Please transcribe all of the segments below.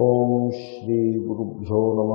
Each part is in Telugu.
ఓం శ్రీ గురుభ్యో నమ.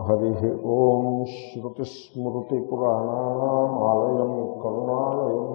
హరి ఓం శ్రుతిస్మృతిపురాణానామాలయం కరుణాలయం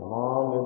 నమామి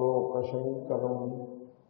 లోకశంకరం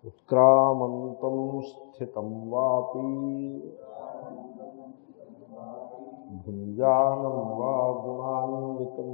ఉత్క్రామంతం స్థితం వాపి. భుంజానం వా గుణాన్వితం.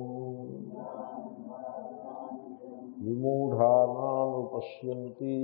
విమూఢానాను పశ్యంతి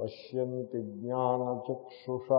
పశ్యంతి జ్ఞానచక్షుష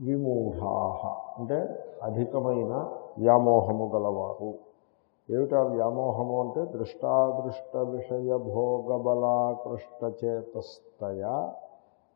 విమూఢా అంటే అధికమైన వ్యామోహము గలవారు. ఏమిటా వ్యామోహము అంటే దృష్టాదృష్ట విషయ భోగబలాకృష్టచేతస్తయ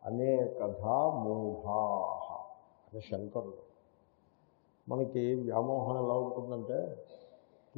అనేకధా మూఢా అని శంకరుడు. మనకి వ్యామోహం ఎలా ఉంటుందంటే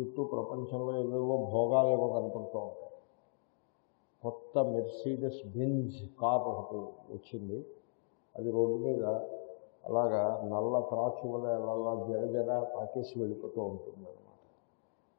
చుట్టూ ప్రపంచంలో ఏవేవో భోగాలు ఏవో కనపడుతూ ఉంటాయి. కొత్త మెర్సీడెస్ బెంజ్ కార్ ఒకటి వచ్చింది. అది రోడ్డు మీద అలాగా నల్ల త్రాచు వల్ల అలా జర జర పాకేసి వెళ్ళిపోతూ ఉంటుంది అనమాట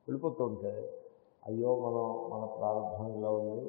వెళ్ళిపోతుంటే అయ్యో మనం మన ప్రారంభం ఇలా ఉంది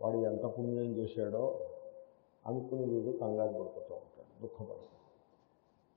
వాడు ఎంత పుణ్యం చేశాడో అనుకుని వీడు కంగారు పడిపోతూ ఉంటాడు దుఃఖపడతాడు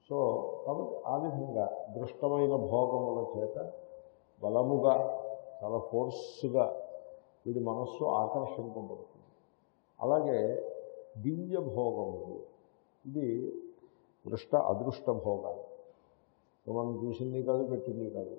సో కాబట్టి ఆ విధంగా దృష్టమైన భోగముల చేత బలముగా చాలా ఫోర్స్గా వీడి మనస్సు ఆకర్షింపబడుతుంది. అలాగే దివ్య భోగములు ఇది దృష్ట అదృష్ట భోగాలు. మనం చూసింది కాదు పెట్టింది కాదు.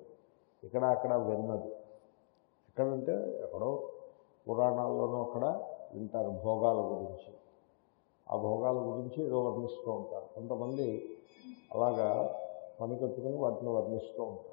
ఇక్కడ అక్కడ విన్నది. ఎక్కడంటే ఎక్కడో పురాణాల్లోనూ అక్కడ వింటారు భోగాల గురించి. ఆ భోగాల గురించి ఏదో వర్ణిస్తూ ఉంటారు. కొంతమంది అలాగా పని వాటిని వర్ణిస్తూ ఉంటారు.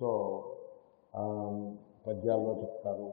సో పద్యాల్లో చెప్తారు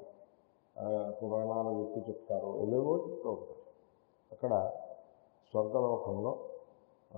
పురాణాలు ఎక్కువ చెప్తారు ఏవేవో చెప్తూ ఉంటారు. అక్కడ స్వర్గలోకంలో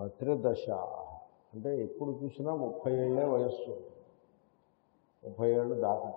త్రిదశ అంటే ఎప్పుడు చూసినా ముప్పై ఏళ్ళే వయస్సు ముప్పై ఏళ్ళు దాకా.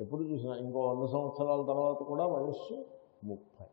ఎప్పుడు చూసినా ఇంకో వంద సంవత్సరాల తర్వాత కూడా వయస్సు ముప్పై.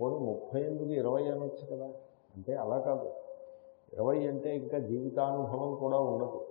పోనీ ముప్పై ఎందుకు ఇరవై అనొచ్చు కదా? అంటే అలా కాదు. ఇరవై అంటే ఇంకా జీవితానుభవం కూడా ఉండదు.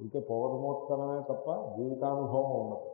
ఇంకే పౌర్ణమోత్తరమే తప్ప జీవితానుభవం ఉండదు.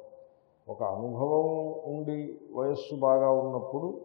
ఒక అనుభవం ఉండి వయస్సు బాగా ఉన్నప్పుడు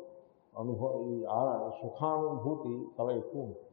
అనుభవ ఈ సుఖానుభూతి చాలా ఎక్కువ ఉంటుంది.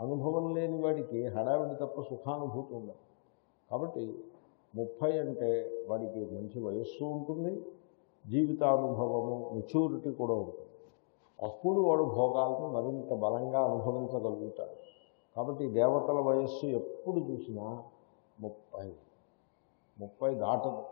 అనుభవం లేని వాడికి హడావిడి తప్ప సుఖానుభూతి ఉండదు. కాబట్టి ముప్పై అంటే వాడికి మంచి వయస్సు ఉంటుంది జీవితానుభవము మెచ్యూరిటీ కూడా ఉంటుంది. అప్పుడు వాడు భోగాలను మరింత బలంగా అనుభవించగలుగుతాడు. కాబట్టి దేవతల వయస్సు ఎప్పుడు చూసినా ముప్పై. ముప్పై దాటదు.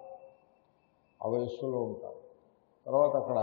ఆ వయస్సులో ఉంటారు. తర్వాత అక్కడ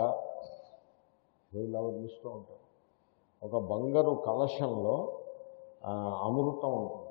ఇలా వర్ణిస్తూ ఉంటారు. ఒక బంగారు కలశంలో అమృతం ఉంటుంది.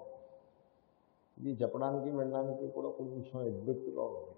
ఇది చెప్పడానికి వినడానికి కూడా కొంచెం ఎగ్బెట్టుగా ఉంటుంది.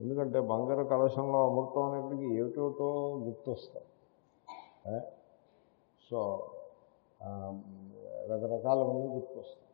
ఎందుకంటే బంగారు కలశంలో అమృతం అనేప్పటికీ ఏటోటో గుర్తొస్తాయి. సో రకరకాలవన్నీ గుర్తొస్తాయి.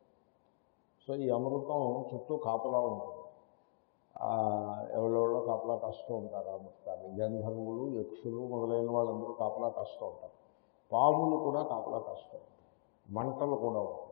సో ఈ అమృతం చుట్టూ కాపలా ఉంటుంది. ఎవరెవరో కాపలా కాస్తూ ఉంటారు ఆ అమృతాన్ని గంధర్వులు యక్షులు మొదలైన వాళ్ళందరూ కాపలా కాస్తూ ఉంటారు. పాములు కూడా కాపలా కాస్తూ మంటలు కూడా ఉంటాయి.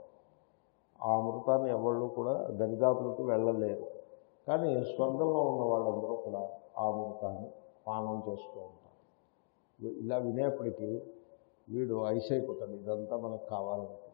ఆ అమృతాన్ని ఎవళ్ళు కూడా దరిదాపులకు వెళ్ళలేరు. కానీ స్వర్గంలో ఉన్న వాళ్ళందరూ కూడా ఆ అమృతాన్ని పానం చేస్తూ ఉంటారు. ఇలా వినేప్పటికీ వీడు ఐస్ అయిపోతాడు ఇదంతా మనకు కావాలంటే.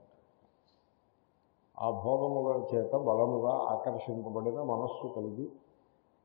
ఆ భోగముల చేత బలముగా ఆకర్షింపబడిన మనస్సు కలిగి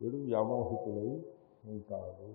వీడు వ్యామోహితులై ఉంటాడు.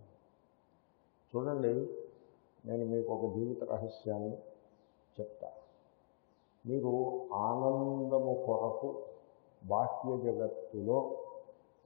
చూడండి నేను మీకు ఒక జీవిత రహస్యాన్ని చెప్తా. మీరు ఆనందము కొరకు బాహ్య జగత్తులో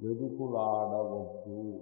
వెదుకులాడవద్దు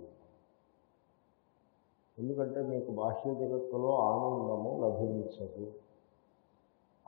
ఎందుకంటే మీకు బాహ్య జగత్తులో ఆనందము లభించదు.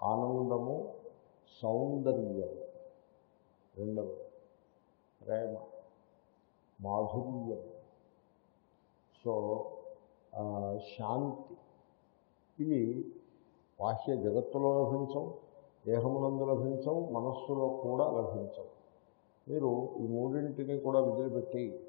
ఆనందము సౌందర్యం. రెండవది ప్రేమ మాధుర్యం. సో శాంతి. ఇవి బాహ్య జగత్తులో లభించవు దేహమునందు లభించవు మనస్సులో కూడా లభించవు. మీరు ఈ మూడింటిని కూడా వదిలిపెట్టి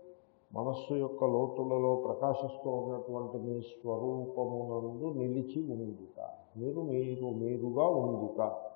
మనస్సు యొక్క లోతులలో ప్రకాశిస్తూ ఉన్నటువంటి మీ స్వరూపమునందు నిలిచి ఉందిట మీరు మీరు మీరుగా ఉందిట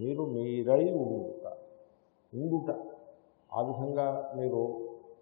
మీరు మీరై ఉండుట. ఉండుట. ఆ విధంగా మీరు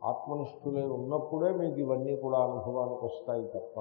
ఆత్మనిష్ఠులే ఉన్నప్పుడే మీకు ఇవన్నీ కూడా అనుభవానికి వస్తాయి తప్ప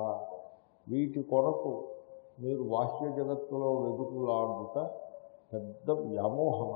వీటి కొరకు మీరు బాహ్య జగత్తులో వెతుకులాడుట పెద్ద వ్యామోహం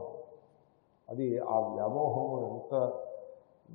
అది. ఆ వ్యామోహం ఎంత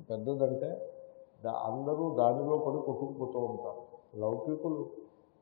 పెద్దదంటే అందరూ దానిలో పడి కొట్టుకుపోతూ ఉంటారు. లౌకికులు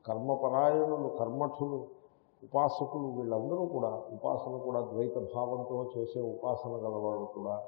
కర్మపరాయణులు కర్మఠులు ఉపాసకులు వీళ్ళందరూ కూడా ఉపాసన కూడా ద్వైత భావంతో చేసే ఉపాసన గలవాడు కూడా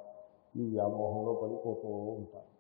ఈ వ్యామోహంలో పడిపోతూ ఉంటారు.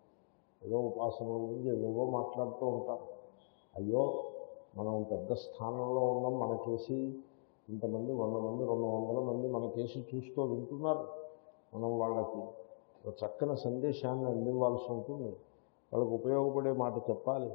ఏదో ఉపాసన గురించి ఏవేవో మాట్లాడుతూ ఉంటారు. అయ్యో మనం పెద్ద స్థానంలో ఉన్నాం మన కేసి ఇంతమంది వంద మంది రెండు వందల మంది మన కేసు చూస్తూ వింటున్నారు. మనం వాళ్ళకి చక్కని సందేశాన్ని అందివ్వాల్సి ఉంటుంది. వాళ్ళకు ఉపయోగపడే మాట చెప్పాలి.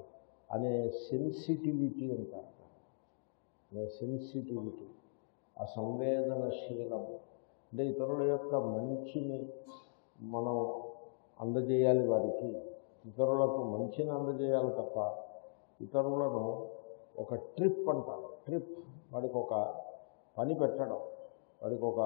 అనే సెన్సిటివిటీ అంటారు. సెన్సిటివిటీ ఆ సంవేదనశీలం అంటే ఇతరుల యొక్క మంచిని మనం అందజేయాలి వారికి. ఇతరులకు మంచిని అందజేయాలి తప్ప ఇతరులను ఒక ట్రిప్ అంటారు. ట్రిప్ వాడికి ఒక పని పెట్టడం వాడికి ఒక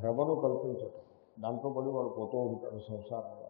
భ్రమను కల్పించటం దాంట్లో పడి వాడు పోతూ ఉంటాడు సంసారంలో.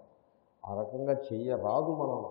ఆ రకంగా చెయ్యరాదు మనం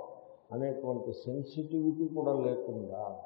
అనేటువంటి సెన్సిటివిటీ కూడా లేకుండా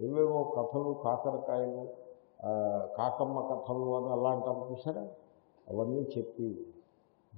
ఏవేవో కథలు కాకరకాయలు కాకమ్మ కథలు అని అలా అంటారు చూసారా? అవన్నీ చెప్పి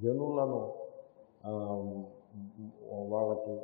జనులను వాళ్ళకి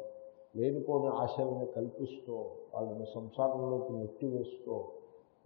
లేనిపోని ఆశల్ని కల్పిస్తూ వాళ్ళని సంసారంలోకి నెట్టివేస్తూ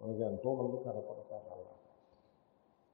మనకి ఎంతోమంది కనపడతారు అలా.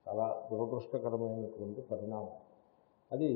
చాలా దురదృష్టకరమైనటువంటి పరిణామం. అది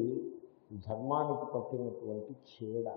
ధర్మానికి పట్టినటువంటి చీడ.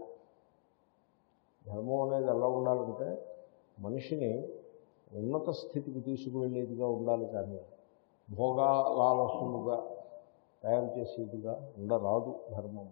ధర్మం అనేది ఎలా ఉండాలంటే మనిషిని ఉన్నత స్థితికి తీసుకువెళ్ళేదిగా ఉండాలి కానీ భోగాలాలసులుగా తయారు చేసేదిగా ఉండరాదు ధర్మం.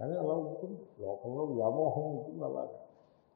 కానీ అలా ఉంటుంది. లోకంలో వ్యామోహం ఉంటుంది అలాగా.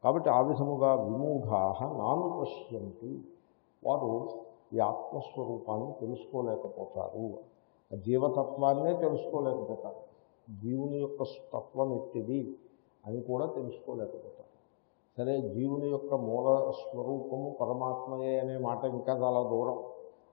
కాబట్టి ఆ విధముగా విమూఢా నాను పశ్యంతి. వారు ఈ ఆత్మస్వరూపాన్ని తెలుసుకోలేకపోతారు. ఆ జీవతత్వాన్నే తెలుసుకోలేకపోతారు. జీవుని యొక్క తత్వం ఎట్టిది అని కూడా తెలుసుకోలేకపోతారు. సరే జీవుని యొక్క మూల స్వరూపము పరమాత్మయే అనే మాట ఇంకా చాలా దూరం.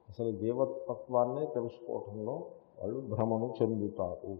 అసలు జీవతత్వాన్నే తెలుసుకోవటంలో వాళ్ళు భ్రమను చెందుతారు.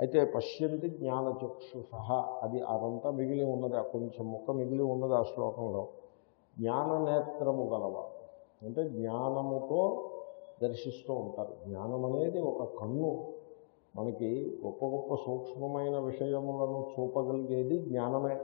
అయితే పశ్యంతి జ్ఞానచక్షుష అది అదంతా మిగిలి ఉన్నది ఆ కొంచెం ముక్క మిగిలి ఉన్నది ఆ శ్లోకంలో. జ్ఞాననేత్రము గలవారు. అంటే జ్ఞానముతో దర్శిస్తూ ఉంటారు. జ్ఞానం అనేది ఒక కన్ను. మనకి గొప్ప గొప్ప సూక్ష్మమైన విషయములను చూపగలిగేది జ్ఞానమే.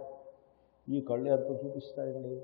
ఈ కళ్ళు ఎంత చూపిస్తాయండి?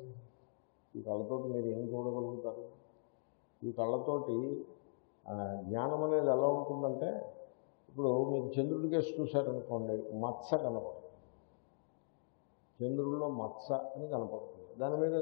ఈ కళ్ళతోటి మీరు ఏం చూడగలుగుతారు? ఈ కళ్ళతోటి జ్ఞానం అనేది ఎలా ఉంటుందంటే ఇప్పుడు మీరు చంద్రుడి కేసు చూశారనుకోండి మత్స కనపడుతుంది. చంద్రుల్లో మత్స అని కనపడుతుంది. దాని మీద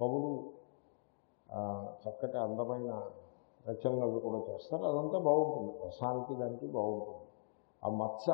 కవులు చక్కటి అందమైన రచనలు కూడా చేస్తారు. అదంతా బాగుంటుంది. రసానికి దానికి బాగుంటుంది. ఆ మత్స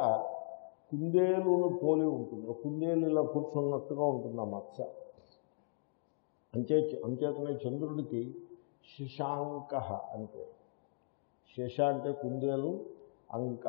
కుందేలును పోలి ఉంటుంది. కుందేలు ఇలా కూర్చున్నట్టుగా ఉంటుంది ఆ మత్స అంచే అంచేతనే చంద్రుడికి శశాంక అంటే శశ అంటే కుందేలు అంక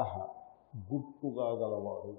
గుట్టుగా గలవాడు.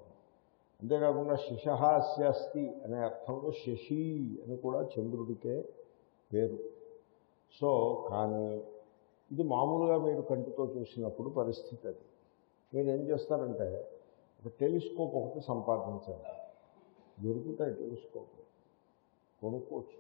అంతేకాకుండా శిశహాస్యాస్తి అనే అర్థంలో శశి అని కూడా చంద్రుడికే పేరు. సో కానీ ఇది మామూలుగా మీరు కంటితో చూసినప్పుడు పరిస్థితి అది. మీరు ఏం చేస్తారంటే టెలిస్కోప్ ఒకటి సంపాదించండి దొరుకుతాయి టెలిస్కోప్ కొనుక్కోవచ్చు.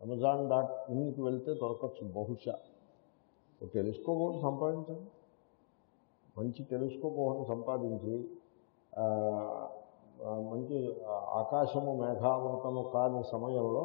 అమెజాన్ డాట్ ఇన్కి వెళ్తే దొరకచ్చు బహుశా. ఒక టెలిస్కోప్ ఒకటి సంపాదించండి మంచి టెలిస్కోప్ ఒకటి సంపాదించి మంచి ఆకాశము మేఘావృతము కాని సమయంలో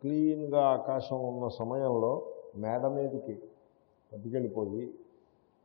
క్లీన్గా ఆకాశం ఉన్న సమయంలో మేడ మీదకి పట్టుకెళ్ళిపోయి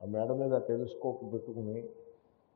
ఆ మేడ మీద టెలిస్కోప్ పెట్టుకుని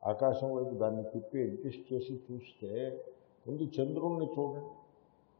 ఆకాశం వైపు దాన్ని తిప్పి అడ్జస్ట్ చేసి చూస్తే ముందు చంద్రుణ్ణి చూడండి.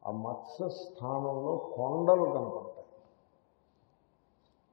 ఆ మత్స్య స్థానంలో కొండలు కనపడతాయి.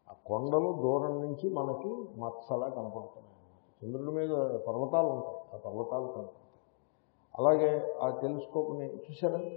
ఆ కొండలు దూరం నుంచి మనకి మత్సలా కనపడుతున్నాయి చంద్రుడి మీద పర్వతాలు ఉంటాయి. ఆ పర్వతాలు కనపడతాయి. అలాగే ఆ టెలిస్కోప్ని చూసారా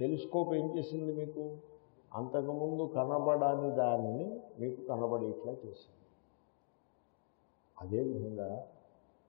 టెలిస్కోప్ ఏం చేసింది మీకు? అంతకుముందు కనబడని దానిని మీకు కనబడేట్లా చేసింది. అదేవిధంగా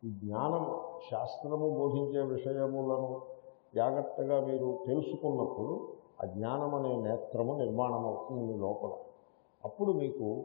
ఈ జ్ఞానం శాస్త్రము బోధించే విషయములను జాగ్రత్తగా మీరు తెలుసుకున్నప్పుడు ఆ జ్ఞానం అనే నేత్రము నిర్మాణం అవుతుంది మీ లోపల. అప్పుడు మీకు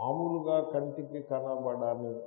మామూలుగా కంటికి కనబడని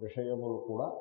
విషయములు కూడా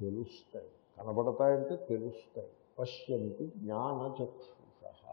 తెలుస్తాయి. కనబడతాయంటే తెలుస్తాయి. పశ్యంతి జ్ఞానచక్షుష.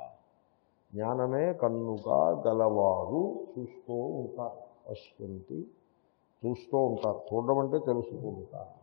జ్ఞానమే కన్నుగా గలవారు చూస్తూ ఉంటారు. పశ్యంతి చూస్తూ ఉంటారు. చూడడం అంటే తెలుసుకుంటారు.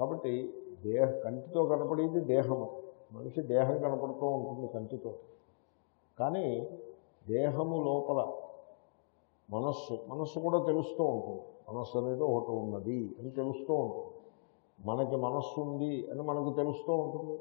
కాబట్టి దేహ కంటితో కనపడేది దేహము. మనిషి దేహం కనపడుతూ ఉంటుంది కంటితో. కానీ దేహము లోపల మనస్సు మనస్సు కూడా తెలుస్తూ ఉంటుంది. మనస్సు అనేది ఒకటి ఉన్నది అని తెలుస్తూ ఉంటుంది. మనకి మనస్సు ఉంది అని మనకు తెలుస్తూ ఉంటుంది.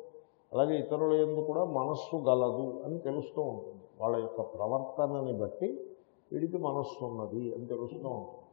అలాగే ఇతరుల ఎందుకు కూడా మనస్సు గలదు అని తెలుస్తూ ఉంటుంది. వాళ్ళ యొక్క ప్రవర్తనని బట్టి వీడికి మనస్సు ఉన్నది అని తెలుస్తూ ఉంటుంది.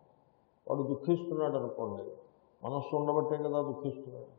వాడు దుఃఖిస్తున్నాడు అనుకోండి మనస్సు ఉండబట్టే కదా దుఃఖిస్తున్నాడు.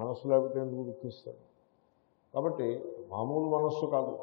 మనస్సు లేకపోతే ఎందుకు దుఃఖిస్తాడు? కాబట్టి మామూలు మనస్సు కాదు.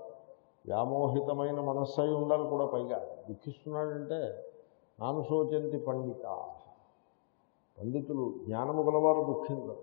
వ్యామోహితమైన మనస్సు అయి ఉండాలి కూడా పైగా. దుఃఖిస్తున్నాడంటే నానుశోచంతి పండిత. పండితులు జ్ఞానము గలవారు దుఃఖించరు.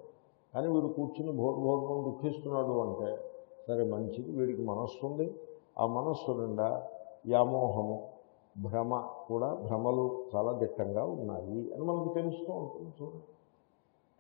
కానీ వీడు కూర్చుని భోగభోగం దుఃఖిస్తున్నాడు అంటే సరే మంచిది వీడికి మనస్సు ఉంది ఆ మనస్సు నిండా వ్యామోహము భ్రమ కూడా భ్రమలు చాలా దిట్టంగా ఉన్నాయి అని మనకు తెలుస్తూ ఉంటుంది చూడండి.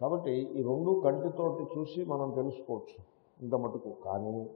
కాబట్టి ఈ రెండు కంటితోటి చూసి మనం తెలుసుకోవచ్చు. ఇంత మటుకు కానీ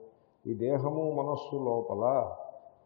ఈ దేహము మనస్సు లోపల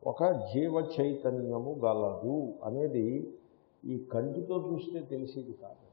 ఒక జీవ చైతన్యము గలదు అనేది ఈ కంటితో చూస్తే తెలిసేది కాదు.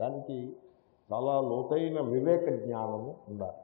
దానికి చాలా లోతైన వివేక జ్ఞానము ఉండాలి.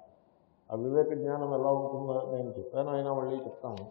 ఆ వివేక జ్ఞానం ఎలా ఉంటుందో నేను చెప్పాను అయినా మళ్ళీ చెప్తాను.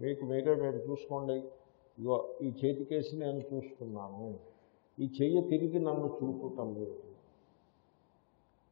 మీకు మీరే మీరు చూసుకోండి. ఇగో ఈ చేతికేసి నేను చూస్తున్నాను. ఈ చెయ్యి తిరిగి నన్ను చూపుటం లేదు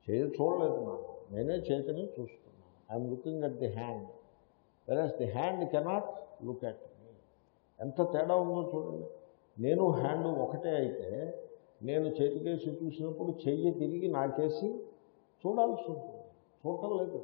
చెయ్యి చూడలేదు నాకు. నేనే చేతిని చూస్తున్నాను. I'm looking at the hand versus the hand cannot look at me ఎంత తేడా ఉందో చూడండి. నేను హ్యాండ్ ఒకటే అయితే నేను చేతికేసి చూసినప్పుడు చెయ్యి తిరిగి నాకేసి చూడాల్సి ఉంటుంది. చూడటం లేదు.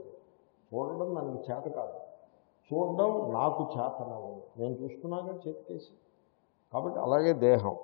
చూడడం నాకు చేత కాదు. చూడడం నాకు చేతనవు నేను చూస్తున్నాగా చెప్పేసి కాబట్టి అలాగే దేహం.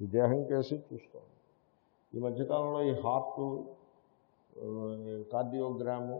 ఈ దేహం కేసి చూస్తాం ఈ మధ్యకాలంలో ఈ హార్ట్ కార్డియోగ్రాము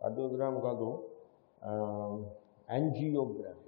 కార్డియోగ్రామ్ కాదు యాంజియోగ్రామ్.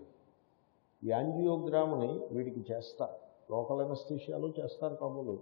ఈ యాంజియోగ్రామ్ని వీడికి చేస్తారు. లోకల్ ఎనస్థీషియాలు చేస్తారు కబులు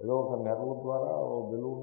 ఏదో ఒక నెర్వ్ ద్వారా ఓ బెలూన్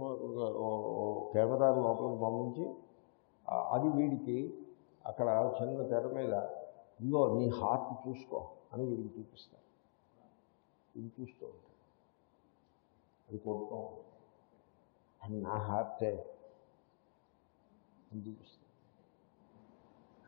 కెమెరా లోపలికి పంపించి అది వీడికి అక్కడ చిన్న తెర మీద ఇదిగో నీ హార్ట్ చూసుకో అని వీడికి చూపిస్తారు. ఇది చూస్తూ ఉంటాడు. అది కొడుతూ ఉంటాడు. అది నా హార్టే అని చూపిస్తాడు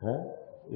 ఏ?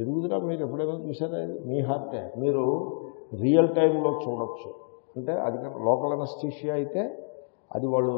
ఎరుగుదరా మీరు ఎప్పుడైనా చూసారా మీ హార్టే మీరు రియల్ టైంలో చూడొచ్చు. అంటే అది లోకల్ అనస్థీషియా అయితే అది వాళ్ళు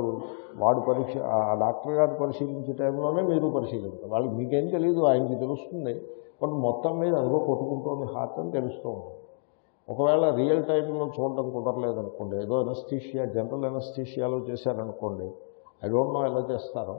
వాడు పరీక్ష ఆ డాక్టర్ గారు పరిశీలించే టైంలోనే మీరు పరిశీలించారు వాళ్ళకి మీకేం తెలియదు ఆయనకి తెలుస్తుంది. బట్ మొత్తం మీద అదిగో కొట్టుకుంటోంది హార్ట్ అని తెలుస్తూ ఉంటుంది ఒకవేళ రియల్ టైంలో చూడడం కుదరలేదనుకోండి ఏదో ఎనస్థీషియా జనరల్ ఎనస్థీషియాలో చేశారనుకోండి ఐ డోంట్ నో ఎలా చేస్తారో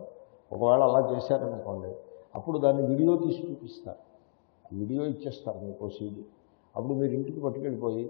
ఒకవేళ అలా చేశారనుకోండి అప్పుడు దాన్ని వీడియో తీసి చూపిస్తారు. వీడియో ఇచ్చేస్తారు మీకు సీడీ అప్పుడు మీరు ఇంటికి పట్టుకెళ్ళిపోయి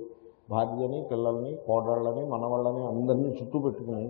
భార్యని పిల్లల్ని కోడళ్ళని మనవాళ్ళని అందరినీ చుట్టూ పెట్టుకుని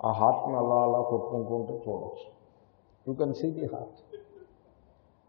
ఆ హార్ట్ని అలా అలా కొట్టుకుంటూ చూడవచ్చు you can see the heart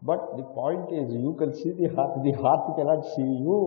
but the point is you can see the heart the heart cannot see you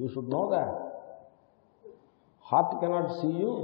you should know that heart cannot see you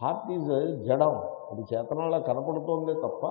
heart is జడం అది చేతనంలా కనపడుతోందే తప్ప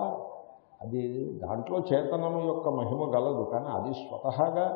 అది దాంట్లో చేతనము యొక్క మహిమ గలదు. కానీ అది స్వతహాగా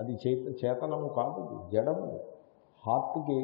అది చేత చేతనము కాదు జడము. హార్ట్కి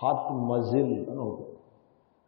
హార్ట్ మజిల్ అని ఉంటుంది.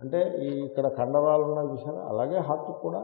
అంటే ఈ ఇక్కడ కండరాలు ఉన్నాయి చూసారా అలాగే హార్ట్ కూడా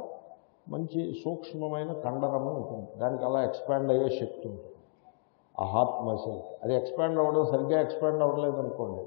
మంచి సూక్ష్మమైన కండరము ఉంటుంది. దానికి అలా ఎక్స్పాండ్ అయ్యే శక్తి ఉంటుంది. ఆ హార్ట్ మజిల్ అది ఎక్స్పాండ్ అవ్వడం సరిగ్గా ఎక్స్పాండ్ అవ్వలేదు అనుకోండి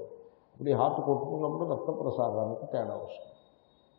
ఇప్పుడు ఈ హార్ట్ కొట్టుకున్నప్పుడు రక్త ప్రసారానికి తేడా వస్తుంది.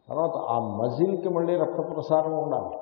తర్వాత ఆ మజిల్కి మళ్ళీ రక్త ప్రసారం ఉండాలి.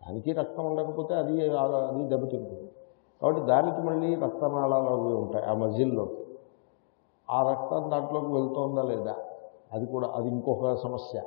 దానికి రక్తం ఉండకపోతే అది అది దెబ్బతింటుంది కాబట్టి దానికి మళ్ళీ రక్తనాళాలు అవి ఉంటాయి ఆ మజిల్లో ఆ రక్తం దాంట్లోకి వెళ్తుందా లేదా? అది కూడా అది ఇంకొక సమస్య.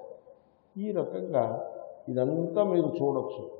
ఈ రకంగా ఇదంతా మీరు చూడొచ్చు.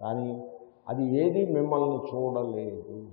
కానీ అది ఏది మిమ్మల్ని చూడలేదు.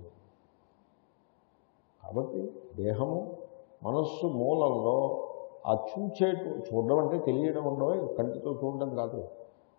కాబట్టి దేహము మనస్సు మూలంలో ఆ చూచే చూడడం అంటే తెలియడం ఉండవు కంటితో చూడడం కాదు.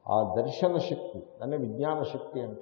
ఆ దర్శన శక్తి దాన్ని విజ్ఞాన శక్తి అంట.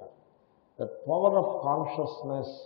ద పవర్ ఆఫ్ కాన్షియస్నెస్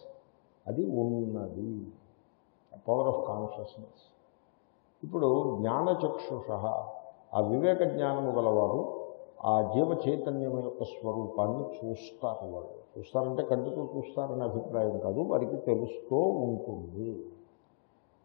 అది ఉన్నది. Power of consciousness. ఇప్పుడు జ్ఞానచక్షుష ఆ వివేక జ్ఞానము గలవారు ఆ జీవ చైతన్యం యొక్క స్వరూపాన్ని చూస్తారు వాళ్ళు. చూస్తారంటే కంటితో చూస్తారనే అభిప్రాయం కాదు వారికి తెలుస్తూ ఉంటుంది.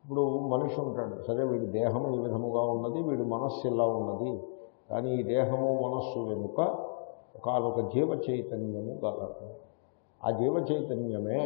ఇప్పుడు మనిషి ఉంటాడు సరే వీడి దేహం ఈ విధముగా ఉన్నది వీడి మనస్సు ఇలా ఉన్నది కానీ ఈ దేహము మనస్సు వెనుక ఒకనొక జీవ చైతన్యము గలదు. ఆ జీవ చైతన్యమే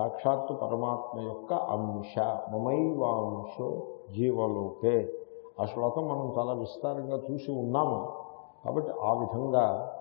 సాక్షాత్తు పరమాత్మ యొక్క అంశ మమైవాంశో జీవలోకే. ఆ శ్లోకం మనం చాలా విస్తారంగా చూసి ఉన్నాము. కాబట్టి ఆ విధంగా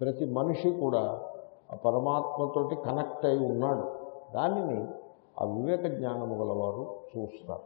ప్రతి మనిషి కూడా ఆ పరమాత్మతోటి కనెక్ట్ అయి ఉన్నాడు. దానిని ఆ వివేక జ్ఞానము గలవారు చూస్తారు.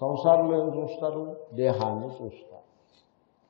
సంసారంలో ఏం చూస్తారు? దేహాన్ని చూస్తారు.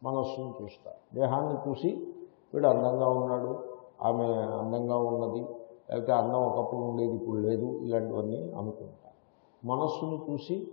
మనస్సును చూస్తారు. దేహాన్ని చూసి వీడు అందంగా ఉన్నాడు ఆమె అందంగా ఉన్నది లేకపోతే అన్నం ఒకప్పుడు ఉండేది ఇప్పుడు లేదు ఇలాంటివన్నీ అనుకుంటారు. మనస్సును చూసి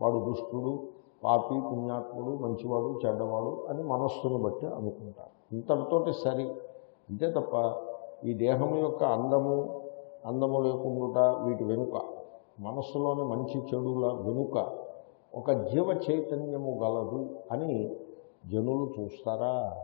వాడు దుష్టుడు పాపి పుణ్యాత్ముడు మంచివాడు చెడ్డవాడు అని మనస్సును బట్టి అనుకుంటారు. ఇంతటితోటి సరి. అంతే తప్ప ఈ దేహం యొక్క అందము అందము లేకుండా వీటి వెనుక మనస్సులోని మంచి చెడుల వెనుక ఒక జీవ చైతన్యము గలదు అని జనులు చూస్తారా?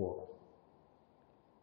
చూడరు.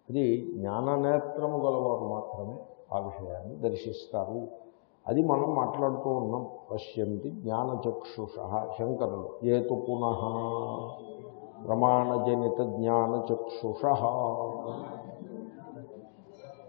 అది జ్ఞాననేత్రము గలవారు మాత్రమే ఆ విషయాన్ని దర్శిస్తారు. అది మనం మాట్లాడుతూ ఉన్నాం. పశ్యంతి జ్ఞానచక్షుష శంకరులు. ఏతు పునః ప్రమాణజనిత జ్ఞానచక్షుష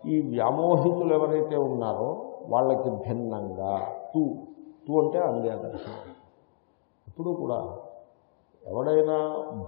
ఈ వ్యామోహితులు ఎవరైతే ఉన్నారో వాళ్ళకి భిన్నంగా తూ తూ అంటే అందేదర్శనం ఇప్పుడు కూడా ఎవడైనా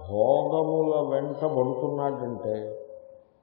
భోగముల వెంట పడుతున్నాడంటే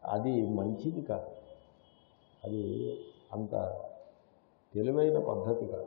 అది మంచిది కాదు. అది అంత తెలివైన పద్ధతి కాదు.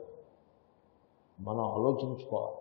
మనం ఆలోచించుకోవాలి.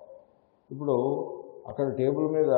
ఇప్పుడు అక్కడ టేబుల్ మీద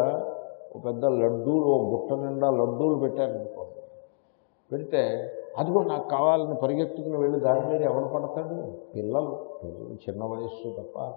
ఒక పెద్ద లడ్డూలు ఓ బుట్ట నిండా లడ్డూలు పెట్టారనుకోండి. పెడితే అదిగో నాకు కావాలని పరిగెత్తుకుని వెళ్ళి దాని మీద ఎవరు పడతాడు పిల్లలు. పిల్లలు చిన్న వయస్సు తప్ప.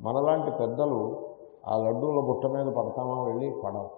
మనలాంటి పెద్దలు ఆ లడ్డూల బుట్ట మీద పడతామా వెళ్ళి పడవు.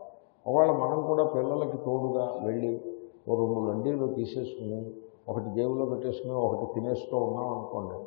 ఒకవేళ మనం కూడా పిల్లలకి తోడుగా వెళ్ళి ఓ రెండు లడ్డీలు తీసేసుకుని ఒకటి జేబులో పెట్టేసుకుని ఒకటి తినేస్తూ ఉన్నాం అనుకోండి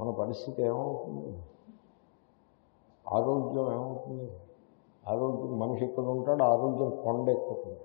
మన పరిస్థితి ఏమవుతుంది? ఆరోగ్యం ఏమవుతుంది? ఆరోగ్యం మనిషి ఎక్కడ ఉంటాడు ఆరోగ్యం కొండ ఎక్కుతుంది.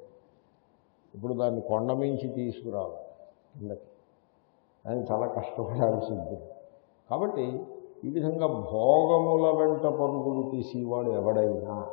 ఇప్పుడు దాన్ని కొండ మించి తీసుకురావాలి కిందకి. దాన్ని చాలా కష్టపడాల్సి ఉంటుంది కాబట్టి ఈ విధంగా భోగముల వెంట పరుగులు తీసేవాడు ఎవడైనా?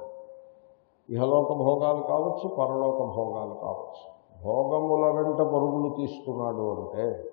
ఇహలోక భోగాలు కావచ్చు పరలోక భోగాలు కావచ్చు. భోగముల వెంట పరుగులు తీసుకున్నాడు అంటే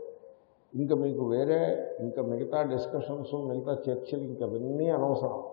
ఇంకా మీకు వేరే ఇంకా మిగతా డిస్కషన్స్ మిగతా చర్చలు ఇంకా అవన్నీ అనవసరం.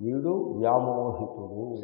వీడు వ్యామోహితుడు.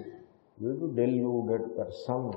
వీడు డెల్యూడెడ్ పర్సన్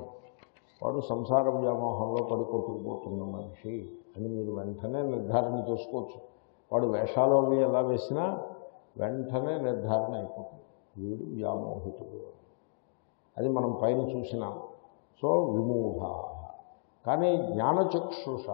వాడు సంసార వ్యామోహంలో పడికొట్టుకుపోతున్న మనిషి అని మీరు వెంటనే నిర్ధారణ చేసుకోవచ్చు. వాడు వేషాలు అవి ఎలా వేసినా వెంటనే నిర్ధారణ అయిపోతుంది. వీడు వ్యామోహితుడు. అది మనం పైన చూసినాం. సో విమూఢ. కానీ జ్ఞానచక్షుష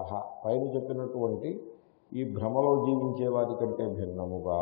పైన చెప్పినటువంటి ఈ భ్రమలో జీవించే వారి కంటే భిన్నముగా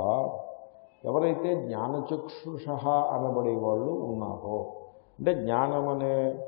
ఎవరైతే జ్ఞానచక్షుష అనబడే వాళ్ళు ఉన్నారో అంటే జ్ఞానం అనే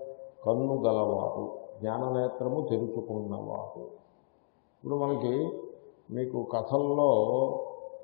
కన్ను గలవారు జ్ఞాననేత్రము తెరుచుకున్నవారు. ఇప్పుడు మనకి మీకు కథల్లో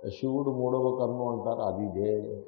శివుడు మూడవ కన్ను అంటారు అది ఇదే.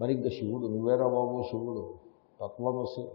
మరి ఇంకా శివుడు నువ్వేరా బాబు శివుడు? తత్వమసి.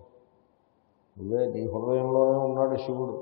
నువ్వే నీ హృదయంలోనే ఉన్నాడు శివుడు.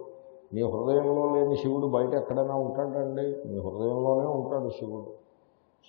నీ హృదయంలో లేని శివుడు బయట ఎక్కడైనా ఉంటాడండి? నీ హృదయంలోనే ఉంటాడు శివుడు.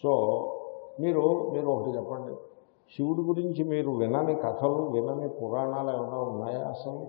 సో మీరు మీరు ఒకటి చెప్పండి. శివుడి గురించి మీరు వినని కథలు వినని పురాణాలు ఏమైనా ఉన్నాయా అసలు?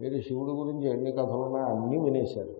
మీరు శివుడి గురించి ఎన్ని కథలు ఉన్నాయో అన్నీ వినేశారు.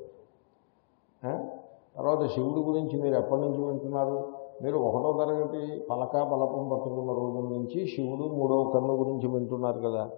తర్వాత శివుడి గురించి మీరు ఎప్పటి నుంచి వింటున్నారు? మీరు ఒకటో తరగతి పలక పలకం పట్టుకున్న రోజు నుంచి శివుడు మూడవ కన్ను గురించి వింటున్నారు కదా.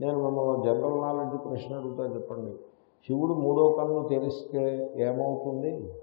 నేను మిమ్మల్ని జనరల్ నాలెడ్జ్ ప్రశ్న అడుగుతా చెప్పండి. శివుడు మూడో కన్ను తెరిస్తే ఏమవుతుంది?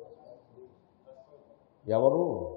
ఎవరు?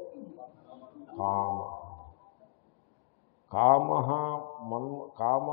కామ. కామ మన్ కామ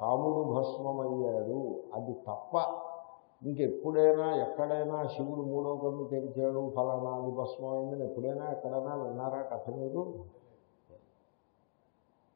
కాముడు భస్మమయ్యాడు. అది తప్ప ఇంకెప్పుడైనా ఎక్కడైనా శివుడు మూడో కన్ను తెరిచాడు ఫలానా అది భస్మమైందని ఎప్పుడైనా ఎక్కడైనా విన్నారా కథ మీరు?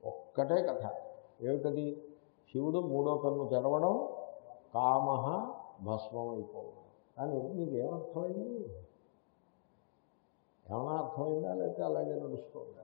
ఒక్కటే కథ. ఏమిటది? శివుడు మూడో కన్ను తెరవడం కామ భస్మం అయిపోవడం కానీ మీకు ఏమర్థమైంది? ఏమైనా అర్థమైందా లేకపోతే అలాగే నడుస్తుందా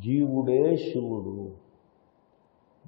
జీవుడే శివుడు.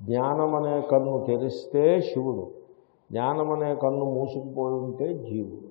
జ్ఞానం అనే కన్ను తెరిస్తే శివుడు. జ్ఞానం అనే కన్ను మూసుకుపోయి ఉంటే జీవుడు.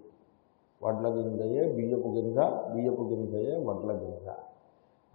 వడ్ల గింజయే బియ్యపు గింజ బియ్యపు గింజయే వడ్ల గింజ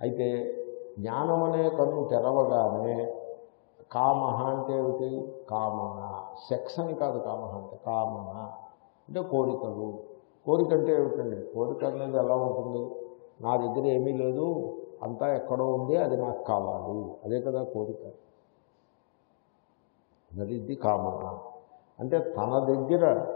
అయితే జ్ఞానం అనే కన్ను తెరవగానే కామ అంటే ఏమిటి? కామన. సెక్స్ అని కాదు కామ అంటే కామన. అంటే కోరికలు. కోరిక అంటే ఏమిటండి? కోరిక అనేది ఎలా ఉంటుంది? నా దగ్గర ఏమీ లేదు. అంతా ఎక్కడో ఉంది. అది నాకు కావాలి. అదే కదా కోరిక. నదిద్ది కామన. అంటే తన దగ్గర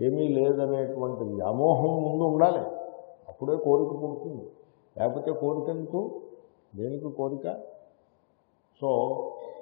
ఏమీ లేదనేటువంటి వ్యామోహం ముందు ఉండాలి. అప్పుడే కోరిక పుడుతుంది. లేకపోతే కోరిక ఎందుకు? దేనికి కోరిక? సో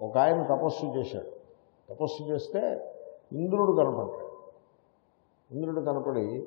ఒక ఆయన తపస్సు చేశాడు. తపస్సు చేస్తే ఇంద్రుడు కనపడ్డాడు. ఇంద్రుడు కనపడి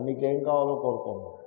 నీకేం కావాలో కోరుకోమన్నాడు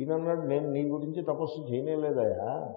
ఈయనన్నాడు నేను నీ గురించి తపస్సు చేయలేదయా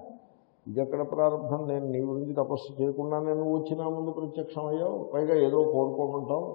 ఇది ఎక్కడ ప్రారంభం? నేను నీ గురించి తపస్సు చేయకుండా నేను వచ్చినా ముందు ప్రత్యక్షం అయ్యావు. పైగా ఏదో కోరుకోమంటావు.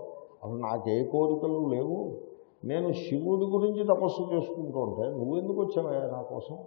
అసలు నాకే కోరికలు లేవు. నేను శివుడి గురించి తపస్సు చేసుకుంటూ ఉంటే నువ్వెందుకు వచ్చావయ్యా నా కోసం?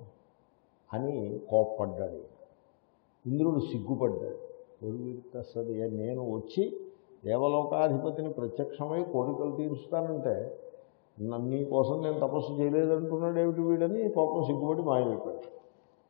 అని కోప్పడ్డాడు. ఇంద్రుడు సిగ్గుపడ్డాడు. వస్తుంది నేను వచ్చి దేవలోకాధిపతిని ప్రత్యక్షమై కోరికలు తీరుస్తానంటే నీ కోసం నేను తపస్సు చేయలేదంటున్నాడు ఏమిటి వీడని కోపం సిగ్గుపడి మాయమైపోయాడు.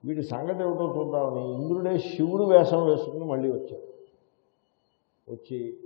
వీడి సంగతి ఏమిటో చూద్దామని ఇంద్రుడే శివుడు వేషం వేసుకుని మళ్ళీ వచ్చాడు. వచ్చి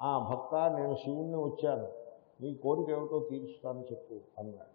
ఆ భక్త నేను శివుణ్ణి వచ్చాను. నీ కోరిక ఏమిటో తీరుస్తాను చెప్పు అన్నాడు.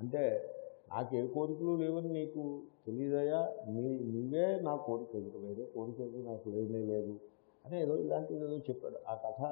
అంటే నాకు ఏ కోరికలు లేవని నీకు తెలియదయా నీ నువ్వే నా కోరిక. వేరే కోరిక నాకు లేనే లేదు అని ఏదో ఇలాంటిది ఏదో చెప్పాడు. ఆ కథ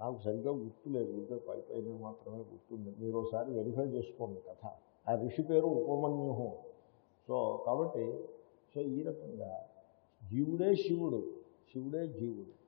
నాకు సరిగ్గా గుర్తులేదు ఉంటే పై పైన మాత్రమే గుర్తుంది. మీరు ఒకసారి వెరిఫై చేసుకోండి కథ. ఆ ఋషి పేరు ఉపమన్యుహు. సో కాబట్టి సో ఈ రకంగా జీవుడే శివుడు. శివుడే జీవుడు.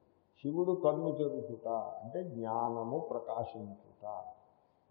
శివుడు కన్ను తెరుచుట అంటే జ్ఞానము ప్రకాశించుట.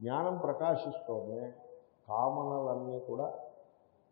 జ్ఞానం ప్రకాశిస్తూనే కామనలన్నీ కూడా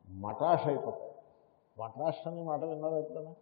మటాష్ అయిపోతాయి మటాష్ అనే మాట విన్నారు ఎప్పుడైనా?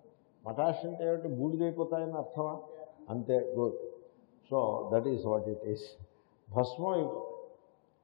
మటాష్ అంటే ఏమిటి? బూడిదైపోతాయని అర్థమా? అంతే good. So that is what it is భస్మం అయిపోతాయి.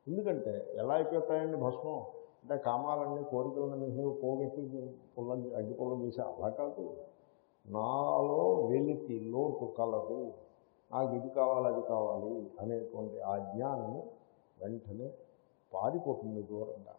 ఎందుకంటే ఎలా అయిపోతాయండి భస్మం? అంటే కామాలన్నీ కోరికలన్నీ పోగొట్టి పుల్ల అగ్గి పుల్ల చేసి అలా కాదు. నాలో వెలితి లోటు కలదు. నాకు ఇది కావాలి అది కావాలి అనేటువంటి ఆ జ్ఞానము వెంటనే పారిపోతుంది దూరంగా.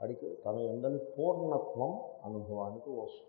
వాడికి తన ఎందని పూర్ణత్వం అనుభవానికి వస్తుంది.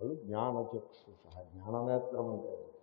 వాళ్ళు జ్ఞానచక్షుష జ్ఞాననేత్రం అంటే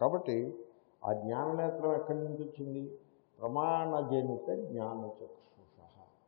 కాబట్టి ఆ జ్ఞాననేత్రం ఎక్కడి నుంచి వచ్చింది? ప్రమాణజనిత జ్ఞానచక్షుష.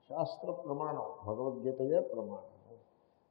శాస్త్ర ప్రమాణం భగవద్గీతయే ప్రమాణము.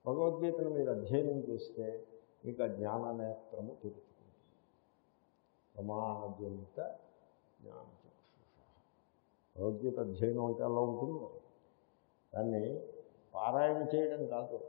భగవద్గీతను మీరు అధ్యయనం చేస్తే మీకు ఆ జ్ఞాననేత్రము తెలుసుకుంటుంది ప్రమాణజనిత జ్ఞానం. భగవద్గీత అధ్యయనం అంటే అలా ఉంటుంది మరి. దాన్ని పారాయణ చేయడం కాదు.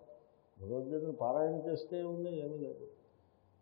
భగవద్గీతను పారాయణ చేస్తే ఉంది ఏమీ లేదు.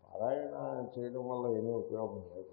పారాయణ చేయడం వల్ల ఏమీ ఉపయోగం లేదు.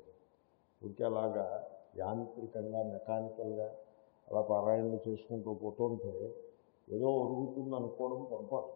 ఇంకేలాగా యాంత్రికంగా మెకానికల్గా అలా పారాయణ చేసుకుంటూ పోతుంటే ఏదో ఒరుగుతుంది అనుకోవడం పొరపాటు.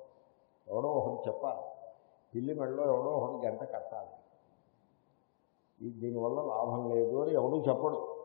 ఎవడో ఒకటి చెప్పాలి. పిల్లి మెడలో ఎవడో ఒకటి గంట కట్టాలి. దీనివల్ల లాభం లేదు అని ఎవడూ చెప్పడు.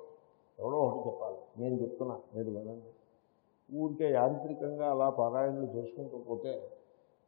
ఎవడో ఒకటి చెప్పాలి. నేను చెప్తున్నా మీరు వినండి. ఊరికే యాంత్రికంగా అలా పారాయణలు చేసుకుంటూ పోతే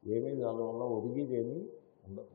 ఏమీ దానివల్ల ఒరిగిదేమీ ఉండదు.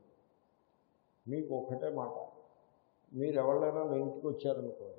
మీకు ఒక్కటే మాట. మీరు ఎవరైనా మీ ఇంటికి వచ్చారనుకోండి.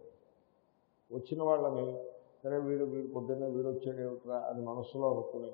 వచ్చిన వాళ్ళని సరే వీడు వీడు పొద్దున్నే వీడు వచ్చాడు ఏమిట్రా? అని మనస్సులో అనుకుని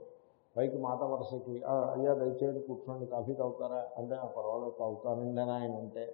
పైకి మాట వరుసకి "ఆ, అయ్యా దయచేసి కూర్చోండి కాఫీ తాగుతారా? అంటే "ఆ, పర్వాలేదు తాగుతానండి అని ఆయన అంటే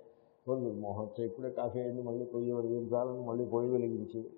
రోజు మోహన్ ఇప్పుడే కాఫీ అయింది మళ్ళీ పొయ్యి వెలిగించాలని మళ్ళీ పొయ్యి వెలిగించి.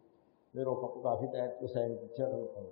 మీరు ఒక కప్పు కాఫీ తయారు చేసి ఆయనకి ఇచ్చారనుకోండి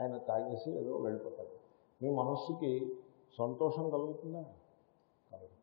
ఆయన తాగేసి ఏదో వెళ్ళిపోతాడు. మీ మనస్సుకి సంతోషం కలుగుతుందా? కలగదు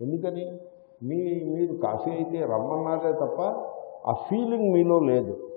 ఎందుకని? మీ మీరు కాఫీ అయితే రమ్మన్నారే తప్ప ఆ ఫీలింగ్ మీలో లేదు.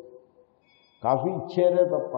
కాఫీ ఇచ్చారే తప్ప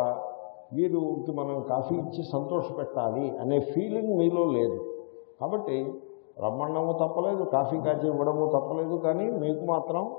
మీరు మనం కాఫీ ఇచ్చి సంతోషపెట్టాలి అనే ఫీలింగ్ మీలో లేదు. కాబట్టి రమ్మండము తప్పలేదు కాఫీ కాచి ఇవ్వడము తప్పలేదు కానీ మీకు మాత్రం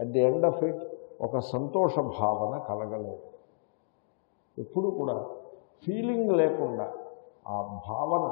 at the end of it ఒక సంతోష భావన కలగలేదు. ఎప్పుడు కూడా ఫీలింగ్ లేకుండా ఆ భావన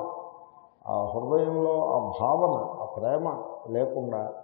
ఆ హృదయంలో ఆ భావన ఆ ప్రేమ లేకుండా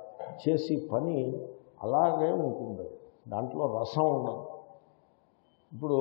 చేసి పని అలాగే ఉంటుంది. దాంట్లో రసం ఉండదు. ఇప్పుడు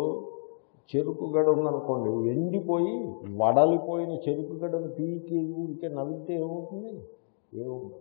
చెరుకు గడ ఉందనుకోండి ఎండిపోయి వడలిపోయిన చెరుకు గడను పీకి ఊరికే నవ్వితే ఏమవుతుంది? ఏముండదు.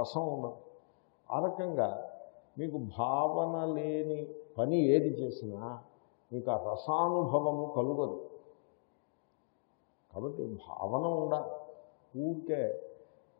రసం ఉండదు. ఆ రకంగా మీకు భావన లేని పని ఏది చేసినా మీకు ఆ రసానుభవము కలుగదు. కాబట్టి భావన ఉండాలి. ఊరికే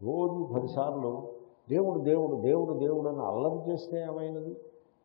రోజు పదిసార్లు దేవుడు దేవుడు దేవుడు దేవుడు అని అల్లరి చేస్తే ఏమైనది?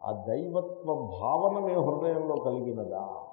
ఆ దైవత్వ భావన మీ హృదయంలో కలిగినదా?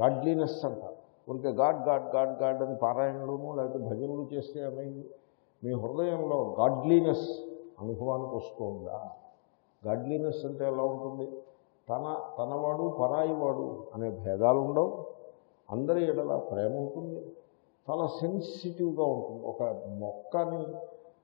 గాడ్లీనెస్ అంటారు ఊరికే గాడ్ గాడ్ గాడ్ గాడ్ అని పారాయణలోను లేకపోతే భజనలు చేస్తే ఏమైంది? మీ హృదయంలో గాడ్లీనెస్ అనుభవానికి వస్తుందా? గాడ్లీనెస్ అంటే ఎలా ఉంటుంది? తన తనవాడు పరాయివాడు అనే భేదాలు ఉండవు. అందరి ఎడల ప్రేమ ఉంటుంది. చాలా సెన్సిటివ్గా ఉంటుంది. ఒక మొక్కని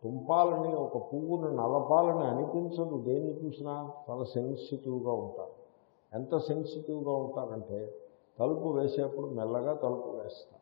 తుంపాలని ఒక పువ్వుని నలపాలని అనిపించదు దేన్ని చూసినా. చాలా సెన్సిటివ్గా ఉంటారు. ఎంత సెన్సిటివ్గా ఉంటారంటే తలుపు వేసేప్పుడు మెల్లగా తలుపు వేస్తాం.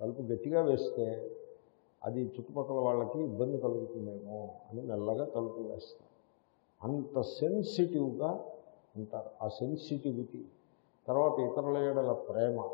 తలుపు గట్టిగా వేస్తే అది చుట్టుపక్కల వాళ్ళకి ఇబ్బంది కలుగుతుందేమో అని మెల్లగా తలుపు వేస్తాం. అంత సెన్సిటివ్గా ఉంటారు. ఆ సెన్సిటివిటీ. తర్వాత ఇతరుల ఏడల ప్రేమ.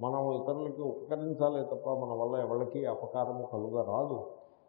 మనం ఇతరులకి ఉపకరించాలే తప్ప మన వల్ల ఎవరికి అపకారము కలుగ రాదు.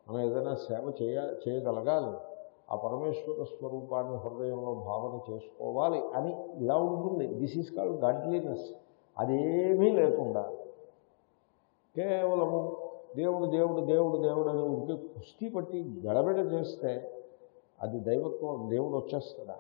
మనం ఏదైనా సేవ చేయ చేయగలగాలి. ఆ పరమేశ్వర స్వరూపాన్ని హృదయంలో భావన చేసుకోవాలి అని ఇలా ఉంటుంది. దిస్ ఈజ్ కాల్డ్ గాడ్లీనెస్ అదేమీ లేకుండా కేవలము దేవుడు దేవుడు దేవుడు దేవుడు అని ఉంటే కుస్తీ పట్టి గడబిడ చేస్తే అది దైవత్వం దేవుడు వచ్చేస్తాడా?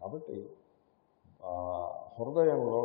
కాబట్టి హృదయంలో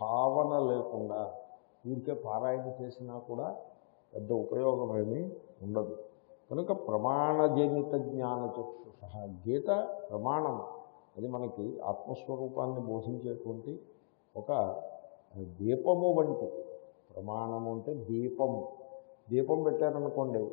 భావన లేకుండా ఊరికే పారాయణ చేసినా కూడా పెద్ద ఉపయోగమేమీ ఉండదు. కనుక ప్రమాణజనిత జ్ఞాన చక్షుష గీత ప్రమాణం. అది మనకి ఆత్మస్వరూపాన్ని బోధించేటువంటి ఒక దీపము వంటి ప్రమాణము అంటే దీపము. దీపం పెట్టారనుకోండి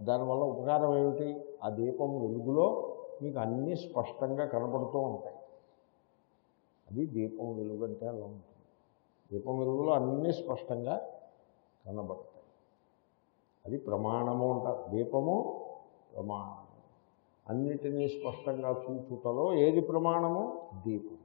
దానివల్ల ఉపకారం ఏమిటి? ఆ దీపం వెలుగులో మీకు అన్నీ స్పష్టంగా కనపడుతూ ఉంటాయి. అది దీపం వెలుగు అంటే అలా ఉంటుంది. దీపం వెలుగులో అన్నీ స్పష్టంగా కనబడతాయి. అది ప్రమాణము అంటారు దీపము ప్రమాణము అన్నిటినీ స్పష్టంగా చూచుటలో ఏది ప్రమాణము? దీపం.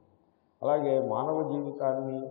అలాగే మానవ జీవితాన్ని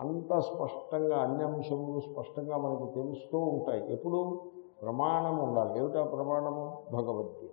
అంత స్పష్టంగా అన్ని అంశములు స్పష్టంగా మనకు తెలుస్తూ ఉంటాయి. ఎప్పుడు ప్రమాణం ఉండాలి. ఏమిటా ప్రమాణము? భగవద్గీత.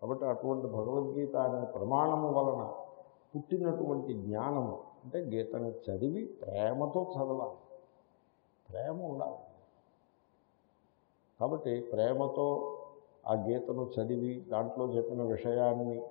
కాబట్టి అటువంటి భగవద్గీత అనే ప్రమాణము వలన పుట్టినటువంటి జ్ఞానము అంటే గీతను చదివి ప్రేమతో చదవాలి. ప్రేమ ఉండాలి. కాబట్టి ప్రేమతో ఆ గీతను చదివి దాంట్లో చెప్పిన విషయాన్ని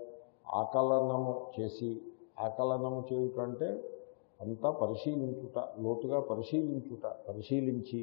ఆకలనము చేసి ఆకలనము చేయుటంటే అంతా పరిశీలించుట లోతుగా పరిశీలించుట పరిశీలించి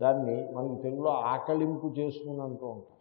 దాన్ని మనకి తెలుగులో ఆకలింపు చేసుకుని అంటూ ఉంటారు.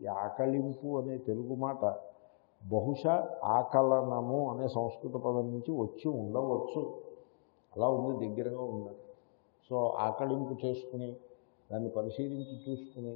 ఈ ఆకలింపు అనే తెలుగు మాట బహుశా ఆకలనము అనే సంస్కృత పదం నుంచి వచ్చి ఉండవచ్చు. అలా ఉంది దగ్గరగా ఉన్నది సో ఆకలింపు చేసుకుని దాన్ని పరిశీలించి చూసుకుని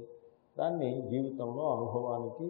దాన్ని జీవితంలో అనుభవానికి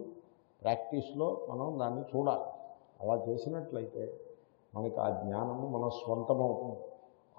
ప్రాక్టీస్లో మనం దాన్ని చూడాలి. అలా చేసినట్లయితే మనకి ఆ జ్ఞానము మన స్వంతమవుతుంది.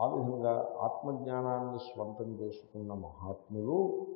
ఆ విధంగా ఆత్మజ్ఞానాన్ని స్వంతం చేసుకున్న మహాత్ములు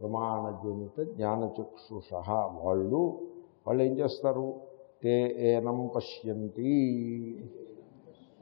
ప్రమాణజనిత జ్ఞానచక్షుష వాళ్ళు వాళ్ళు ఏం చేస్తారు? తే ఏనం పశ్యంతి.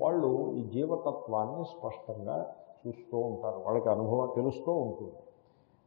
వాళ్ళు ఈ జీవతత్వాన్ని స్పష్టంగా చూస్తూ ఉంటారు. వాళ్ళకి అనుభవం తెలుస్తూ ఉంటుంది.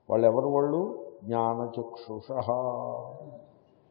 వాళ్ళు ఎవరు వాళ్ళు? జ్ఞానచక్షుష.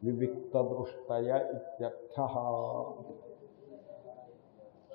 వివిక్త దృష్టయ ఇత్యర్థ.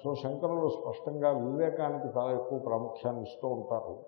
సో శంకరులు స్పష్టంగా వివేకానికి చాలా ఎక్కువ ప్రాముఖ్యాన్ని ఇస్తూ ఉంటారు.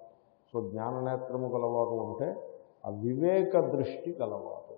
సో జ్ఞాననేత్రము గలవారు అంటే ఆ వివేక దృష్టి గలవారు.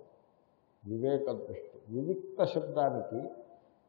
వివేక దృష్టి. వివిక్త శబ్దానికి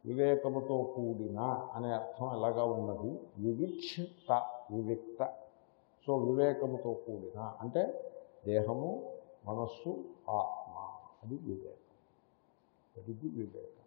వివేకముతో కూడిన అనే అర్థం ఎలాగా ఉన్నది? వివిక్షిత వివిక్త. సో వివేకముతో కూడిన అంటే దేహము మనస్సు ఆత్మ. అది వివేకం. అది వివేకం.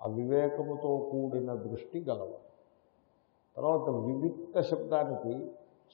ఆ వివేకముతో కూడిన దృష్టి గలవు. తర్వాత వివిక్త శబ్దానికి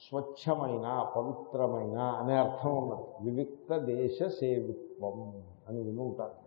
స్వచ్ఛమైన పవిత్రమైన అనే అర్థం ఉన్నది. వివిక్త దేశ సేవిత్వం అని విని ఉంటారు.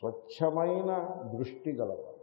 స్వచ్ఛమైన దృష్టి గలవారు.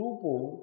చూపు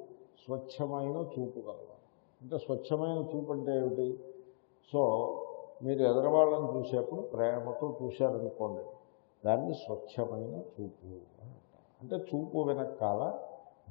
స్వచ్ఛమైన చూపు గలవారు. అంటే స్వచ్ఛమైన చూపు అంటే ఏమిటి? సో మీరు ఎదరవాళ్ళని చూసేప్పుడు ప్రేమతో చూశారనుకోండి దాన్ని స్వచ్ఛమైన చూపు అంటే చూపు వెనకాల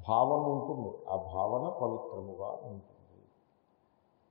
భావన ఉంటుంది. ఆ భావన పవిత్రముగా ఉంటుంది.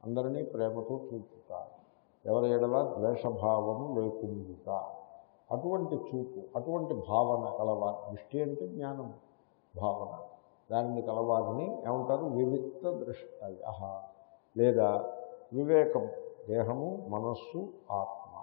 అందరినీ ప్రేమతో చూపుతా. ఎవరి ఎడలా ద్వేషభావము లేకుండుట. అటువంటి చూపు అటువంటి భావన కలవారు దృష్టి అంటే జ్ఞానం భావన. దానిని కలవారిని ఏమంటారు? వివిక్త దృష్టయ. లేదా వివేకం దేహము మనస్సు ఆత్మ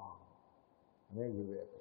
అనే వివేకం.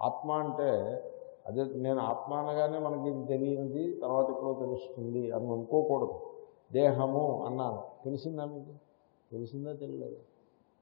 ఆత్మ అంటే అదే నేను ఆత్మ అనగానే మనకి ఇది తెలియనిది తర్వాత ఎప్పుడో తెలుస్తుంది అని అనుకోకూడదు. దేహము అన్నాను. తెలిసిందా మీకు? తెలిసిందా తెలియలేదు?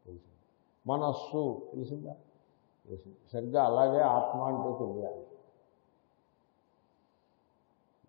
తెలిసింది. మనస్సు తెలిసిందా? తెలిసింది. సరిగ్గా అలాగే ఆత్మ అంటే తెలియాలి.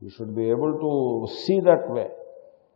You should be able to see that way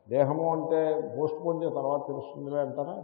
దేహము అంటే పోస్ట్ పోన్ చేసిన తర్వాత తెలుస్తుందిలే అంటారా?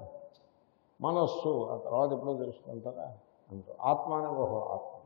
మనస్సు ఆ తర్వాత ఎప్పుడో తెలుస్తుంది అంటారా? అంటారు. ఆత్మ అనే ఓహో ఆత్మ. సరే, తర్వాత తెలుస్తుంది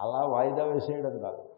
అలా వాయిదా వేసేయడం కాదు.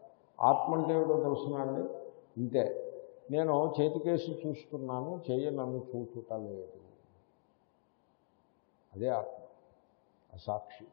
ఆత్మ అంటే ఏమిటో తెలుసునండి ఇంతే. నేను చేతికేసి చూస్తున్నాను చెయ్యి నన్ను చూచుటలేదు. అదే ఆత్మ సాక్షి.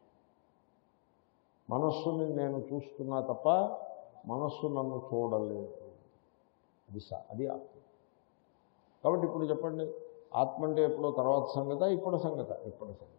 మనస్సుని నేను చూస్తున్నా తప్ప మనస్సు నన్ను చూడలేదు. అది సా అది ఆత్మ. కాబట్టి ఇప్పుడు చెప్పండి ఆత్మ అంటే ఎప్పుడో తర్వాత సంగత ఇప్పుడు సంగత ఇప్పుడు సంగత?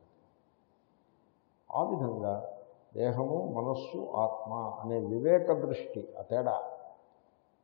ఆ విధంగా దేహము మనస్సు ఆత్మ అనే వివేక దృష్టి ఆ తేడా.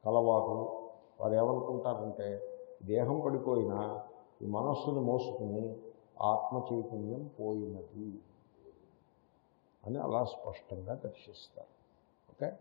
కలవారు వారు ఏమనుకుంటారంటే దేహం పడిపోయినా ఈ మనస్సుని మోసుకుని ఆత్మ చైతన్యం పోయినది అని అలా స్పష్టంగా దర్శిస్తారు. ఓకే?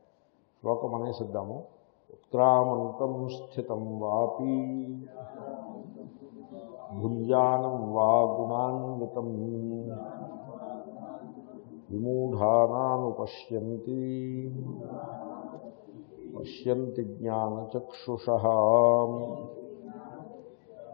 శ్లోకం అనేసిద్దాము. ఉత్క్రామంతం స్థితం వాపి భుజానం వా గుణాన్వితం. విమూఢానానుపశ్యంతి. పశ్యంతి జ్ఞానచక్షుష.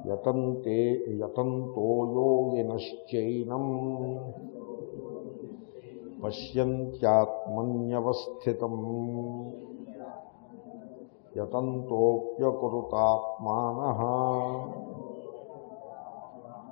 యతంతే యతంతో యోగినశ్చైనం. పశ్యంత్యాత్మన్యవస్థితం. యతంతోప్యకృతాత్మాన.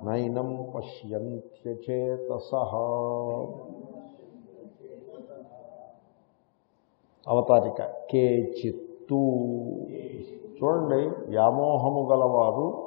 నైనం పశ్యంత్యచేతస. అవతారిక. కే చిత్తు చూడండి వ్యామోహము గలవారు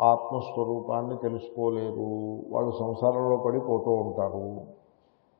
ఆత్మస్వరూపాన్ని తెలుసుకోలేరు. వాళ్ళు సంసారంలో పడిపోతూ ఉంటారు.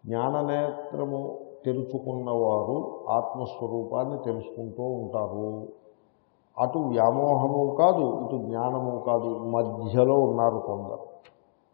జ్ఞాననేత్రము తెరుచుకున్నవారు ఆత్మస్వరూపాన్ని తెలుసుకుంటూ ఉంటారు. అటు వ్యామోహము కాదు ఇటు జ్ఞానము కాదు మధ్యలో ఉన్నారు కొందరు.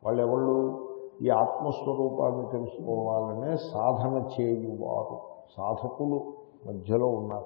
వాళ్ళు ఎవళ్ళు ఈ ఆత్మస్వరూపాన్ని తెలుసుకోవాలనే సాధన చేయువారు. సాధకులు మధ్యలో ఉన్నారు.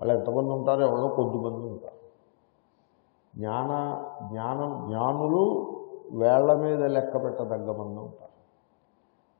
వాళ్ళు ఎంతమంది ఉంటారో ఎవరో కొద్దిమంది ఉంటారు. జ్ఞాన జ్ఞానం జ్ఞానులు వేళ్ళ మీద లెక్క పెట్టదగ్గ మంది ఉంటారు.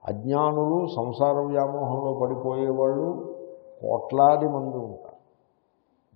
అజ్ఞానులు సంసార వ్యామోహంలో పడిపోయేవాళ్ళు కోట్లాది మంది ఉంటారు.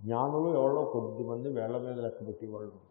జ్ఞానులు ఎవరో కొద్దిమంది వేళ్ళ మీద లెక్క పెట్టేవాళ్ళు ఉంటారు.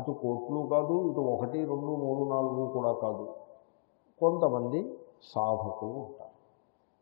అటు కోట్లు కాదు ఇటు ఒకటి రెండు మూడు నాలుగు కూడా కాదు. కొంతమంది సాధకులు ఉంటారు.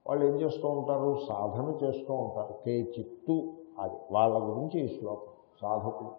వాళ్ళు ఏం చేస్తూ ఉంటారు? సాధన చేస్తూ ఉంటారు. కేచిత్తు అది. వాళ్ళ గురించి ఈ శ్లోకం. సాధకులు.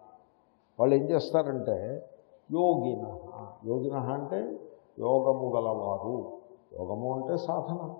వాళ్ళు ఏం చేస్తారంటే యోగిన. యోగిన అంటే యోగము గలవారు. యోగము అంటే సాధన.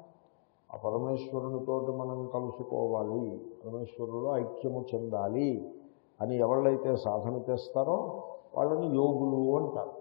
ఆ పరమేశ్వరునితో మనం కలుసుకోవాలి. పరమేశ్వరుడు ఐక్యము చెందాలి అని ఎవళ్ళైతే సాధన చేస్తారో వాళ్ళని యోగులు అంటారు.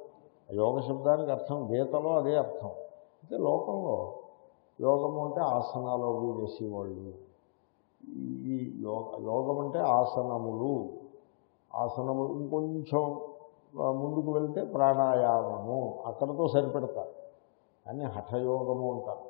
యోగ శబ్దానికి అర్థం గీతలో అదే అర్థం. అయితే లోకంలో యోగము అంటే ఆసనాలు అవి వేసేవాళ్ళు. ఈ యోగ యోగం అంటే ఆసనములు. ఆసనములు ఇంకొంచెం ముందుకు వెళ్తే ప్రాణాయామము. అక్కడతో సరిపెడతారు. అని హఠయోగము అంటారు.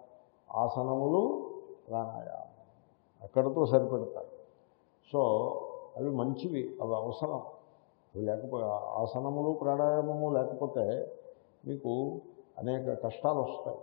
ఆసనములు ప్రాణాయామం అక్కడతో సరిపెడతారు. సో అవి మంచివి అవి అవసరం. అవి లేకపోతే ఆసనములు ప్రాణాయామము లేకపోతే మీకు అనేక కష్టాలు వస్తాయి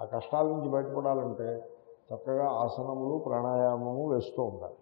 ఆ కష్టాల నుంచి బయటపడాలంటే చక్కగా ఆసనములు ప్రాణాయామము వేస్తూ ఉండాలి.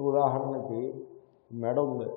ఉదాహరణకి మెడ ఉంది.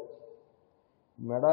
మెడ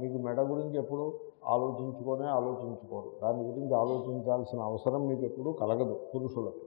మీకు మెడ గురించి ఎప్పుడు ఆలోచించుకొనే ఆలోచించుకోరు. దాని గురించి ఆలోచించాల్సిన అవసరం మీకు ఎప్పుడు కలగదు పురుషులకు.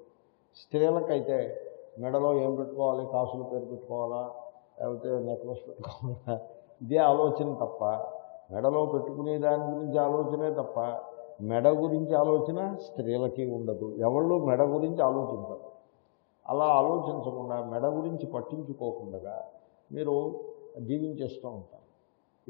స్త్రీలకైతే మెడలో ఏం పెట్టుకోవాలి? కాసులు పేరు పెట్టుకోవాలా? లేకపోతే నెక్లెస్ పెట్టుకోవాలా? ఇదే ఆలోచన తప్ప మెడలో పెట్టుకునే దాని గురించి ఆలోచనే తప్ప మెడ గురించి ఆలోచన స్త్రీలకి ఉండదు. ఎవళ్ళు మెడ గురించి ఆలోచించరు. అలా ఆలోచించకుండా మెడ గురించి పట్టించుకోకుండా మీరు జీవించేస్తూ ఉంటారు.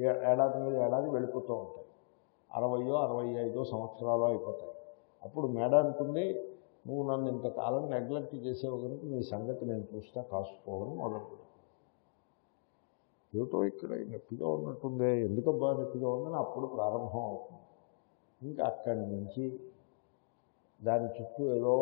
ఏ- ఏడాది మీద ఏడాది వెళ్ళిపోతూ ఉంటాయి. అరవయో అరవై ఐదో సంవత్సరాలు అయిపోతాయి. అప్పుడు మెడ అనుకుంది నువ్వు నన్ను ఇంతకాలం నెగ్లెక్ట్ చేసేవు కనుక నీ సంగతి నేను చూస్తా కాసుకోవడం మొదలు ఏమిటో ఇక్కడ నొప్పిగా ఉన్నట్టుందే. ఎందుకబ్బా నొప్పిగా ఉందని అప్పుడు ప్రారంభం అవుతుంది. ఇంకా అక్కడి నుంచి దాని చుట్టూ ఏదో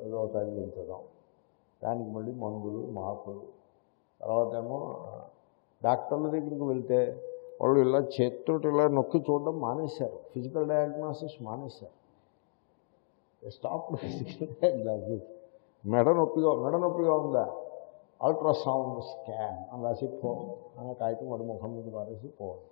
ఏదో తగ్గించడం దానికి మళ్ళీ మందులు మాకులు తర్వాత ఏమో డాక్టర్ల దగ్గరికి వెళ్తే వాళ్ళు ఇలా చేతితోటి ఇలా నొక్కి చూడడం మానేశారు. ఫిజికల్ డయాగ్నోసిస్ మానేశారు. స్టాప్ ఫిజికల్ డయాగ్నోసిస్ మెడ నొప్పిగా మెడ నొప్పిగా ఉందా? అల్ట్రాసౌండ్ స్కాన్ అని రాసి పో అనే కాగితం వాడి ముఖం మీద పారేసి పోవాలి.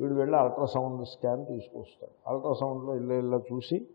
వీడు వెళ్ళి అల్ట్రాసౌండ్ స్కాన్ తీసుకొస్తాడు. అల్ట్రాసౌండ్లో ఇల్లు ఇళ్ళ చూసి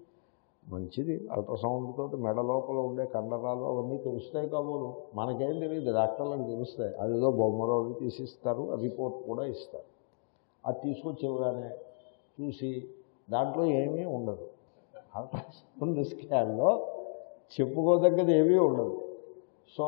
మంచిది. అల్ట్రాసౌండ్ మెడ లోపల ఉండే కండరాలు అవన్నీ తెలుస్తాయి కాబోలు. మనకేం తెలియదు డాక్టర్లకు తెలుస్తాయి. అదేదో బొమ్మలో అవి తీసిస్తారు రిపోర్ట్ కూడా ఇస్తారు. అది తీసుకొచ్చేవగానే చూసి దాంట్లో ఏమీ ఉండదు. అల్ట్రాసౌండ్ స్కాన్లో చెప్పుకోదగ్గది ఏమీ ఉండదు. సో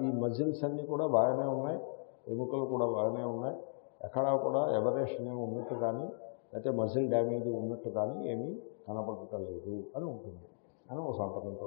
ఈ మజిల్స్ అన్నీ కూడా బాగానే ఉన్నాయి. ఎముకలు కూడా బాగానే ఉన్నాయి. ఎక్కడా కూడా ఎవరేషన్ ఏమి ఉన్నట్టు కానీ లేకపోతే మజిల్ డ్యామేజ్ ఉన్నట్టు కానీ ఏమీ కనపడటం లేదు అని ఉంటుంది. అని ఒక సంతకంతో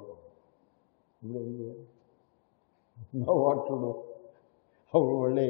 ఇప్పుడు ఏం చేయాలి వాటుడు అప్పుడు మళ్ళీ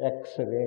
ఎక్స్రే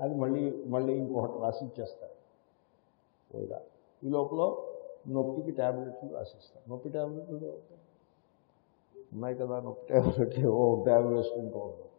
అది మళ్ళీ మళ్ళీ ఇంకొకటి రాసిచ్చేస్తారు పోయిరా. ఈ లోపల నొప్పికి ట్యాబ్లెట్లు రాసిస్తారు. నొప్పి ట్యాబ్లెట్లు ఉన్నాయి కదా నొప్పి ట్యాబ్లెట్ ఓ ట్యాబ్లెట్ వేసుకుంటూ ఉంటాం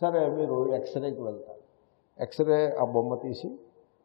సరే మీరు ఎక్స్రేకి వెళ్తారు. ఎక్స్రే ఆ బొమ్మ తీసి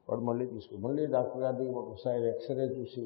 వాడు మళ్ళీ తీసుకుని మళ్ళీ డాక్టర్ గారి దగ్గర ఒకసారి ఎక్స్రే చూసి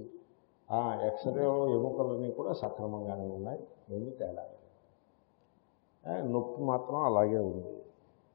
ఆ ఎక్స్రేలో ఎముకలన్నీ కూడా సక్రమంగానే ఉన్నాయి ఏమీ తేడా నొప్పి మాత్రం అలాగే ఉంది.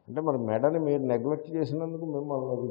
అంటే మరి మెడని మీరు నెగ్లెక్ట్ చేసినందుకు మిమ్మల్ని అది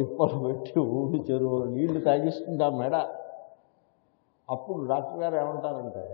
ఉప్పలు పెట్టి ఊడి చెరువులు నీళ్ళు తాగిస్తుంది ఆ మెడ. అప్పుడు డాక్టర్ గారు ఏమంటారంటే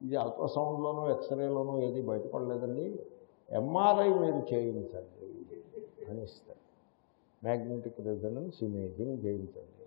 ఇది అల్ట్రాసౌండ్లోనూ ఎక్స్రేలోనూ ఏది బయటపడలేదండి ఎంఆర్ఐ మీరు చేయించండి. అని మ్యాగ్నెటిక్ రెజనెన్స్ ఇమేజింగ్ చేయించండి.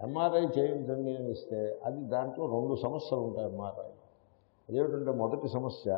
ఎంఆర్ఐ చేయించండి అని ఇస్తే అది దాంట్లో రెండు సమస్యలు ఉంటాయి ఎంఆర్ఐ అదేమిటంటే మొదటి సమస్య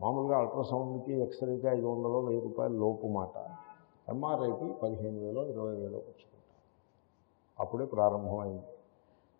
మామూలుగా అల్ట్రాసౌండ్కి ఎక్స్రేకి ఐదు వందలు వెయ్యి రూపాయలు లోపు మాట. ఎంఆర్ఐకి పదిహేను వేలు ఇరవై వేలు వచ్చుకుంటాం అప్పుడే ప్రారంభమైంది.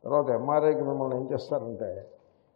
తర్వాత ఎంఆర్ఐకి మిమ్మల్ని ఏం చేస్తారంటే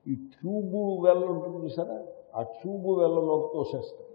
ఈ ట్యూబు వెల్ ఉంటుంది సరే ఆ ట్యూబు వెళ్ళలోకి తోసేస్తారు.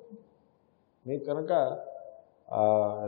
మీకు కనుక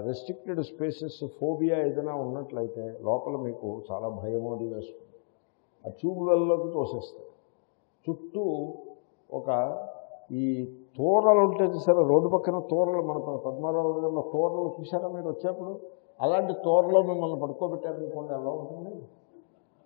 రెస్ట్రిక్టెడ్ స్పేసెస్ ఫోబియా ఏదైనా ఉన్నట్లయితే లోపల మీకు చాలా భయం అది వేస్తుంది. ఆ ట్యూబ్ తోసేస్తాయి చుట్టూ ఒక ఈ తోరలు ఉంటే చూసారా రోడ్డు పక్కన తోరలు మన ప- తోరలు చూసారా మీరు వచ్చేప్పుడు? అలాంటి తోరలో మిమ్మల్ని పడుకోబెట్టారనుకోండి ఎలా ఉంటుంది?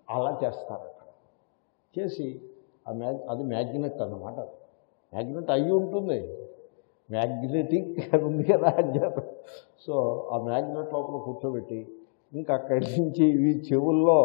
అలా చేస్తారు అక్కడ చేసి ఆ మ్యాగ్ అది మ్యాగ్నెట్ అన్నమాట మ్యాగ్నెట్ అయ్యి ఉంటుంది. మ్యాగ్నెటిక్ అని ఉంది కదా అంటారు సో ఆ మ్యాగ్నెట్ లోపల కూర్చోబెట్టి ఇంకా అక్కడి నుంచి ఈ చెవుల్లో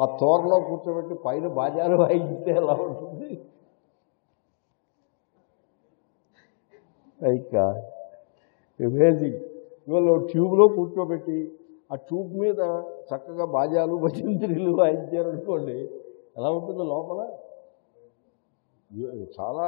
ఆ తోరలో కూర్చోబెట్టి పైన బాజాలు వాయిస్తే ఎలా ఉంటుంది? లైక్ అమేజింగ్ ఇవాళ ట్యూబ్లో కూర్చోబెట్టి ఆ ట్యూబ్ మీద చక్కగా బాజాలు భజంత్రిలు వాయించారనుకోండి ఎలా ఉంటుంది లోపల? చాలా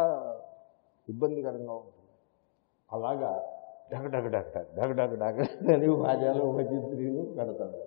ఇబ్బందికరంగా ఉంటుంది. అలాగా డగ డగ డగ డగ డగ డగ అని భాజాలు భజంత్రిలు పెడతాడు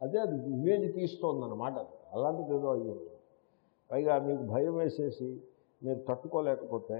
అదే అది ఇమేజ్ తీస్తోందనమాట అలాంటిది ఏదో అయ్యి పైగా మీకు భయం వేసేసి మీరు తట్టుకోలేకపోతే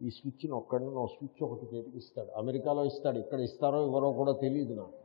ఈ స్విచ్ని ఒక్కడిని నువ్వు స్విచ్ ఒకటి చేతికి ఇస్తాడు. అమెరికాలో ఇస్తాడు. ఇక్కడ ఇస్తారో ఎవరో కూడా తెలియదు నాకు.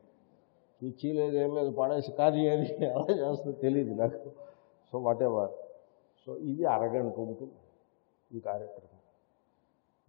స్విచ్ లేదు ఏం లేదు పడేసి కానీ అని ఎలా చేస్తుందో తెలియదు నాకు. సో వాటెవర్ సో ఇది అరగంట ఉంటుంది ఈ కార్యక్రమం.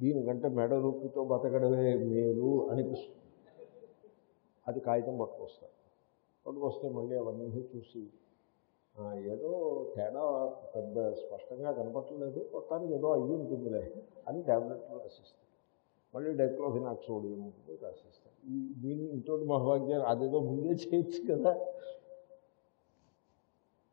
దీనికంటే మెడ రూపుతో బతకడమే మేలు అనిపిస్తుంది. అది కాగితం పట్టుకొస్తారు. పట్టుకొస్తే మళ్ళీ అవన్నీ చూసి ఏదో తేడా పెద్ద స్పష్టంగా కనపట్టలేదు మొత్తానికి ఏదో అయ్యి ఉంటుందిలే అని ట్యాబ్లెట్లు రాసిస్తారు. మళ్ళీ డెక్లోఫినాక్ సోడియం ఉంటుంది రాసిస్తారు. ఈ దీన్ని ఇంకోటి మహాభాగ్యాలు అదేదో ముందే చేయొచ్చు కదా.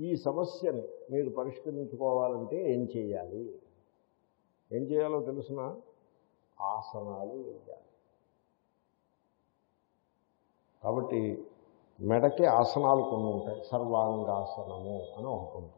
ఈ సమస్యని మీరు పరిష్కరించుకోవాలంటే ఏం చేయాలి? ఏం చేయాలో తెలుసిన? ఆసనాలు వేయాలి. కాబట్టి మెడకి ఆసనాలు కొన్ని ఉంటాయి. సర్వాంగాసనము అని ఒకటి ఉంటుంది.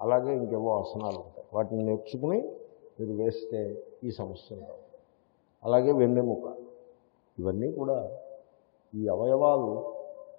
అలాగే ఇంకేవో ఆసనాలు ఉంటాయి. వాటిని నేర్చుకుని మీరు వేస్తే ఈ సమస్యలు అలాగే వెన్నెముక ఇవన్నీ కూడా ఈ అవయవాలు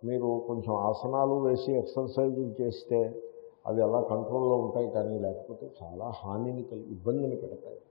మీరు కొంచెం ఆసనాలు వేసి ఎక్సర్సైజులు చేస్తే అవి అలా కంట్రోల్లో ఉంటాయి కానీ లేకపోతే చాలా హానిని కలి ఇబ్బందిని పెడతాయి.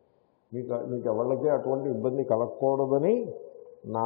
మీకు మీకు ఎవరికి అటువంటి ఇబ్బంది కలగకూడదని నా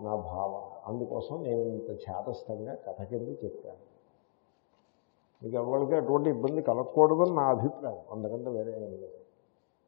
నా భావన. అందుకోసం నేను ఇంత చేతస్థంగా కథ కింద చెప్పాను. మీకు ఎవరికి అటువంటి ఇబ్బంది కలగకూడదని నా అభిప్రాయం. అందుకంటే వేరే ఏం లేదు.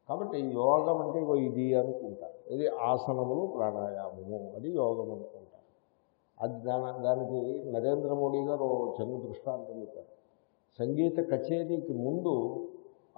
కాబట్టి యోగం అంటే ఇది అనుకుంటారు. ఇది ఆసనములు ప్రాణాయామము అది యోగం అనుకుంటారు. అది దాని దానికి నరేంద్ర మోడీ గారు చిన్న దృష్టాంతం చెప్పారు. సంగీత కచేరీకి ముందు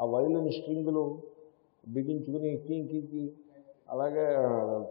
ఆ వైలిన్ స్ట్రింగులు బిగించుకుని కీకి అలాగే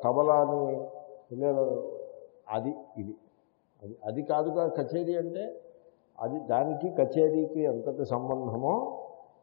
తబలాని పిల్లలు అది ఇది. అది అది కాదుగా కచేరీ అంటే అది దానికి కచేరీకి ఎంతటి సంబంధమో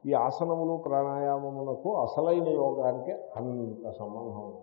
ఈ ఆసనములు ప్రాణాయామములకు అసలైన యోగానికి అంత సంబంధం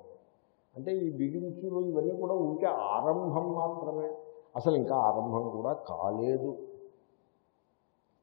అంటే ఈ బిగించులు ఇవన్నీ కూడా ఉంటే ఆరంభం మాత్రమే. అసలు ఇంకా ఆరంభం కూడా కాలేదు.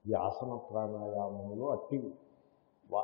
ఈ ఆసన ప్రాణాయామములు అట్టివి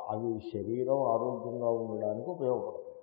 అవి శరీరం ఆరోగ్యంగా ఉండడానికి ఉపయోగపడతాయి.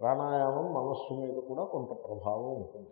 ప్రాణాయామం మనస్సు మీద కూడా కొంత ప్రభావం ఉంటుంది.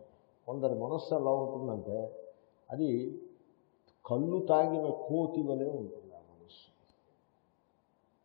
కొందరి మనస్సు ఎలా ఉంటుందంటే అది కళ్ళు తాగిన కోతి వలె ఉంటుంది ఆ మనస్సు.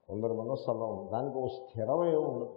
కొందరి మనస్సు అలా ఉంటుంది దానికి ఒక స్థిరమే ఉండదు.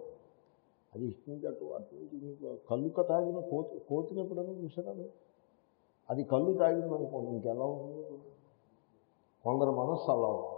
అది ఇటు అటు అటు కళ్ళుక తాగిన కోతి కోతిని ఎప్పుడైనా చూసారా అది కళ్ళు తాగిందనుకోండి ఇంకెలా ఉంటుంది కొందరి మనస్సు అలా ఉంటుంది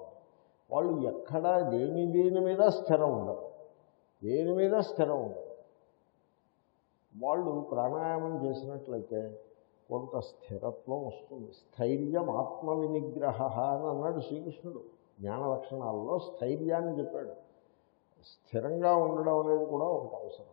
వాళ్ళు ఎక్కడా దేని దేని మీద స్థిరం ఉండరు. దేని మీద స్థిరం ఉండరు. వాళ్ళు ప్రాణాయామం చేసినట్లయితే కొంత స్థిరత్వం వస్తుంది. స్థైర్యం ఆత్మ వినిగ్రహ అని అన్నాడు శ్రీకృష్ణుడు. జ్ఞాన లక్షణాల్లో స్థైర్యాన్ని చెప్పాడు. స్థిరంగా ఉండడం అనేది కూడా ఒకటి అవసరం.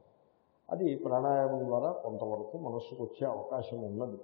అది ప్రాణాయామం ద్వారా కొంతవరకు మనస్సుకు వచ్చే అవకాశం ఉన్నది.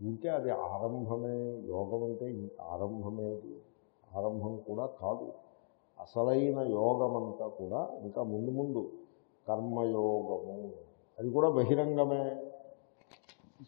ఇంకే అది ఆరంభమే యోగం అంటే ఆరంభమేది ఆరంభం కూడా కాదు. అసలైన యోగమంతా కూడా ఇంకా ముందు ముందు కర్మయోగము. అది కూడా బహిరంగమే.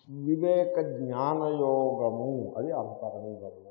వివేక జ్ఞానయోగము అది అంతరంగము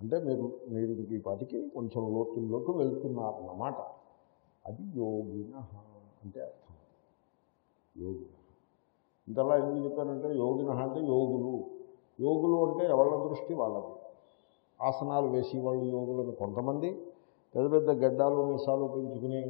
అంటే మీరు మీరు ఈ పాటికి కొంచెం లోతుల్లోకి వెళ్తున్నారన్నమాట. అది యోగిన. అంటే అర్థం. యోగిన. ఇంతలా ఎందుకు చెప్పారంటే యోగిన అంటే యోగులు. యోగులు అంటే ఎవరి దృష్టి వాళ్ళది. ఆసనాలు వేసి వాళ్ళు యోగులను కొంతమంది పెద్ద పెద్ద గడ్డాలు మీసాలు పెంచుకుని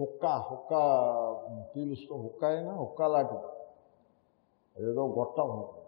హుక్క హుక్క పీలుస్తూ హుక్క అయినా హుక్క లాంటిది. అదేదో గొట్టం ఉంటుంది.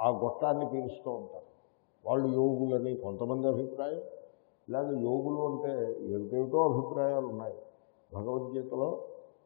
ఆ గొట్టాన్ని పీలుస్తూ ఉంటారు. వాళ్ళు యోగులని కొంతమంది అభిప్రాయం. ఇలాంటి యోగులు అంటే ఏమిటేమిటో అభిప్రాయాలు ఉన్నాయి. భగవద్గీతలో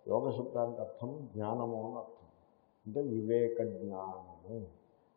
యోగ శబ్దానికి అర్థం జ్ఞానము అని అర్థం. అంటే వివేక జ్ఞానము.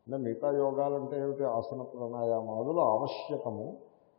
అంటే మిగతా యోగాలంటే ఏమిటి? ఆసన ప్రాణాయామాదులు ఆవశ్యకము.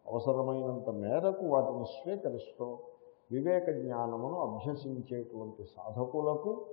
అవసరమైనంత మేరకు వాటిని స్వీకరిస్తూ వివేక జ్ఞానమును అభ్యసించేటువంటి సాధకులకు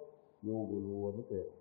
యోగులు అని పేరు.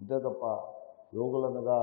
అంతే తప్ప యోగులనగా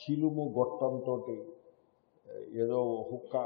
చిలుము గొట్టంతో ఏదో హుక్క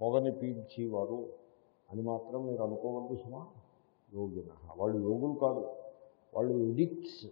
పొగని పీల్చేవారు అని మాత్రం మీరు అనుకోవద్దు సుమా. యోగిన వాళ్ళు యోగులు కాదు. వాళ్ళు ఎడిక్ట్స్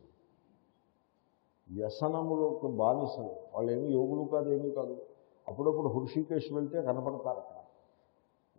వ్యసనములకు బానిసలు. వాళ్ళు ఏమి యోగులు కాదు ఏమీ కాదు. అప్పుడప్పుడు హృషికేశ్ వెళ్తే కనపడతారు అక్కడ.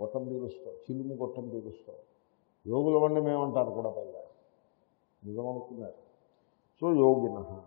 గొట్టం తీరుస్తావు చిలుము గొట్టం తీరుస్తావు యోగుల వండి మేమంటారు కూడా పైగా. నిజమనుకున్నారు. సో యోగిన.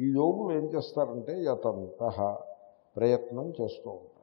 ఈ యోగులు ఏం చేస్తారంటే యతంత ప్రయత్నం చేస్తూ ఉంటారు.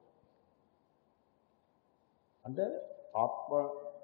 అంటే ఆత్మ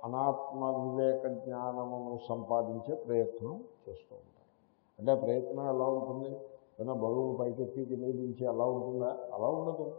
అనాత్మ వివేక జ్ఞానమును సంపాదించే ప్రయత్నం చేస్తూ ఉంటారు. అంటే ప్రయత్నం ఎలా ఉంటుంది? ఏదైనా బరువు పైకెత్తి నివేదించి అలా ఉంటుందా? అలా ఉండదు.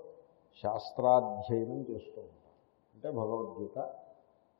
శాస్త్రాధ్యయనం చేస్తూ ఉంటారు. అంటే భగవద్గీత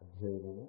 అధ్యయనము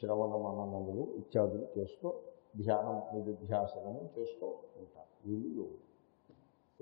శ్రవణ మననములు ఇత్యాదులు చేస్తూ ధ్యానం నిధిధ్యాసనము చేస్తూ ఉంటారు. వీళ్ళు యోగులు.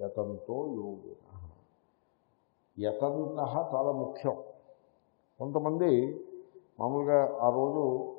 యతంతో యోగిన. యతంత చాలా ముఖ్యం. కొంతమంది మామూలుగా ఆ రోజు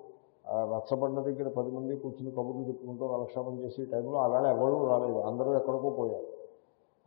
రచ్చబండ దగ్గర పది మంది కూర్చుని కబుర్లు చెప్పుకుంటూ కాలక్షేపం చేసే టైంలో అలాగే ఎవరు రాలేదు. అందరూ ఎక్కడికో పోయారు.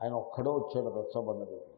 ఆయన ఒక్కడే వచ్చాడు రచ్చబండ దగ్గర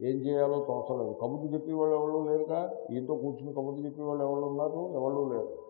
ఏం చేయాలో తోచలేదు. కబుర్లు చెప్పేవాళ్ళు ఎవరు లేరుగా? ఈయనతో కూర్చుని కబుర్లు చెప్పేవాళ్ళు ఎవరు ఉన్నారు? ఎవరు లేరు.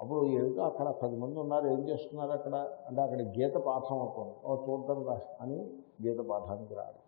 అప్పుడు ఏమిటో అక్కడ పది మంది ఉన్నారు. ఏం చేస్తున్నారు అక్కడ? అంటే అక్కడ గీత పాఠం అవుతుంది ఓ చూద్దాం రా అని గీత పాఠానికి రాడు.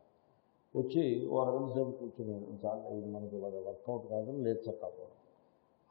వచ్చి ఓ అరగంట సేపు కూర్చుని చాలా ఇది మనకి వర్కౌట్ కాదని లేచక్కపోవడం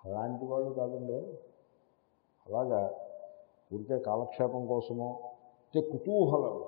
అలాంటి వాళ్ళు కాదండి. అలాగా ఊరికే కాలక్షేపం కోసమో అంటే కుతూహలం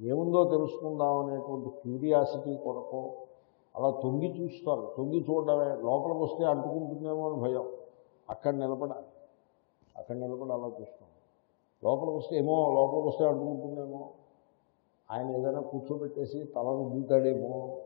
ఏముందో తెలుసుకుందాం అనేటువంటి క్యూరియాసిటీ కొరకు అలా తొంగి చూస్తారు. తొంగి చూడడమే లోపలికి వస్తే అంటుకుంటుందేమో అని భయం. అక్కడ నిలబడాలి. అక్కడ నిలబడి అలా చూస్తాం. లోపలికి వస్తే ఏమో లోపలికి వస్తే అడ్డుకుంటుందేమో ఆయన ఏదైనా కూర్చోబెట్టేసి తలను దూతాడేమో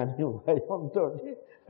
అని భయంతో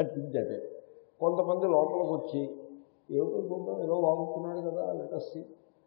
అట్టించాడే కొంతమంది లోపలికి వచ్చి ఏమిటో చూద్దాం. ఏదో బాగుంటున్నాడు కదా లెటస్సి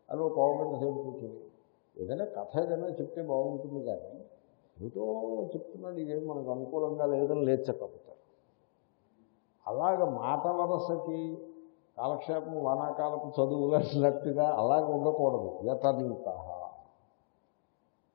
అని ఒక పావుగంట సేపు కూర్చొని. ఏదైనా కథ ఏదైనా చెప్తే బాగుంటుంది కానీ ఏమిటో చెప్తున్నాడు ఇదేం మనకు అనుకూలంగా లేదని లేచకపోతారు అలాగ మాట వరసకి కాలక్షేపం వానాకాలపు చదువులన్నట్టుగా అలాగ ఉండకూడదు. యతనిత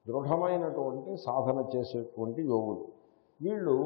దృఢమైనటువంటి సాధన చేసేటువంటి యోగులు. వీళ్ళు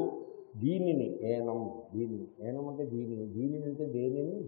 దీనిని ఏనం దీనిని ఏనం అంటే దీనిని దీనిని అంటే దేనిని?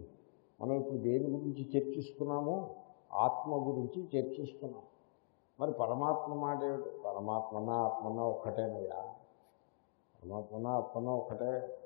మనం ఇప్పుడు దేని గురించి చర్చిస్తున్నామో ఆత్మ గురించి చర్చిస్తున్నాం. మరి పరమాత్మ మాట ఏమిటి? పరమాత్మన ఆత్మన ఒక్కటేనయ్యా? పరమాత్మన ఆత్మన ఒక్కటే?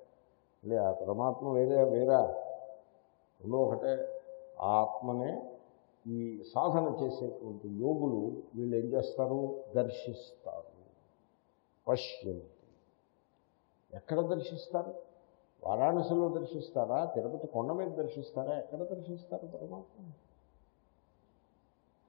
లే ఆ పరమాత్మ వేరే వేరా? రెండో ఒకటే. ఆత్మనే ఈ సాధన చేసేటువంటి యోగులు వీళ్ళు ఏం చేస్తారు? దర్శిస్తారు. పశ్యంతి. ఎక్కడ దర్శిస్తారు? వారాణసిలో దర్శిస్తారా? తిరుపతి కొండ మీద దర్శిస్తారా? ఎక్కడ దర్శిస్తారు పరమాత్మ?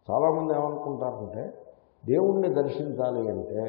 చాలామంది ఏమనుకుంటారంటే దేవుణ్ణి దర్శించాలి అంటే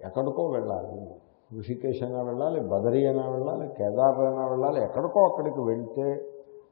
ఎక్కడికో వెళ్ళాలి. ఋషికేశ్ అయినా వెళ్ళాలి బదరి అయినా వెళ్ళాలి కేదార్ అయినా వెళ్ళాలి ఎక్కడికో అక్కడికి వెళ్తే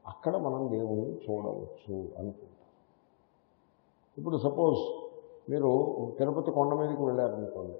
అక్కడ మనం దేవుణ్ణి చూడవచ్చు అనుకుంటాం ఇప్పుడు సపోజ్ మీరు తిరుపతి కొండ మీదకి వెళ్ళారనుకోండి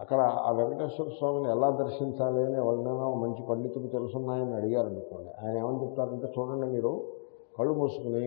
అక్కడ ఆ వెంకటేశ్వర స్వామిని ఎలా దర్శించాలి అని ఎవరినైనా మంచి పండితులు తెలుసున్నాయని అడిగారనుకోండి ఆయన ఏమని చెప్తారంటే చూడండి మీరు కళ్ళు మూసుకుని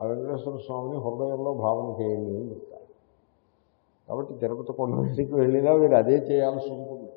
ఆ వెంకటేశ్వర స్వామిని హృదయంలో భావన చేయండి అని చెప్తారు. కాబట్టి తిరుపతి కొండ మీదకి వెళ్ళినా మీరు అదే చేయాల్సి ఉంటుంది.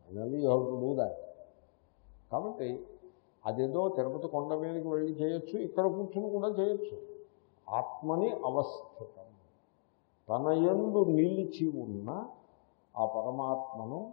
Finally you have to do that కాబట్టి అదేదో తిరుపతి కొండ మీదకి వెళ్ళి చేయొచ్చు ఇక్కడ కూర్చుని కూడా చేయొచ్చు. ఆత్మని అవస్థితం. తన ఎందు నిలిచి ఉన్న ఆ పరమాత్మను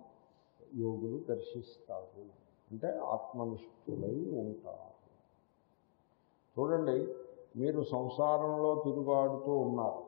యోగులు దర్శిస్తారు. అంటే ఆత్మనిష్ఠులై ఉంటారు. చూడండి మీరు సంసారంలో తిరుగాడుతూ ఉన్నారు.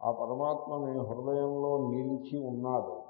ఆ పరమాత్మ మీ హృదయంలో నిలిచి ఉన్నారు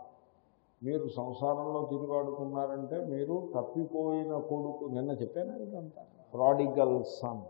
మీరు సంసారంలో తిరుగాడుతున్నారంటే మీరు తప్పిపోయిన కొడుకు నిన్న చెప్పాను ఇదంతా. ప్రాడిగల్ సన్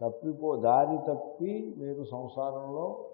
తప్పిపో దారి తప్పి మీరు సంసారంలో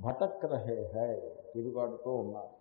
భటక్రహే హై తిరుగాడుతూ ఉన్నారు.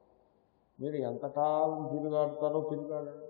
మీరు ఎంతకాలం తిరుగాడతారో తిరుగాడండి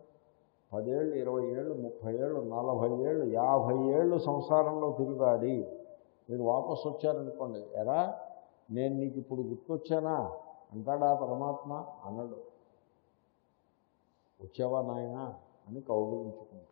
పదేళ్ళు ఇరవై ఏళ్ళు ముప్పై ఏళ్ళు నలభై ఏళ్ళు యాభై ఏళ్ళు సంసారంలో తిరుగాడి. మీరు వాపసు వచ్చారనుకోండి. ఎరా నేను నీకు ఇప్పుడు గుర్తొచ్చానా? అంటాడా పరమాత్మ? అనడు. వచ్చావా నాయనా? అని కౌగులించుకుంటాడు.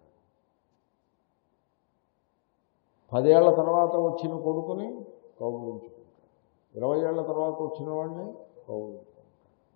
పదేళ్ళ తర్వాత వచ్చిన కొడుకుని కౌగులించుకుంటాడు. ఇరవై ఏళ్ళ తర్వాత వచ్చిన వాడిని కౌగులించుకుంటాడు.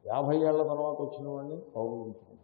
యాభై ఏళ్ళ తర్వాత వచ్చిన వాడిని కౌరవించుకుంటాడు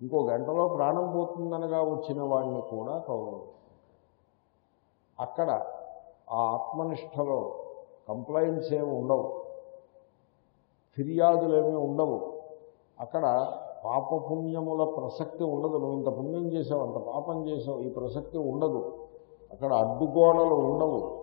ఇంకో గంటలో ప్రాణం పోతుందనగా వచ్చిన వాడిని కూడా కౌరవించుకుంటాడు అక్కడ ఆ ఆత్మనిష్టలో కంప్లైంట్స్ ఏమి ఉండవు. ఫిర్యాదులు ఏమీ ఉండవు. అక్కడ పాపపుణ్యముల ప్రసక్తి ఉండదు. నువ్వు ఇంత పుణ్యం చేసావు అంత పాపం చేసావు ఈ ప్రసక్తి ఉండదు. అక్కడ అడ్డుగోడలు ఉండవు.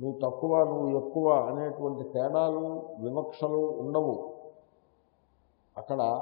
నువ్వు తక్కువ నువ్వు ఎక్కువ అనేటువంటి తేడాలు వివక్షలు ఉండవు. అక్కడ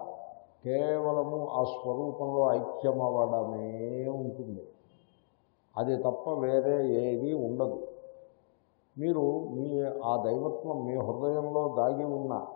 కేవలము ఆ స్వరూపంలో ఐక్యమవ్వడమే ఉంటుంది. అది తప్ప వేరే ఏది ఉండదు. మీరు మీ ఆ దైవత్వం మీ హృదయంలో దాగి ఉన్న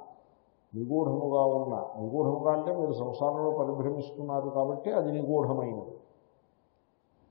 నిగూఢముగా ఉన్న నిగూఢముగా అంటే మీరు సంసారంలో పరిభ్రమిస్తున్నారు కాబట్టి అది నిగూఢమైనది.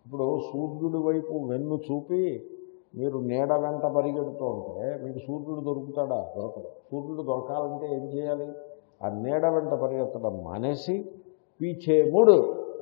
ఇప్పుడు సూర్యుడి వైపు వెన్ను చూపి మీరు నీడ వెంట పరిగెడుతూ ఉంటే మీకు సూర్యుడు దొరుకుతాడా? దొరకడు. సూర్యుడు దొరకాలంటే ఏం చేయాలి? ఆ నీడ వెంట పరిగెత్తడం మానేసి పీచే మూడు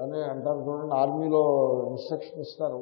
అని అంటారు చూడండి ఆర్మీలో ఇన్స్ట్రక్షన్ ఇస్తారు.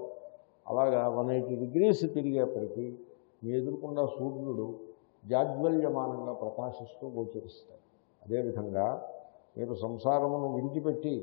అలాగా వన్ ఎయిటీ డిగ్రీస్ తిరిగేప్పటికీ మీ ఎదురుకుండా సూర్యుడు జాజ్వల్యమానంగా ప్రకాశిస్తూ గోచరిస్తాడు. అదేవిధంగా మీరు సంసారమును విడిచిపెట్టి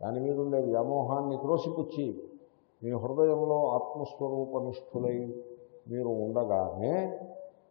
దాని మీద ఉండే వ్యామోహాన్ని త్రోసిపుచ్చి మీ హృదయంలో ఆత్మస్వరూపనిష్ఠులై మీరు ఉండగానే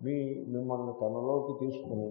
మీ మిమ్మల్ని తనలోకి తీసుకుని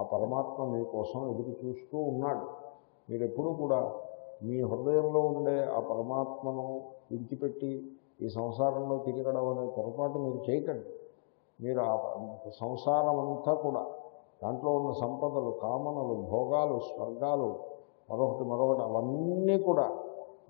ఆ పరమాత్మ మీకోసం ఎదురు చూస్తూ ఉన్నాడు. మీరు ఎప్పుడూ కూడా మీ హృదయంలో ఉండే ఆ పరమాత్మను విడిచిపెట్టి ఈ సంసారంలో తిరగడం అనే పొరపాటు మీరు చేయకండి. మీరు ఆ సంసారం అంతా కూడా దాంట్లో ఉన్న సంపదలు కామనలు భోగాలు స్వర్గాలు మరొకటి మరొకటి అవన్నీ కూడా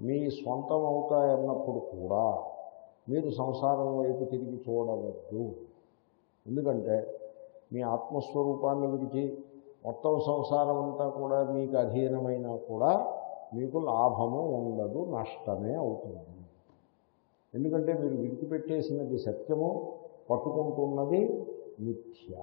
మీ స్వంతం అవుతాయన్నప్పుడు కూడా మీరు సంసారం వైపు తిరిగి చూడవద్దు. ఎందుకంటే మీ ఆత్మస్వరూపాన్ని విడిచి మొత్తం సంసారం అంతా కూడా మీకు అధీనమైనా కూడా మీకు లాభము ఉండదు నష్టమే అవుతుంది. ఎందుకంటే మీరు విడిచిపెట్టేసినది సత్యము పట్టుకుంటున్నది మిథ్య.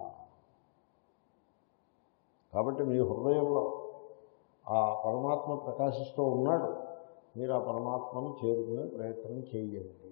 కాబట్టి మీ హృదయంలో ఆ పరమాత్మ ప్రకాశిస్తూ ఉన్నాడు. మీరు ఆ పరమాత్మను చేరుకునే ప్రయత్నం చేయండి.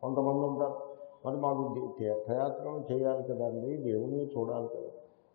కొంతమంది ఉంటారు మరి మాకు తీర్థయాత్రలు చేయాలి కదండి దేవుణ్ణి చూడాలి కదా.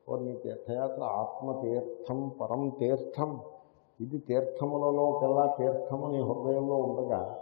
కొన్ని తీర్థయాత్ర ఆత్మతీర్థం పరం తీర్థం. ఇది తీర్థములలోకెల్లా తీర్థము నీ హృదయంలో ఉండగా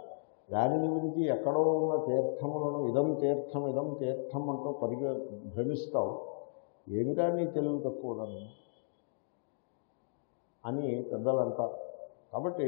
దానిని గురించి ఎక్కడో ఉన్న తీర్థములను ఇదం తీర్థం ఇదం తీర్థం అంటూ పరిగ భ్రమిస్తావు ఏమిటా నీ తెలివి తక్కువదని అని పెద్దలంటారు. కాబట్టి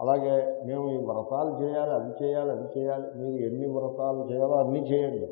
అలాగే మేము ఈ వ్రతాలు చేయాలి అది చేయాలి అది చేయాలి. మీరు ఎన్ని వ్రతాలు చేయాలో అన్నీ చేయండి.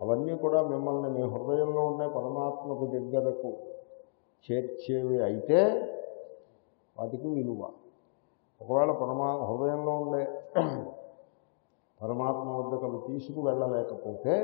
అవన్నీ కూడా మిమ్మల్ని మీ హృదయంలో ఉండే పరమాత్మకు దగ్గరకు చేర్చేవి అయితే వాటికి విలువ. ఒకవేళ పరమా హృదయంలో ఉండే పరమాత్మ వద్దకు అవి తీసుకు వెళ్ళలేకపోతే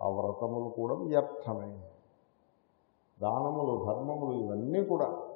ఆ వ్రతములు కూడా వ్యర్థమే. దానములు ధర్మములు ఇవన్నీ కూడా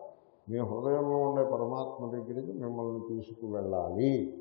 మీ హృదయంలో ఉండే పరమాత్మ దగ్గరికి మిమ్మల్ని తీసుకువెళ్ళాలి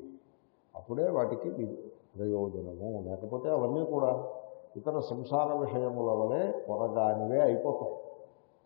అప్పుడే వాటికి ప్రయోజనము. లేకపోతే అవన్నీ కూడా ఇతర సంసార విషయముల వలె కొరగానివే అయిపోతాయి.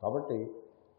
కాబట్టి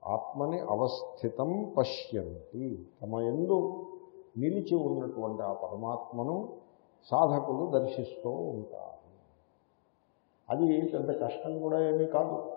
ఆత్మని అవస్థితం పశ్యంతి. తమ ఎందు నిలిచి ఉన్నటువంటి ఆ పరమాత్మను సాధకులు దర్శిస్తూ ఉంటారు. అది పెద్ద కష్టం కూడా ఏమీ కాదు.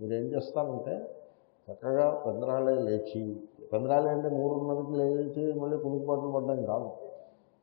మీరేం చేస్తారంటే చక్కగా పెందరాలే లేచి పెందరాలే అంటే మూడున్నరకి లేచి మళ్ళీ కునుకుపాట్లు పడ్డం కాదు.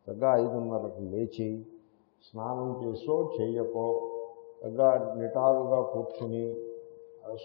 చక్కగా ఐదున్నరకు లేచి స్నానం చేసో చేయకో చక్కగా నిటారుగా కూర్చుని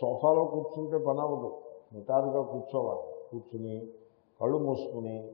సోఫాలో కూర్చుంటే పని అవ్వదు. నిటారుగా కూర్చోవాలి. కూర్చుని కళ్ళు మూసుకుని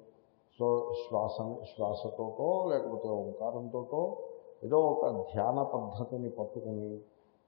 సో శ్వాస శ్వాసతోటో లేకపోతే ఓంకారంతో ఏదో ఒక ధ్యాన పద్ధతిని పట్టుకుని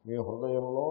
మీ హృదయంలో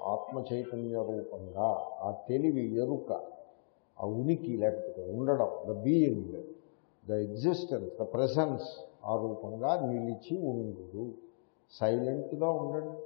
ఆత్మ చైతన్య రూపంగా ఆ తెలివి ఎరుక ఆ ఉనికి లేకపోతే ఉండడం the being the existence the presence ఆ రూపంగా నిలిచి ఉండు. సైలెంట్గా ఉండండి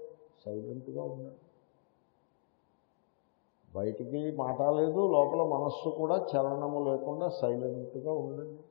సైలెంట్గా ఉండండి. బయటికి మాట లేదు లోపల మనస్సు కూడా చలనము లేకుండా సైలెంట్గా ఉండండి.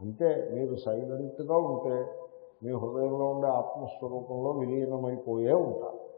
అంతే మీరు సైలెంట్గా ఉంటే మీ హృదయంలో ఉండే ఆత్మస్వరూపంలో విలీనమైపోయే ఉంటారు.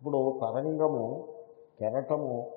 ఇప్పుడు తరంగము కెరటము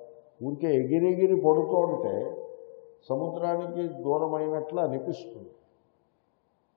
ఊరికే ఎగిరెగిరి పడుతూ ఉంటే సముద్రానికి దూరమైనట్లు అనిపిస్తుంది.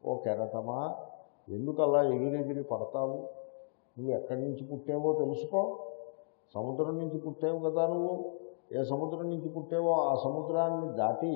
ఓ కెరటమా ఎందుకు అలా ఎగిరెగిరి పడతావు? నువ్వు ఎక్కడి నుంచి పుట్టావో తెలుసుకో. సముద్రం నుంచి పుట్టావు కదా నువ్వు. ఏ సముద్రం నుంచి పుట్టావో ఆ సముద్రాన్ని దాటి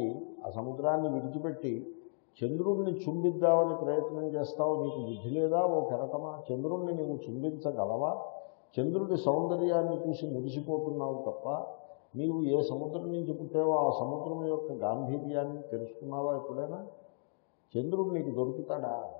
ఆ సముద్రాన్ని విడిచిపెట్టి చంద్రుణ్ణి చుంబిద్దామని ప్రయత్నం చేస్తావు నీకు బుద్ధి లేదా ఓ కెరటమా? చంద్రుణ్ణి నువ్వు చుంబించగలవా? చంద్రుడి సౌందర్యాన్ని చూసి మురిసిపోతున్నావు తప్ప నీవు ఏ సముద్రం నుంచి పుట్టావో ఆ సముద్రం యొక్క గాంభీర్యాన్ని తెలుసుకున్నావా ఎప్పుడైనా? చంద్రుడు నీకు దొరుకుతాడా?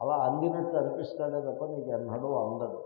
అలా అందినట్టు అనిపిస్తాడే తప్ప నీకు ఎన్నడూ అందడు.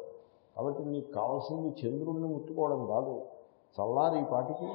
కాబట్టి నీకు కావాల్సింది చంద్రుడిని ముట్టుకోవడం కాదు. చల్లారి పాటికి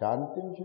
శాంతించు.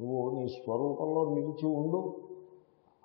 నువ్వు నీ స్వరూపంలో నిలిచి ఉండు.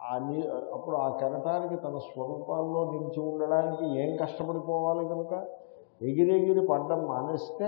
ఆ నీ అప్పుడు ఆ కెరటానికి తన స్వరూపాల్లో నిలిచి ఉండడానికి ఏం కష్టపడిపోవాలి కనుక? ఎగిరెగిరి పడ్డం మానేస్తే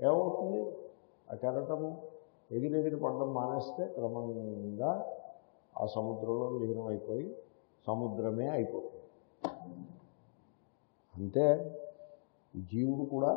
ఏమవుతుంది? ఆ కెరటము ఎగిరెగిరి పడ్డం మానేస్తే క్రమంగా ఆ సముద్రంలో లీనమైపోయి సముద్రమే అయిపోతుంది. అంతే జీవుడు కూడా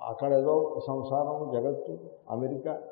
అక్కడ ఏదో సంసారం జగత్తు అమెరికా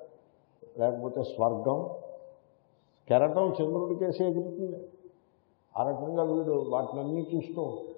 లేకపోతే స్వర్గం కెరటం చంద్రుడికేసి ఎగురుతుంది. ఆ రకంగా వీడు వాటినన్నీ చూస్తూ ఉంటాడు.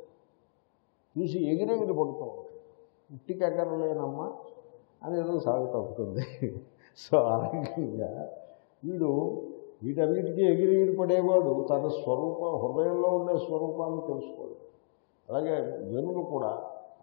చూసి ఎగిరెగిరి పడుతూ ఉంటాడు ఉట్టికి ఎగరలేనమ్మా అని ఏదో సాగుతూ ఉంటుంది. సో ఆ రకంగా వీడు వీటన్నిటికీ ఎగిరెగిరి పడేవాడు తన స్వరూపం హృదయంలో ఉండే స్వరూపాన్ని తెలుసుకోడు. అలాగే జనులు కూడా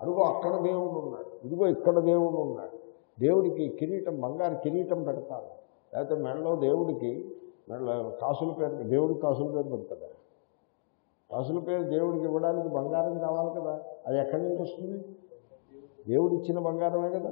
అడుగు అక్కడ దేవుడు ఉన్నాడు ఇదిగో ఇక్కడ దేవుడు ఉన్నాడు దేవుడికి కిరీటం బంగారు కిరీటం పెడతారు. లేకపోతే మెడలో దేవుడికి మెడలో కాసుల పేరు దేవుడికి కాసుల పేరు పెడతాడు అసలు పేరు దేవుడికి ఇవ్వడానికి బంగారం కావాలి కదా? అది ఎక్కడి నుంచి వస్తుంది? దేవుడు ఇచ్చిన బంగారమే కదా?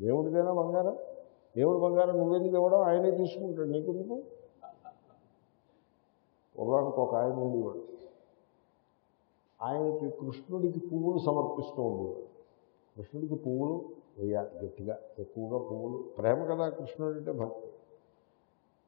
దేవుడిదైనా బంగారం? దేవుడు బంగారం నువ్వెందుకు ఇవ్వడం? ఆయనే తీసుకుంటాడు. నీకు నీకెందుకు పూర్వానికి ఒక ఆయన ఉండేవాడు. ఆయనకి కృష్ణుడికి పువ్వులు సమర్పిస్తూ ఉండేవాడు. కృష్ణుడికి పువ్వులు వేయాలి గట్టిగా. ఎక్కువగా పువ్వులు. ప్రేమ కదా కృష్ణుడు అంటే భక్తి.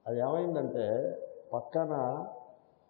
అది ఏమైందంటే పక్కన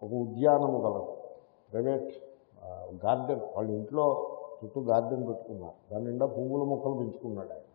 ఒక ఉద్యానము కలదు. ప్రైవేట్ గార్డెన్ వాళ్ళ ఇంట్లో చుట్టూ గార్డెన్ పెట్టుకున్నారు. దాని నిండా పువ్వుల మొక్కలు పెంచుకున్నాడు ఆయన.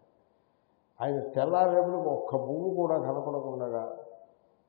ఆయన తెల్లారేపటికి ఒక్క పువ్వు కూడా కనపడకుండా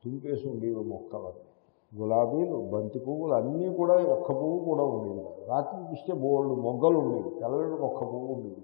తుంపేసి ఉండేవి మొక్కలన్నీ గులాబీలు బంతి పువ్వులు అన్నీ కూడా ఒక్క పువ్వు కూడా ఉండేవి రాత్రి చూస్తే బోళ్ళు మొగ్గలు ఉండేవి. తెల్లవేళకి ఒక్క పువ్వు ఉండేవి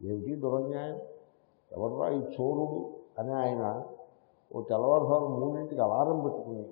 ఏమిటి దురన్యాయం? ఎవడరా ఈ చోరుడు అని ఆయన ఓ తెల్లవారుసారి మూడింటికి అలారం పెట్టుకుని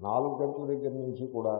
నాలుగు గంటల దగ్గర నుంచి కూడా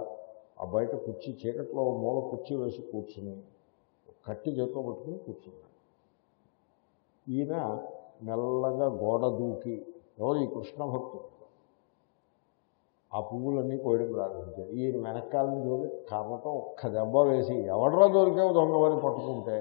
ఆ బయట కుర్చీ చీకట్లో మూల కుర్చీ వేసి కూర్చుని కట్టి చేతిలో పట్టుకుని కూర్చున్నాడు. ఈయన మెల్లగా గోడ దూకి ఎవరు ఈ కృష్ణ భక్తుడు? ఆ పువ్వులన్నీ కోయడం ప్రారంభించారు ఈయన వెనకాలని దూరి కర్మతో ఒక్క దెబ్బ వేసి ఎవడరా దొరికావు దొంగవని పట్టుకుంటే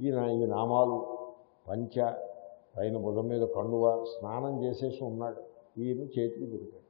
ఈయన ఈ నామాలు పంచ పైన భుజం మీద కండువ స్నానం చేసేసి ఉన్నాడు. ఈయన చేతికి దొరికాడు.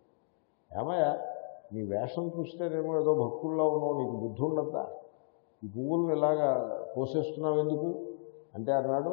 ఏమయ్యా నీ వేషం చూస్తేనేమో ఏదో భక్తుల్లో ఉన్నావు నీకు బుద్ధి ఉండద్దా ఈ పువ్వులను ఇలాగా పోసేస్తున్నావు ఎందుకు? అంటే అన్నాడు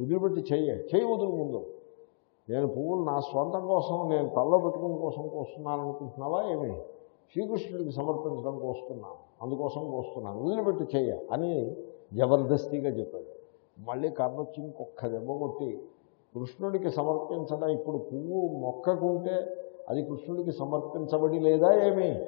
వదిలిపెట్టి చెయ్య చెయ్యి వదులు ముందు. నేను పువ్వులు నా స్వంతం కోసం నేను తల్లో పెట్టుకుని కోసం కోస్తున్నాను అనుకుంటున్నావా ఏమి? శ్రీకృష్ణుడికి సమర్పించడం కోస్తున్నాను అందుకోసం కోస్తున్నాను వదిలిపెట్టి చెయ్య అని జబర్దస్తిగా చెప్పాడు. మళ్ళీ కర్రొచ్చి ఇంకొక్క దెబ్బ కొట్టి కృష్ణుడికి సమర్పించడం ఇప్పుడు పువ్వు మొక్కకుంటే అది కృష్ణుడికి సమర్పించబడి లేదా ఏమి?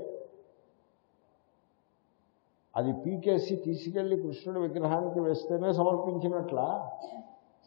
అది పీకేసి తీసుకెళ్ళి కృష్ణుడి విగ్రహానికి వేస్తేనే సమర్పించినట్లా?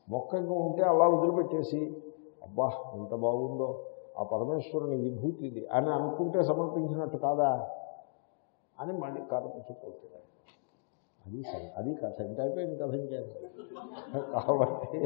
మొక్కగా ఉంటే అలా వదిలిపెట్టేసి అబ్బా ఎంత బాగుందో ఆ పరమేశ్వరుని విభూతి ఇది అని అనుకుంటే సమర్పించినట్టు కాదా? అని మళ్ళీ కరపుచ్చుకోవచ్చు అది అది కథ. ఎంత అయిపోయింది కథ ఇంకేం? కాబట్టి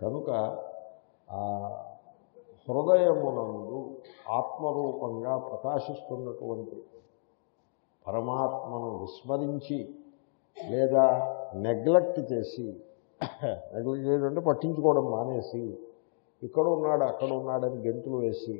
కనుక హృదయమునందు ఆత్మరూపంగా ప్రకాశిస్తున్నటువంటి పరమాత్మను విస్మరించి లేదా నెగ్లెక్ట్ చేసి నెగ్లెక్ట్ చేయడం అంటే పట్టించుకోవడం మానేసి ఇక్కడ ఉన్నాడు అక్కడ ఉన్నాడని గెంతులు వేసి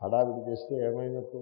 హడావిడి చేస్తే ఏమైనట్టు?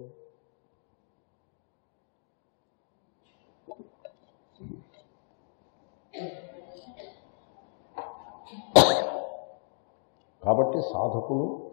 కాబట్టి సాధకులు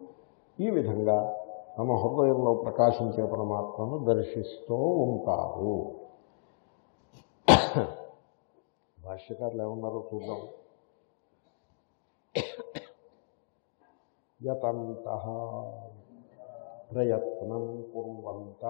ఈ విధంగా తమ హృదయంలో ప్రకాశించే పరమాత్మను దర్శిస్తూ ఉంటారు. భాష్యకారులు ఏమన్నారో చూద్దాం. యతంత ప్రయత్నం కుర్వంత.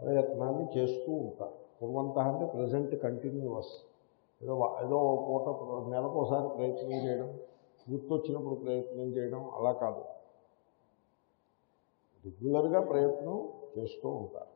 ప్రయత్నాన్ని చేస్తూ ఉంటారు. కుర్వంత అంటే ప్రజెంట్ కంటిన్యూస్. ఏదో ఏదో పూట నెలకోసారి ప్రయత్నం చేయడం. గుర్తొచ్చినప్పుడు ప్రయత్నం చేయడం అలా కాదు. రెగ్యులర్గా ప్రయత్నం చేస్తూ ఉంటారు.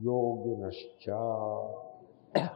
యోగినశ్చ.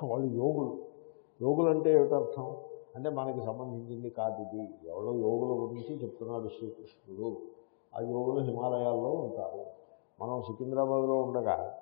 వాళ్ళు యోగులు. యోగులు అంటే ఏమిటర్థం? అంటే మనకి సంబంధించింది కాదు ఇది. ఎవరో యోగుల గురించి చెప్తున్నాడు శ్రీకృష్ణుడు. ఆ యోగులు హిమాలయాల్లో ఉంటారు. మనం సికింద్రాబాద్లో ఉండగా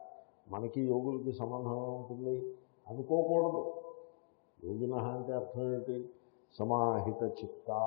మనకి యోగులకి సంబంధం ఉంటుంది అనుకోకూడదు. యోగిన అంటే అర్థం ఏంటి? సమాహిత చిత్తా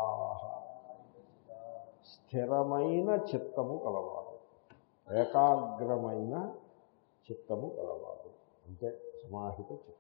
స్థిరమైన చిత్తము కలవారు ఏకాగ్రమైన చిత్తము కలవారు అంతే సమాహిత చిత్త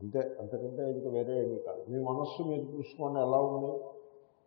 అంతే అంతకంటే ఇంక వేరే ఏమీ కాదు. మీ మనస్సు మీరు చూసుకోండి ఎలా ఉంది?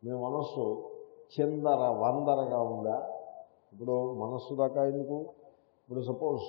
మీ మనస్సు చిందర వందరగా ఉందా? ఇప్పుడు మనస్సు దాకా ఎందుకు? ఇప్పుడు సపోజ్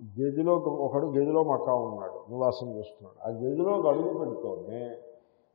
గదిలో ఒకడు గదిలో మకా ఉన్నాడు నివాసం చేస్తున్నాడు. ఆ గదిలో అడుగు పెడుతూనే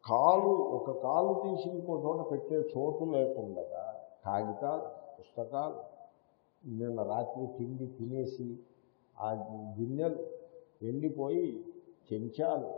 కాలు ఒక కాలు తీసి ఇంకో చోట పెట్టే చోటు లేకుండా కాగితాలు పుస్తకాలు నిన్న రాత్రి తిండి తినేసి ఆ గిన్నెలు ఎండిపోయి చెంచాలు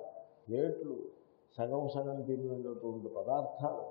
ప్లేట్లు సగం సగం తిన్నటువంటి పదార్థాలు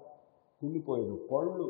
కుళ్ళిపోయిన పళ్ళు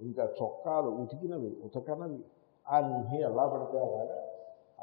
ఇంకా చొక్కాలు ఉతికినవి ఉతకనవి. అన్నీ ఎలా పడితే అలాగా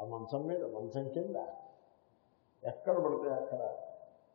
ఆ మంచం మీద మంచం కింద ఎక్కడ పడితే అక్కడ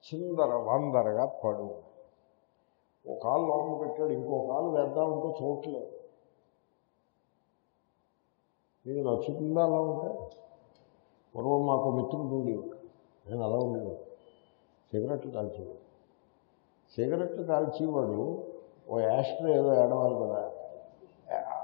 చిందర వందరగా పడు. ఓ కాలు లోపల పెట్టాడు ఇంకో కాలు వేద్దామంటే చూడట్లేదు. మీకు నచ్చుతుందా అలా ఉంటే? పూర్వం మాకు మిత్రుడు ఉండేవాడు. నేను అలా ఉండేవాడు. సిగరెట్లు కాల్చేవాడు. సిగరెట్లు కాల్చేవాడు ఓ యాస్ట్రో ఏదో ఏడవాలి కదా.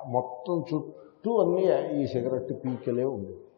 మొత్తం చుట్టూ అన్నీ ఈ సిగరెట్ పీకలే ఉండేవి.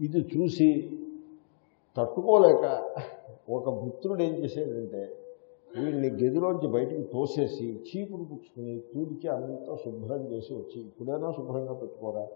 ఇది చూసి తట్టుకోలేక ఒక మిత్రుడు ఏం చేసేదంటే వీడిని గదిలోంచి బయటికి తోసేసి చీపుడు పుచ్చుకుని తూడికి అంతా శుభ్రం చేసి వచ్చి ఇప్పుడైనా శుభ్రంగా పెట్టుకోరా?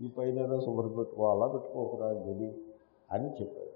ఈ పైన శుభ్రం పెట్టుకో అలా పెట్టుకోకరా గది అని చెప్పాడు.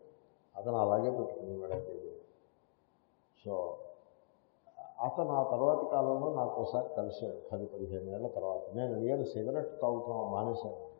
అతను అలాగే పెట్టుకునేవాడు ఆ గది. సో అతను ఆ తర్వాతి కాలంలో నాకు ఒకసారి కలిశాడు పది పదిహేను ఏళ్ళ తర్వాత. నేను నేను సిగరెట్ తాగుతాం మానేశాను.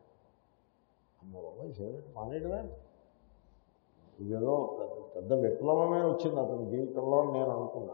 మానేయడమే. ఇదేదో పెద్ద పెద్ద విప్లవమే వచ్చింది అతని జీవితంలో నేను అనుకున్నా.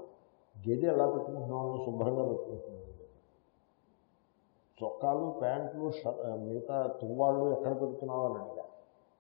గది ఎలా పెట్టుకుంటున్నాను శుభ్రంగా పెట్టుకుంటున్నాను చొక్కాలు ప్యాంట్లు మిగతా తువ్వాళ్ళు ఎక్కడ పెడుతున్నావు అని అడిగా.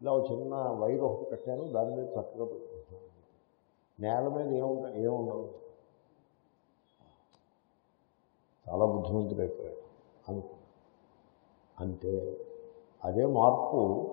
ఇలా ఒక చిన్న వైర్ ఒకటి కట్టాను దాని మీద చక్కగా పెట్టుకుంటున్నాను. నేల మీద ఏముంటా ఏముండదు చాలా బుద్ధిమంతుడు అయిపోయాడు. అనుకున్నాను అంటే అదే మార్పు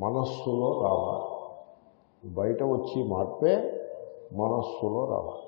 మనస్సులో రావాలి. బయట వచ్చి మార్పే మనస్సులో రావాలి.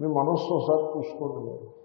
మీ మనస్సు ఒకసారి చూసుకోండి మీరు.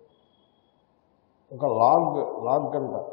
ఒక లాగ్ లాగ్ అంట.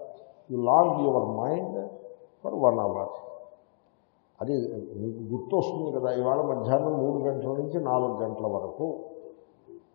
You log your mind for one hour అది మీకు గుర్తొస్తుంది కదా ఇవాళ మధ్యాహ్నం మూడు గంటల నుంచి నాలుగు గంటల వరకు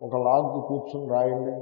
ఒక లాగ్ కూర్చుని రాయండి.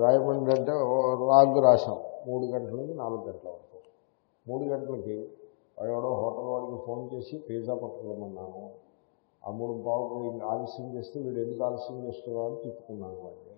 రాయమండి అంటే ఓ లాగ్ రాశాం. మూడు గంటల నుంచి నాలుగు గంటల వరకు. మూడు గంటలకి ఎవడో హోటల్ వాడికి ఫోన్ చేసి పిజ్జా పట్టుకోమన్నాను ఆ మూడు బాబు ఆలస్యం చేస్తే వీడు ఎందుకు ఆలస్యం చేస్తున్నావు అని తిట్టుకున్నాను వాడిని.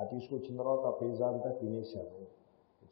ఆ తీసుకొచ్చిన తర్వాత ఆ పిజ్జా అంతా తినేశాను.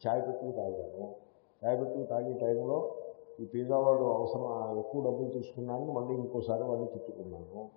చాయ్ పెట్టుకుని తాగాను. చాయ్ పెట్టుకుని తాగే టైంలో ఈ పిజ్జా వాడు అవసరం ఎక్కువ డబ్బులు తీసుకున్నాను మళ్ళీ ఇంకోసారి వాడిని తిట్టుకున్నాను.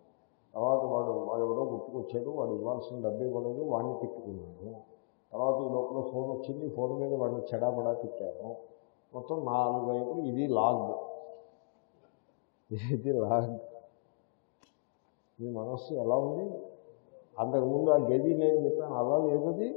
తర్వాత వాడు వాడు ఎవడో గుర్తుకొచ్చాడు వాడు ఇవ్వాల్సిన డబ్బు ఇవ్వలేదు వాడిని తిట్టుకున్నాను. తర్వాత ఈ లోపల ఫోన్ వచ్చింది ఫోన్ మీద వాడిని చెడాబడా తిట్టాను. మొత్తం నాలుగు వైపులు ఇది లాగ్. ఇది లాగ్. మీ మనస్సు ఎలా ఉంది? అంతకుముందు ఆ గది నేను చెప్పాను అలా లేదది?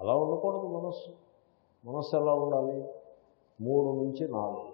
అలా ఉండకూడదు మనస్సు. మనస్సు ఎలా ఉండాలి? మూడు నుంచి నాలుగు.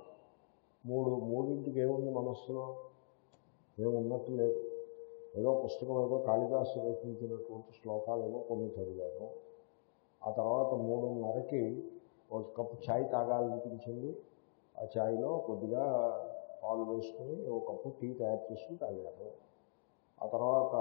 మూడు మూడింటికి ఏముంది మనస్సులో? ఏమున్నట్టు లేదు. ఏదో పుస్తకం ఏదో కాళిదాసు రచించినటువంటి శ్లోకాలు ఏమో కొన్ని చదివాను. ఆ తర్వాత మూడున్నరకి ఒక కప్పు ఛాయ్ తాగాలనిపించింది. ఆ ఛాయ్లో కొద్దిగా పాలు వేసుకుని ఒక కప్పు టీ తయారు చేసుకుని తాగారు ఆ తర్వాత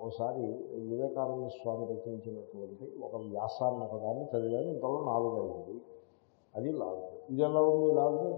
ఓసారి వివేకానంద స్వామి రచించినటువంటి ఒక వ్యాసాన్ని ఒకదాన్ని చదివాను. ఇంతలో నాలుగు అయింది. అది లాగు. ఇది ఎలా ఉంది లాగు?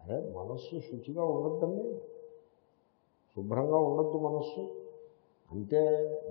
అదే మనస్సు శుచిగా ఉండొద్దండి. శుభ్రంగా ఉండద్దు మనస్సు. అంటే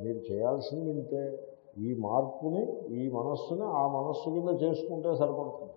మీరు చేయాల్సింది ఇంతే. ఈ మార్పుని ఈ మనస్సుని ఆ మనస్సు కింద చేసుకుంటే సరిపడుతుంది.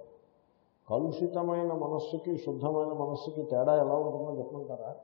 కలుషితమైన మనస్సుకి శుద్ధమైన మనస్సుకి తేడా ఎలా ఉంటుందో చెప్పుకుంటారా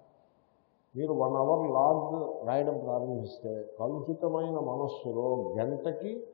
మీరు వన్ అవర్ లాగ్ రాయడం ప్రారంభిస్తే కలుషితమైన మనస్సులో గంటకి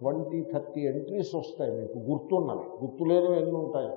ట్వంటీ థర్టీ ఎంట్రీస్ వస్తాయి మీకు. గుర్తున్నవి. గుర్తులేనివి ఎన్ని ఉంటాయి?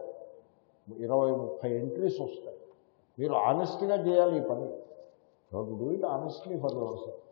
ఇరవై ముప్పై ఎంట్రీస్ వస్తాయి. మీరు ఆనెస్ట్గా చేయాలి ఈ పని. Do it honestly for yourself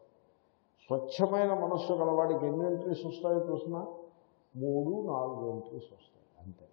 స్వచ్ఛమైన మనస్సు గలవాడికి ఎన్ని ఎంట్రీస్ వస్తాయో చూసినా? మూడు నాలుగు ఎంట్రీస్ వస్తాయి అంతే.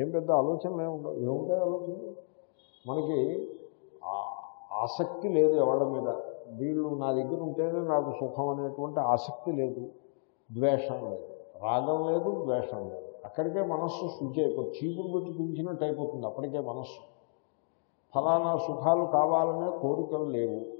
ఏం పెద్ద ఆలోచనలు ఏముండవు ఏముంటాయి ఆలోచనలు? మనకి ఆసక్తి లేదు ఎవరి మీద. వీళ్ళు నా దగ్గర ఉంటేనే నాకు సుఖం అనేటువంటి ఆసక్తి లేదు ద్వేషం లేదు. రాగం లేదు ద్వేషం లేదు. అక్కడికే మనస్సు శుద్ధి అయిపోతుంది చీపురు పెట్టి తుంచినట్టు అయిపోతుంది అప్పటికే మనస్సు. ఫలానా సుఖాలు కావాలనే కోరికలు లేవు.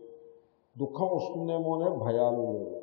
దుఃఖం వస్తుందేమో అనే భయాలు లేవు.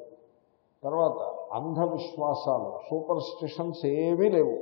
తర్వాత అంధవిశ్వాసాలు సూపర్ స్టిషన్స్ ఏమీ లేవు.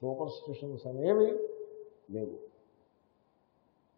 సూపర్ స్టిషన్స్ అనేవి లేవు.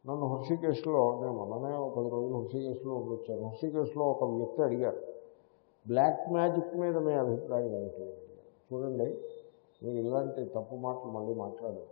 నన్ను హృషికేశ్లో నేను మొన్ననే ఒక పది రోజులు హృషికేశ్లో వచ్చాను హృషికేశ్లో ఒక వ్యక్తి అడిగారు బ్లాక్ మ్యాజిక్ మీద మీ అభిప్రాయం ఏంటి? చూడండి మీరు ఇలాంటి తప్పు మాటలు మళ్ళీ మాట్లాడదు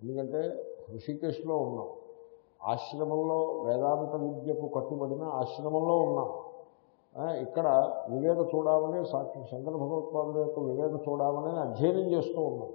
ఎందుకంటే హృషికేశ్లో ఉన్నాం. ఆశ్రమంలో వేదాంత విద్యకు కట్టుబడిన ఆశ్రమంలో ఉన్నాం. ఇక్కడ వివేక చూడాలని సాక్షి శంకర భగవత్పాదుల యొక్క వివేక చూడాలని అధ్యయనం చేస్తూ ఉన్నాం.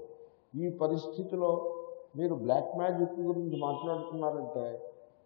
ఈ పరిస్థితిలో మీరు బ్లాక్ మ్యాజిక్ గురించి మాట్లాడుతున్నారంటే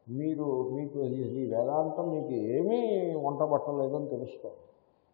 మీరు మీకు ఈ- వేదాంతం మీకు ఏమీ వంట పట్టలేదని తెలుసుకోండి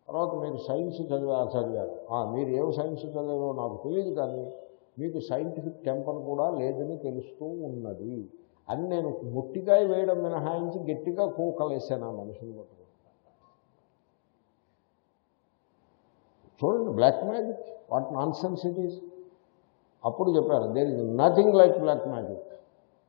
తర్వాత మీరు సైన్స్ చదివా చదివారు. మీరు ఏం సైన్స్ చదివారో నాకు తెలియదు కానీ మీకు సైంటిఫిక్ టెంపర్ కూడా లేదని తెలుస్తూ ఉన్నది. అని నేను మొట్టికాయ వేయడం మినహాయించి గట్టిగా కూకలేసాను ఆ మనుషులు చూడండి black magic what nonsense it is అప్పుడు చెప్పారు there is nothing like black magic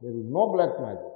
there is no black magic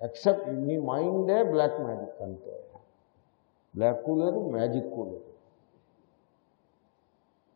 except మీ మైండే బ్లాక్ మ్యాజిక్ అంతే బ్లాక్ లేదు మ్యాజిక్ లేదు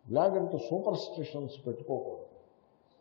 ఇలాగంటే సూపర్ స్టిషన్స్ పెట్టుకోకూడదు.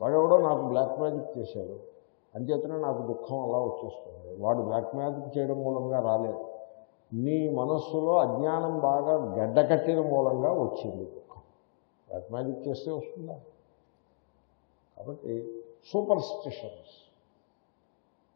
వాడెవడో నాకు బ్లాక్ మ్యాజిక్ చేశాడు. అంచేతనే నాకు దుఃఖం అలా వచ్చేస్తుంది. వాడు బ్లాక్ మ్యాజిక్ చేయడం మూలంగా రాలేదు. నీ మనస్సులో అజ్ఞానం బాగా గడ్డకట్టిన మూలంగా వచ్చింది దుఃఖం. బ్లాక్ మ్యాజిక్ చేస్తే వస్తుందా? కాబట్టి సూపర్ స్టిషన్స్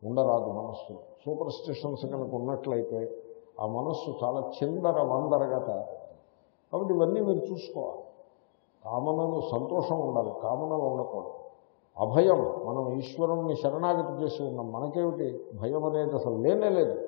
ఉండరాదు మనస్సు. సూపర్ స్టిషన్స్ కనుక ఉన్నట్లయితే ఆ మనస్సు చాలా చిందర వందరగా తయారవుతుంది. కాబట్టి ఇవన్నీ మీరు చూసుకోవాలి. కామనలు సంతోషం ఉండాలి. కామనలు ఉండకూడదు. అభయం మనం ఈశ్వరుణ్ణి శరణాగతి చేసి ఉన్నాం. మనకేమిటి? భయం అనేది అసలు లేనే లేదు.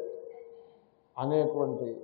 అనేటువంటి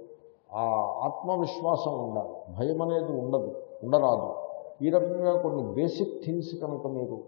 ఆ ఆత్మవిశ్వాసం ఉండాలి. భయం అనేది ఉండదు ఉండరాదు. ఈ రకంగా కొన్ని బేసిక్ థింగ్స్ కనుక మీరు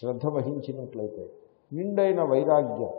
శ్రద్ధ వహించినట్లయితే నిండైన వైరాగ్యం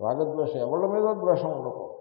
రాగద్వేషం ఎవరి మీద ద్వేషం ఉండకూడదు.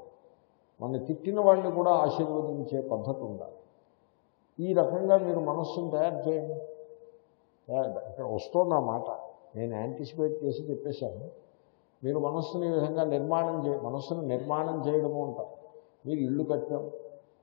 మన తిట్టిన వాళ్ళని కూడా ఆశీర్వదించే పద్ధతి ఉండాలి. ఈ రకంగా మీరు మనస్సును తయారు చేయండి. తయారు ఇక్కడ వస్తోంది ఆ మాట. నేను యాంటిసిపేట్ చేసి చెప్పేశాను. మీరు మనస్సుని ఈ విధంగా నిర్మాణం చే మనస్సును నిర్మాణం చేయడము ఉంటారు మీరు ఇల్లు కట్టాం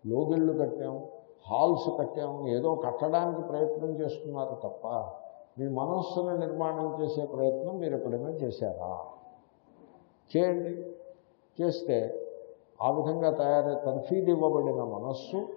లోగిళ్ళు కట్టాం హాల్స్ కట్టాం ఏదో కట్టడానికి ప్రయత్నం చేస్తున్నారు తప్ప మీ మనస్సును నిర్మాణం చేసే ప్రయత్నం మీరు ఎప్పుడైనా చేశారా? చేయండి. చేస్తే ఆ విధంగా తయారై తర్ఫీదు ఇవ్వబడిన మనస్సు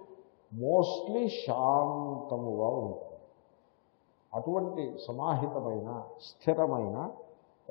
మోస్ట్లీ శాంతముగా ఉంటుంది. అటువంటి సమాహితమైన స్థిరమైన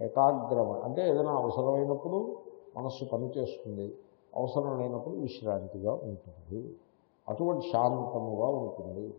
ఏకాగ్రమ అంటే ఏదైనా అవసరమైనప్పుడు మనస్సు పనిచేస్తుంది అవసరం లేనప్పుడు విశ్రాంతిగా ఉంటుంది. అటువంటి శాంతముగా ఉంటుంది.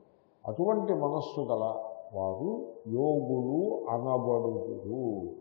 అటువంటి మనస్సు గల వారు యోగులు అనబడుదురు.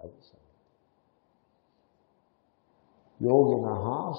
అది యోగిన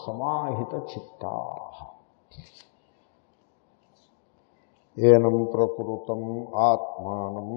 సమాహిత చిత్తా. ఏనం ప్రకృతం ఆత్మానం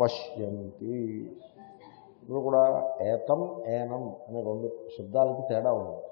పశ్యంతి. ఇప్పుడు కూడా ఏతం ఏనం అనే రెండు శబ్దాలకి తేడా ఉంది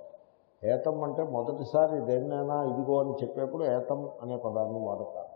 ఏతం అంటే మొదటిసారి దేన్నైనా ఇదిగో అని చెప్పేప్పుడు ఏతం అనే పదాన్ని వాడతారు.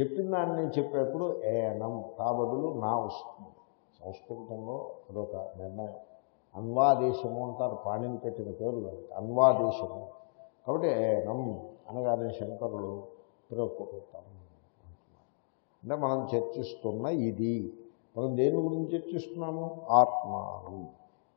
చెప్పిన దాన్ని చెప్పేప్పుడు ఏనం తా బదులు నా వస్తుంది. సంస్కృతంలో అదొక నిర్ణయం. అన్వాదేశము అంటారు పాణిని పెట్టిన పేరు అన్వాదేశము. కాబట్టి ఏనం అనగానే శంకరులు ప్రకృతం అంటే మనం చర్చిస్తున్న ఇది. మనం దేని గురించి చర్చిస్తున్నాము? ఆత్మను.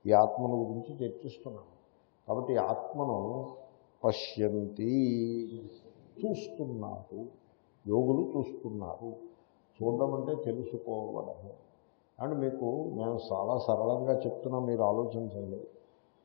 ఈ ఆత్మను గురించి చర్చిస్తున్నాము. కాబట్టి ఆత్మను పశ్యంతి. చూస్తున్నారు. యోగులు చూస్తున్నారు. చూడడం అంటే తెలుసుకోవడము. అండ్ మీకు నేను చాలా సరళంగా చెప్తున్నా మీరు ఆలోచించండి.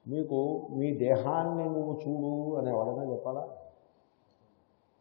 మీకు మీ దేహాన్ని నువ్వు చూడు అని ఎవరైనా చెప్పాలా?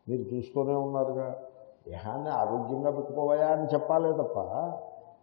మీరు చూస్తూనే ఉన్నారుగా. దేహాన్ని ఆరోగ్యంగా పెట్టుకోవయా అని చెప్పాలే తప్ప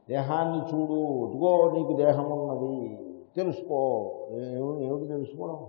దేహాన్ని చూడు ఇదిగో నీకు దేహం ఉన్నది తెలుసుకో ఏమిటి తెలుసుకోవడం?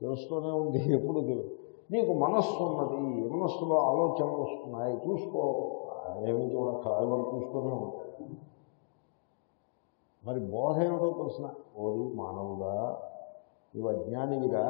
తెలుస్తూనే ఉంది ఎప్పుడు నీకు మనస్సు ఉన్నది మనస్సులో ఆలోచనలు వస్తున్నాయి చూసుకో. ఏమి చూడక ఎవరు చూస్తూనే ఉంటాయి మరి బోధ ఏమిటో తెలిసిన ఓరి మానవుడా నువ్వు అజ్ఞానివిగా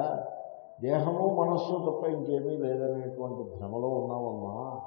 దేహము మనస్సు తప్ప ఇంకేమీ లేదనేటువంటి భ్రమలో ఉన్నావమ్మా.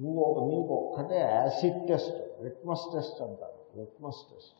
నువ్వు నీకు ఒక్కటే యాసిడ్ టెస్ట్ లిట్మస్ టెస్ట్ అంటారు లిట్మస్ టెస్ట్.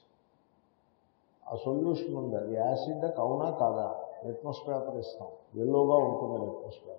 ఆ సొల్యూషన్ ఉంది అది యాసిడ్ అవునా కాదా? లిట్మస్ పేపర్ ఇస్తాం ఎల్లోగా ఉంటుంది లిట్మస్ పేపర్.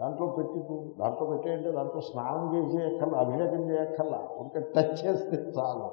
దాంట్లో పెట్టి దాంట్లో పెట్టేయంటే దాంట్లో స్నానం చేసి ఎక్కల్లా అభిషేకం చేయక్కల్లా ఉంటే టచ్ చేస్తే చాలు.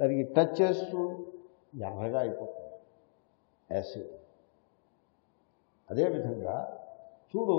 దానికి టచ్ చేస్తూ ఎర్రగా అయిపోతుంది యాసిడ్. అదేవిధంగా చూడు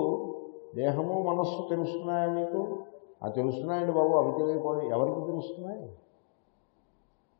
దేహము మనస్సు తెలుస్తున్నాయా మీకు ఆ తెలుస్తున్నాయండి బాబు అవి తెలియకపోవడం ఎవరికి తెలుస్తున్నాయి?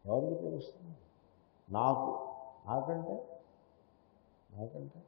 ఎవరికి తెలుస్తున్నాయి? నాకు. నాకంటే? నాకంటే?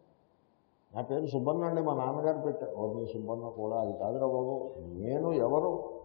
నా పేరు సుబ్బన్న అండి మా నాన్నగారు పెట్టారు. ఓ మీ సుబ్బన్న కూడా అది కాదురా బాబు నేను ఎవరు?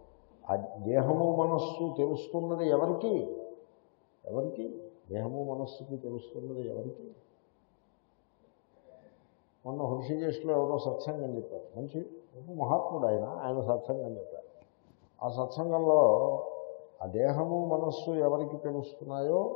ఆ దేహము మనస్సు తెలుస్తున్నది ఎవరికి? ఎవరికి? దేహము మనస్సుకి తెలుస్తున్నది ఎవరికి? మొన్న హృషికేశ్లో ఎవరో సత్సంగం చెప్పారు మంచి మహాత్ముడు ఆయన ఆయన సత్సంగం చెప్పారు ఆ సత్సంగంలో ఆ దేహము మనస్సు ఎవరికి తెలుస్తున్నాయో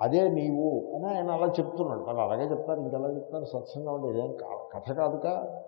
అదే నీవు అని ఆయన అలా చెప్తున్నాడు. వాళ్ళు అలాగే చెప్తారు ఇంకెలా చెప్తారు? సత్సంగం అంటే ఇదేం కా- కథ కాదుకా?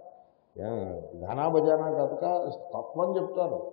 ఏం గానా బజానా కాదుకా? తత్వం చెప్తారు.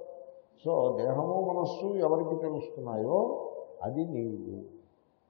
సో దేహము మనస్సు ఎవరికి తెలుస్తున్నాయో అది నీవు.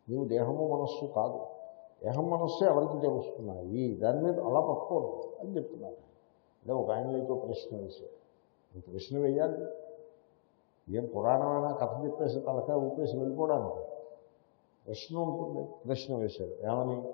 నీవు దేహము మనస్సు కాదు. దేహం మనస్సు ఎవరికి తెలుస్తున్నాయి? దాని మీద అలా పట్టుకోరు అని చెప్తున్నారు. అంటే ఒక ఆయనతో ప్రశ్న వేశారు ప్రశ్న వేయాలి. ఏం పురాణమైనా కథ చెప్పేసి తలకాయ ఊపేసి వెళ్ళిపోవడానికి? ప్రశ్న ఉంటుంది. ప్రశ్న వేశాడు. ఏమని?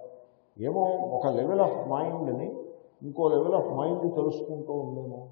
ఏమో ఒక లెవెల్ ఆఫ్ మైండ్ని ఇంకో లెవెల్ ఆఫ్ మైండ్ తెలుసుకుంటూ ఉందేమో?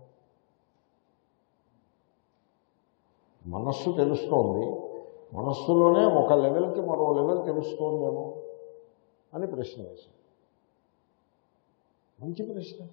మనస్సు తెలుస్తోంది. మనస్సులోనే ఒక లెవెల్కి మరో లెవెల్ తెలుస్తోందేమో? అని ప్రశ్న వేశాడు. మంచి ప్రశ్న.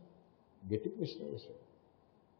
గట్టి ప్రశ్న వేశాడు.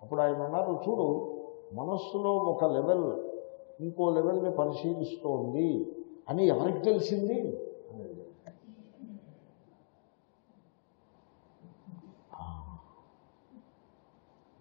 అప్పుడు ఆయన అన్నారు చూడు మనస్సులో ఒక లెవెల్ ఇంకో లెవెల్ని పరిశీలిస్తోంది అని ఎవరికి తెలిసింది?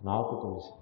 నాకు తెలిసింది.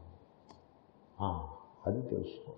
అది తెలుసుకో.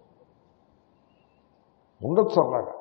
ఉండొచ్చు అలాగా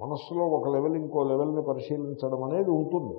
మనస్సులో ఒక లెవెల్ ఇంకో లెవెల్ని పరిశీలించడం అనేది ఉంటుంది.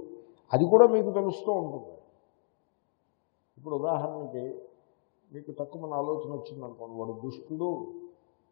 అది కూడా మీకు తెలుస్తూ ఉంటుంది. ఇప్పుడు ఉదాహరణకి మీకు తక్కువ మన ఆలోచన వచ్చిందనుకోండి వాడు దుష్టుడు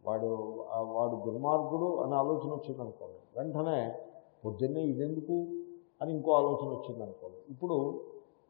వాడు వాడు దుర్మార్గుడు అనే ఆలోచన వచ్చిందనుకోండి వెంటనే పొద్దున్నే ఇదెందుకు అని ఇంకో ఆలోచన వచ్చిందనుకోండి. ఇప్పుడు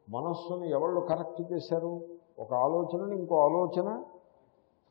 మనస్సుని ఎవళ్ళు కరెక్ట్ చేశారు? ఒక ఆలోచనని ఇంకో ఆలోచన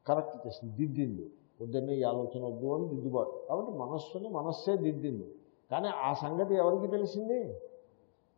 కరెక్ట్ చేసింది దిద్దింది. పొద్దున్నే ఈ ఆలోచన వద్దు అని దిద్దుబాటు. కాబట్టి మనస్సుని మనస్సే దిద్దింది. కానీ ఆ సంగతి ఎవరికి తెలిసింది?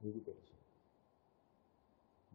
మీకు తెలిసింది.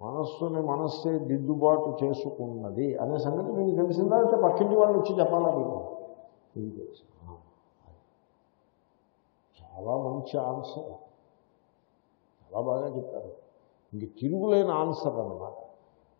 మనస్సుని మనస్సే దిద్దుబాటు చేసుకున్నది అనే సంగతి మీకు తెలిసిందా? అంటే పక్కింటి వాళ్ళు వచ్చి చెప్పాలా మీకు మీకు తెలుసు. చాలా మంచి ఆన్సర్. చాలా బాగా చెప్పారు. ఇంక తిరుగులేని ఆన్సర్ అన్నమాట.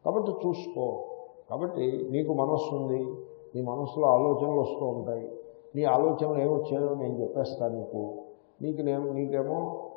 కాబట్టి చూసుకో. కాబట్టి నీకు మనస్సు ఉంది నీ మనసులో ఆలోచనలు వస్తూ ఉంటాయి. నీ ఆలోచనలు ఏమొచ్చాయో నేను చెప్పేస్తాను నీకు. నీకు నేను నీకేమో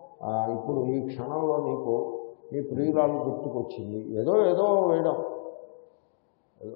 ఇప్పుడు ఈ క్షణంలో నీకు నీ ప్రియురాలు గుర్తుకొచ్చింది. ఏదో ఏదో వేయడం.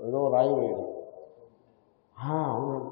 ఏదో- రాయి వేయడం. అవును.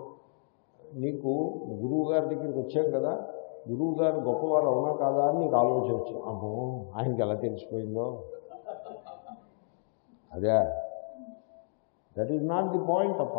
నీకు గురువు గారి దగ్గరికి వచ్చాం కదా. గురువు గారు గొప్పవారు అవునా కాదా అని నీకు ఆలోచన వచ్చింది. అమ్మో ఆయనకి ఎలా తెలిసిపోయిందో. అదే. That is not the point అప్ప.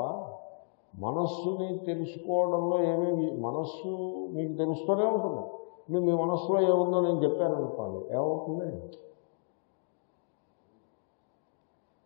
మనస్సుని తెలుసుకోవడంలో ఏమేమి మనస్సు మీకు తెలుస్తూనే ఉంటుంది. మీ మీ మనస్సులో ఏముందో నేను చెప్పాను అనుకోండి. ఏమవుతుంది?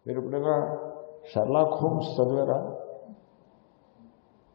మీరు ఎప్పుడైనా షర్లాక్ హోమ్స్ చదివారా?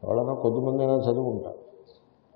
ఎవరైనా కొద్దిమంది అయినా చదివి ఉంటారు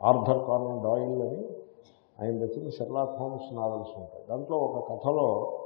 ఆర్థర్ కానన్ డాయిల్ అని ఆయన వచ్చిన షెర్లాక్ హోమ్స్ నావెల్స్ ఉంటాయి. దాంట్లో ఒక కథలో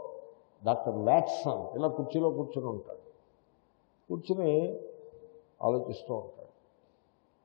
డాక్టర్ వ్యాట్సన్ ఇలా కుర్చీలో కూర్చొని ఉంటాడు. కూర్చుని ఆలోచిస్తూ ఉంటాడు.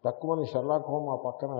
తక్కువని షర్లాక్ హోమ్ ఆ పక్కన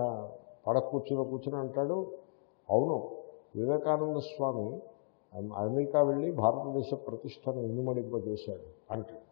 పడక కూర్చుని కూర్చుని అంటాడు అవును వివేకానంద స్వామి అమెరికా వెళ్ళి భారతదేశ ప్రతిష్టను ఇనుమడింపజేశాడు అంటాడు.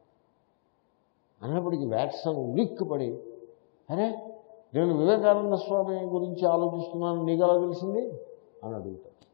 అన్నప్పటికీ వ్యాట్సన్ ఉలిక్కిపడి అరే నేను వివేకానంద స్వామి గురించి ఆలోచిస్తున్నాను నీకు ఎలా తెలిసింది? అని అడుగుతాడు.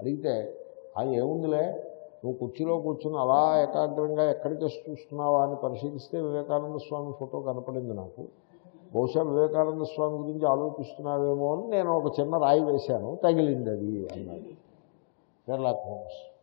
అడిగితే ఆ ఏముందిలే నువ్వు కుర్చీలో కూర్చుని అలా ఏకాగ్రంగా ఎక్కడికి చూస్తున్నావా అని పరిశీలిస్తే వివేకానంద స్వామి ఫోటో కనపడింది నాకు. బహుశా వివేకానంద స్వామి గురించి ఆలోచిస్తున్నావేమో అని నేను ఒక చిన్న రాయి వేశాను. తగిలింది అది అన్నాడు. షెర్లాక్ హోమ్స్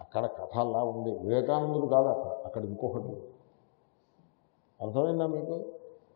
అక్కడ కథ అలా ఉంది. వివేకానందుడు కాదు అక్కడ. అక్కడ ఇంకొకటి. అర్థమైందా మీకు?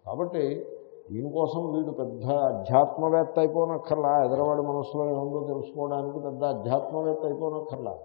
కాబట్టి దీనికోసం వీడు పెద్ద అధ్యాత్మవేత్త అయిపోనక్కర్లా. ఎదరవాడి మనసులో ఏముందో తెలుసుకోవడానికి పెద్ద అధ్యాత్మవేత్త అయిపోనక్కర్లా.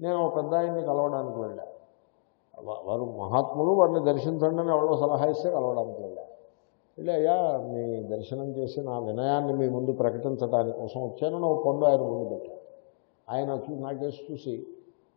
నేను ఒక పెద్ద ఆయన్ని కలవడానికి వెళ్ళా. వారు మహాత్ములు వారిని దర్శించండి అని ఎవరో సలహా ఇస్తే కలవడానికి వెళ్ళా. వెళ్ళి అయ్యా మీ దర్శనం చేసి నా వినయాన్ని మీ ముందు ప్రకటించడానికి కోసం వచ్చాను. నా పండు ఆయన ముందు పెట్టాను ఆయన నాకేసి చూసి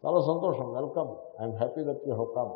చాలా సంతోషం. Welcome. I'm happy that you have come.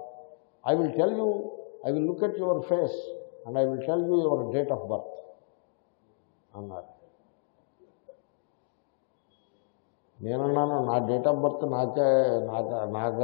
I will tell you I will look at your face. And I will tell you your date of birth అన్నారు. నేనన్నాను నా డేట్ ఆఫ్ బర్త్ నాకే నాకు నాకు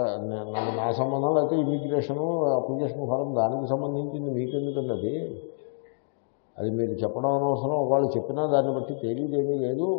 నాకు నా సంబంధం లేకపోతే ఇమిగ్రేషను అప్లికేషన్ ఫారం దానికి సంబంధించింది మీకెందుకండి అది? అది మీరు చెప్పడం అనవసరం వాళ్ళు చెప్పినా దాన్ని బట్టి తెలియదేమీ లేదు.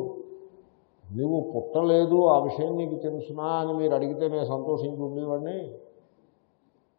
నువ్వు పుట్టలేదు ఆ విషయం నీకు తెలుసునా అని మీరు అడిగితే నేను సంతోషించి ఉండేవాడిని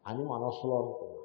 అని మనస్సులో అనుకున్నాను.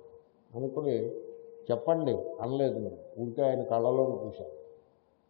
అనుకుని చెప్పండి అనలేదు నేను ఊరికే ఆయన కళ్ళలో చూశాను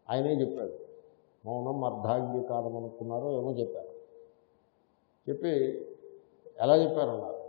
ఆయనే చెప్పాడు. మౌనం అర్ధాంగీకారం అనుకున్నారో ఏమో చెప్పారు. చెప్పి ఎలా చెప్పారన్నారు?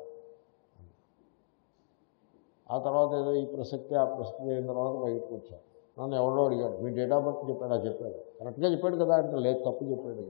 ఆ తర్వాత ఏదో ఈ ప్రసక్తి ఆ ప్రసక్తి అయిన తర్వాత బయటకు వచ్చాను నన్ను ఎవరో అడిగాడు మీ డేట్ ఆఫ్ బర్త్ చెప్పాడా చెప్పాడు. కరెక్ట్గా చెప్పాడు కదా అంటే లేదు తప్పు చెప్పాడు.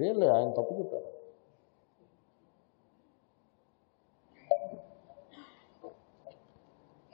లేదు ఆయన తప్పు చెప్పారు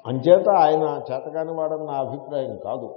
అంచేత ఆయన చేతకాని వాడని నా అభిప్రాయం కాదు.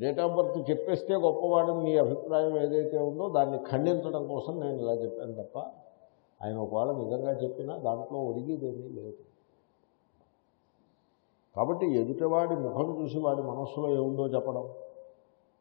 డేట్ ఆఫ్ బర్త్ చెప్పేస్తే గొప్పవాడని మీ అభిప్రాయం ఏదైతే ఉందో దాన్ని ఖండించడం కోసం నేను ఇలా చెప్పాను తప్ప ఆయన ఒకవేళ నిజంగా చెప్పినా దాంట్లో ఒరిగేదేమీ లేదు. కాబట్టి ఎదుటివాడి ముఖం చూసి వాడి మనస్సులో ఏముందో చెప్పడం.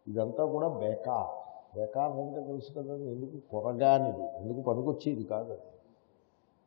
ఇదంతా కూడా బేకార్ బేకార్ అంటే తెలుసు కదా ఎందుకు కొరగానిది ఎందుకు పనికొచ్చేది కాదు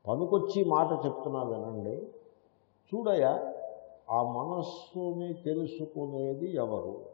పనికొచ్చి మాట చెప్తున్నా వినండి. చూడయా ఆ మనస్సుని తెలుసుకునేది ఎవరు?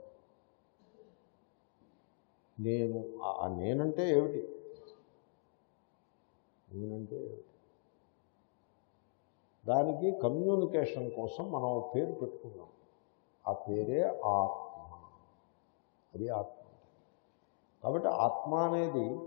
నేను ఆ- నేనంటే ఏమిటి? నేనంటే ఏమిటి? దానికి కమ్యూనికేషన్ కోసం మనం ఒక పేరు పెట్టుకున్నాం. ఆ పేరే ఆత్మ. అది ఆత్మ. కాబట్టి ఆత్మ అనేది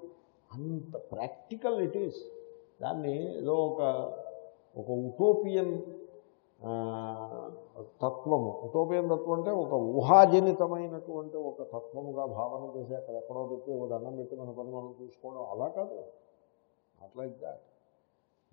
అంత ప్రాక్టికల్ ఇట్ ఈస్. దాన్ని ఏదో ఒక ఒక ఉటోపియన్ తత్వము. ఉటోపియన్ తత్వం అంటే ఒక ఊహాజనితమైనటువంటి ఒక తత్వముగా భావన చేసి అక్కడ ఎక్కడో పెట్టి ఒక దండం పెట్టి మన పని మనం చూసుకోవడం అలా కాదు. Not like that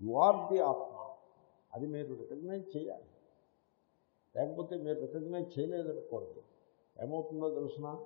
you are the atma. అది మీరు రికగ్నైజ్ చేయాలి. లేకపోతే మీరు రికగ్నైజ్ చేయలేదనుకోండి. ఏమవుతుందో తెలిసిన?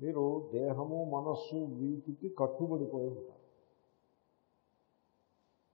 మీరు దేహము మనస్సు వీటికి కట్టుబడిపోయి ఉంటారు.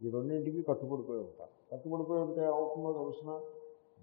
ఈ రెండింటికి కట్టుబడిపోయి ఉంటారు. కట్టుబడిపోయి ఉంటే ఏమవుతుందో తెలుసిన?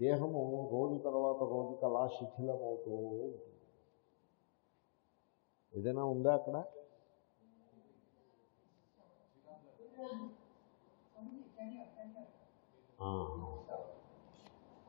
దేహము రోజు తర్వాత రోజుకి అలా శిథిలమవుతూ ఉంటుంది. ఏదైనా ఉందా అక్కడ?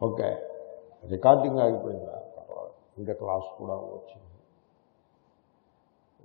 ఓకే. రికార్డింగ్ ఆగిపోయిందా? పర్వాలేదు. ఇంకా క్లాస్ కూడా వచ్చింది.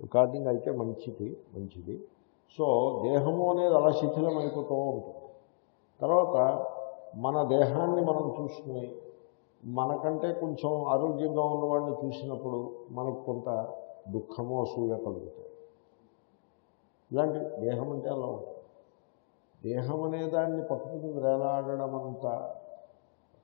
రికార్డింగ్ అయితే మంచిది మంచిది. సో దేహము అనేది అలా శిథిలం అయిపోతూ ఉంటుంది. తర్వాత మన దేహాన్ని మనం చూసుకుని మనకంటే కొంచెం ఆరోగ్యంగా ఉన్నవాడిని చూసినప్పుడు మనకు కొంత దుఃఖము అసూయ కలుగుతాయి. ఇలాంటి దేహం అంటే అలా ఉంటుంది. దేహం అనే దాన్ని పట్టుకుని వేలాడడం అంత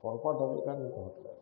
పొరపాటు అది కానీ ఇంకొకట్లేదు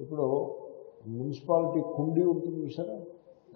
ఇప్పుడు మున్సిపాలిటీ కుండీ ఉంటుంది చూసారా?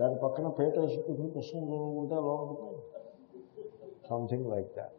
దాని పక్కన పేట వేసుకుంటుంది పుష్పం ఉంటే అలా ఉంటుంది. సంథింగ్ లైక్ దాట్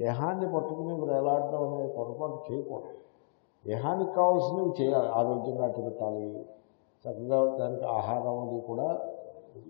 దేహాన్ని పట్టుకుని వేలాడడం అనే పొరపాటు చేయకూడదు. దేహానికి కావాల్సినవి చేయాలి ఆరోగ్యంగా పెట్టాలి చక్కగా దానికి ఆహారం అది కూడా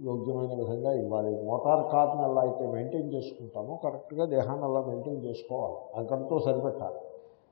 యోగ్యమైన విధంగా ఇవ్వాలి. మోటార్ కార్ని ఎలా అయితే మెయింటైన్ చేసుకుంటామో కరెక్ట్గా దేహాన్ని అలా మెయింటైన్ చేసుకోవాలి. అక్కడితో సరిపెట్టాలి.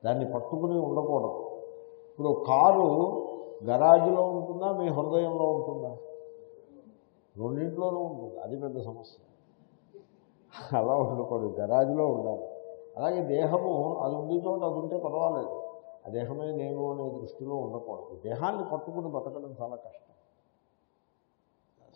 దాన్ని పట్టుకుని ఉండకూడదు. ఇప్పుడు కారు గరాజులో ఉంటుందా మీ హృదయంలో ఉంటుందా? రెండింటిలోనూ ఉంటుంది. అది పెద్ద సమస్య. అలా ఉండకూడదు. గరాజులో ఉండాలి. అలాగే దేహము అది ఉంది చోట అది ఉంటే పర్వాలేదు. ఆ దేహమే నేను అనే దృష్టిలో ఉండకూడదు. దేహాన్ని పట్టుకుని బతకడం చాలా కష్టం.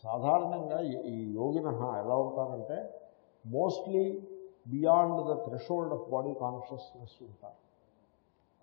సాధారణంగా ఈ- యోగిన ఎలా ఉంటారంటే mostly beyond the threshold of body consciousness ఉంటారు.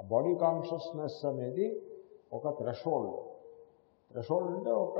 ఆ బాడీ కాన్షియస్నెస్ అనేది ఒక థ్రెషోల్డ్ థ్రెషోల్డ్ అంటే ఒక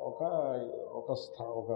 ఒక ఒక స్థ ఒక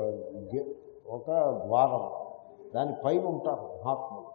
గే- ఒక ద్వారం. దాని పైన ఉంటారు మహాత్ములు.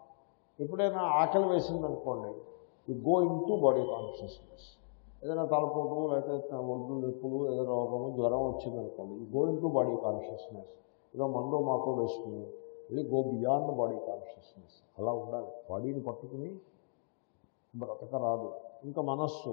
ఎప్పుడైనా ఆకలి వేసిందనుకోండి you go into body consciousness ఏదైనా తలపోటు లేకపోతే ఒడ్డు నొప్పులు ఏదో రోగము జ్వరం వచ్చిందనుకోండి you go into body consciousness ఏదో మందు మాకు వేసుకుని ఇది గో బియాండ్ బాడీ కాన్షియస్నెస్ అలా ఉండాలి. బాడీని పట్టుకుని బ్రతక రాదు ఇంకా మనస్సు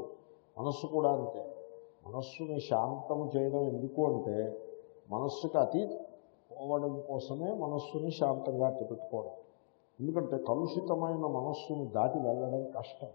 మనస్సు కూడా అంతే. మనస్సుని శాంతం చేయడం ఎందుకు అంటే మనస్సుకు అతి పోవడం కోసమే మనస్సుని శాంతంగా పెట్టుకోవడం ఎందుకంటే కలుషితమైన మనస్సును దాటి వెళ్ళడం కష్టం.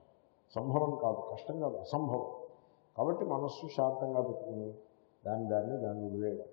సంభవం కాదు కష్టం కాదు అసంభవం. కాబట్టి మనస్సు శాంతంగా పెట్టుకుని దాని దాన్ని దాన్ని వదిలేయడం.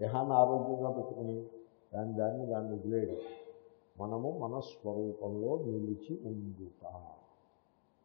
దేహాన్ని ఆరోగ్యంగా పెట్టుకుని దాని దాన్ని దాన్ని వదిలేయడం. మనము మన స్వరూపంలో నిలిచి ఉండుట.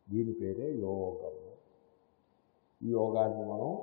దీని పేరే యోగము ఈ యోగాన్ని మనం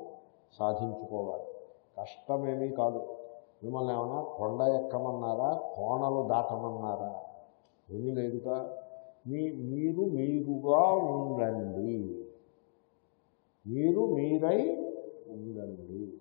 సాధించుకోవాలి. కష్టమేమీ కాదు. మిమ్మల్ని ఏమన్నా కొండ ఎక్కమన్నారా? కోణలు దాటమన్నారా? ఏమీ లేదుగా మీ మీరు మీరుగా ఉండండి. మీరు మీరై ఉండండి.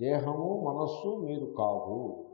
దేహము మనస్సు మీరు కాదు.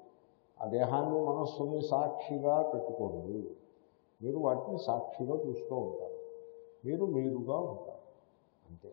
ఆ దేహాన్ని మనస్సుని సాక్షిగా పెట్టుకోండి. మీరు వాటిని సాక్షిగా చూస్తూ ఉంటారు. మీరు మీరుగా ఉంటారు. అంతే.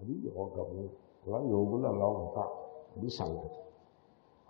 అది యోగము. అలా యోగులు అలా ఉంటారు. అది సంగతి.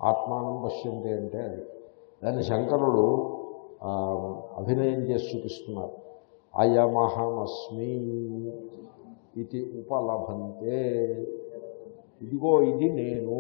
ఆత్మానం పశ్యంతే అంటే అది. దాన్ని శంకరుడు అభినయం చేసి చూపిస్తున్నారు. అయమహమస్మి ఇది ఉపలభంతే. ఇదిగో ఇది నేను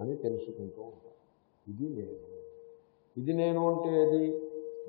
అని తెలుసుకుంటూ ఉంటాను ఇది నేను. ఇది నేను అంటే ఏది?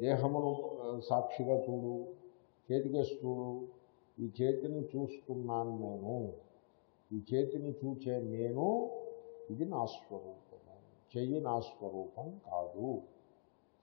దేహమును సాక్షిగా చూడు చేతికేసి చూడు. ఈ చేతిని చూస్తున్నాను నేను. ఈ చేతిని చూచే నేను. ఇది నా స్వరూపము. చెయ్యి నా స్వరూపం కాదు.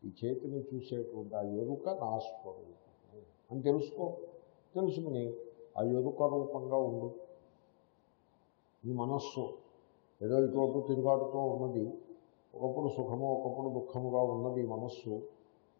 ఈ చేతిని చూసేటువంటి ఆ ఎరుక నా స్వరూపము అని తెలుసుకో. తెలుసుకుని ఆ ఎరుక రూపంగా ఉండు. ఈ మనస్సు ఏదో ఇటువంటి తిరుగాడుతూ ఉన్నది. ఒకప్పుడు సుఖము ఒకప్పుడు దుఃఖముగా ఉన్నది ఈ మనస్సు.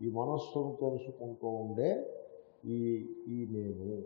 ఈ మనస్సును తెలుసుకుంటూ ఉండే ఈ ఈ నేను.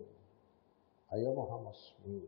అయమహమస్మి.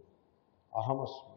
అహమస్మి.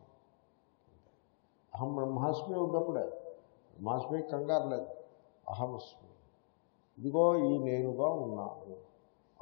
అహం బ్రహ్మాస్మి ఉన్నప్పుడే. బ్రహ్మాస్మి కంగారు లేదు. అహమస్మి. ఇదిగో ఈ నేనుగా ఉన్నాను.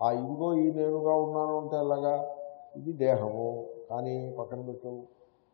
ఆ ఇదిగో ఈ నేనుగా ఉన్నాను అంటే ఎలాగా? ఇది దేహము. కానీ పక్కన పెట్టు.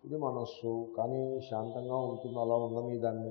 ఇది మనస్సు. కానీ శాంతంగా ఉంటుంది. అలా ఉందని దాన్ని?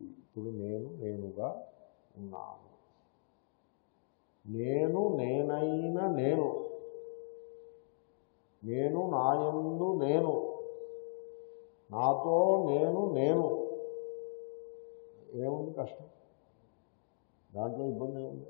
ఇప్పుడు నేను నేనుగా ఉన్నాను. నేను నేనైన నేను. నేను నాయందు నేను. నాతో నేను నేను. ఏముంది కష్టం? దాంట్లో ఇబ్బంది ఏముంది?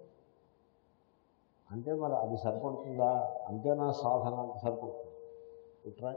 అంటే మరి అది సరిపడుతుందా? అంతేనా సాధన అంటే సరిపడుతుంది. ట్రై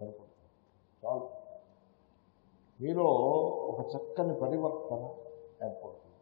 సరిపడుతుంది. చాలు. మీలో ఒక చక్కని పరివర్తన ఏర్పడుతుంది.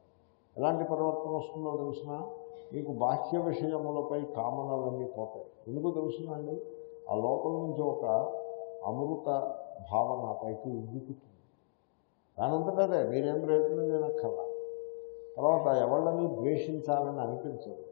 ఎలాంటి పరివర్తన వస్తుందో తెలిసిన మీకు బాహ్య విషయములపై కామనలన్నీ పోతాయి. ఎందుకు తెలుసునండి ఆ లోపల నుంచి ఒక అమృత భావన పైకి ఉద్దుకుతుంది దానంతటా అదే మీరేం ప్రయత్నం చేయనక్కర్లా. తర్వాత ఎవళ్ళని ద్వేషించాలని అనిపించదు.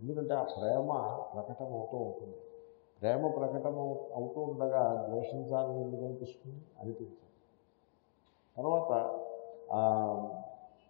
ఎందుకంటే ఆ ప్రేమ ప్రకటమవుతూ ఉంటుంది. ప్రేమ ప్రకటన అవుతూ ఉండగా ద్వేషించాలని ఎందుకు అనిపిస్తుంది? అనిపించదు. తర్వాత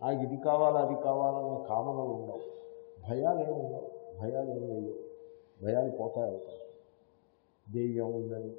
నాకు ఇది కావాలి అది కావాలనే కామనలు ఉండవు. భయాలు ఏమి ఉండవు. భయాలు ఏమి లేవు. భయాలు పోతాయి అవుతాయి. దెయ్యం ఉందని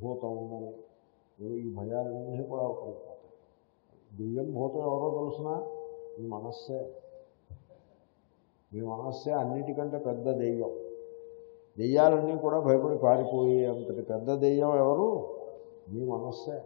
భూతం ఉందని ఈ భయాలన్నీ కూడా ఒకరికి పోతాయి. దెయ్యం భూతం ఎవరో తెలుసిన? మీ మనస్సే. మీ మనస్సే అన్నిటికంటే పెద్ద దెయ్యం. దెయ్యాలన్నీ కూడా భయపడి పారిపోయి అంతటి పెద్ద దెయ్యం ఎవరు? మీ మనస్సే.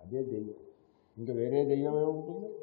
అదే దెయ్యం. ఇంకా వేరే దెయ్యం ఏముంటుంది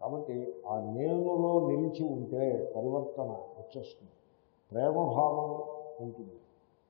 కాబట్టి ఆ నేనులో నిలిచి ఉంటే పరివర్తన వచ్చేస్తుంది. ప్రేమభావం ఉంటుంది.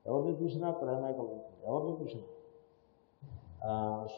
ఎవరిని చూసినా ప్రేమే కలుగుతుంది. ఎవరిని చూసినా?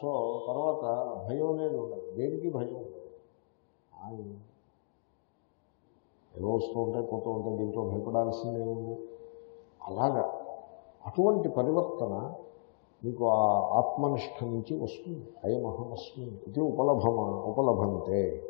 సో తర్వాత భయం అనేది ఉండదు. దేనికి భయం ఉండదు? ఆయన ఏదో వస్తూ ఉంటాయి పోతూ ఉంటాయి దీంట్లో భయపడాల్సిందే ఉంది. అలాగా. అటువంటి పరివర్తన మీకు ఆ ఆత్మనిష్ట నుంచి వస్తుంది. అయమహమస్మి ఇది ఉపలభమ ఉపలభంతే.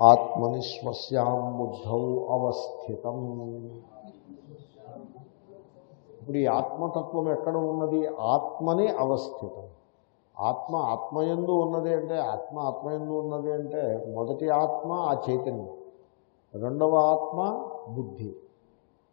ఆత్మని స్వస్యాం బుద్ధౌ అవస్థితం. ఇప్పుడు ఈ ఆత్మతత్వం ఎక్కడ ఉన్నది? ఆత్మని అవస్థితం. ఆత్మ ఆత్మయందు ఉన్నది అంటే ఆత్మ ఆత్మయందు ఉన్నది అంటే మొదటి ఆత్మ ఆ చైతన్యం. రెండవ ఆత్మ బుద్ధి.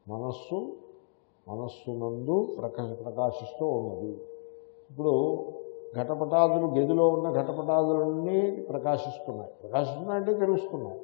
మనస్సు మనస్సునందు ప్రకాశ ప్రకాశిస్తూ ఉన్నది. ఇప్పుడు ఘటపటాదులు గదిలో ఉన్న ఘటపటాదులన్నీ ప్రకాశిస్తున్నాయి. ప్రకాశిస్తున్నాయంటే తెలుస్తున్నాయి.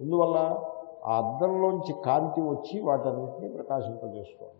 ఎందువల్ల? ఆ అద్దంలోంచి కాంతి వచ్చి వాటన్నిటిని ప్రకాశింపజేస్తుంది.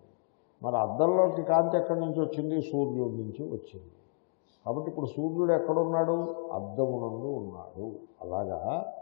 మరి అద్దంలోకి కాంతి ఎక్కడి నుంచి వచ్చింది? సూర్యుడి నుంచి వచ్చింది. కాబట్టి ఇప్పుడు సూర్యుడు ఎక్కడున్నాడు? అద్దమునందు ఉన్నాడు. అలాగా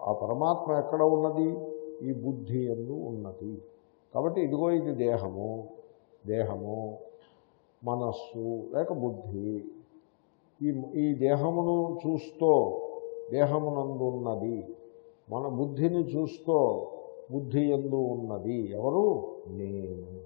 ఆ పరమాత్మ ఎక్కడ ఉన్నది? ఈ బుద్ధి ఎందు ఉన్నది. కాబట్టి ఇదిగో ఇది దేహము. దేహము మనస్సు లేక బుద్ధి. ఈ ఈ దేహమును చూస్తూ దేహమునందు ఉన్నది. మన బుద్ధిని చూస్తూ బుద్ధి ఎందు ఉన్నది. ఎవరు? నేను.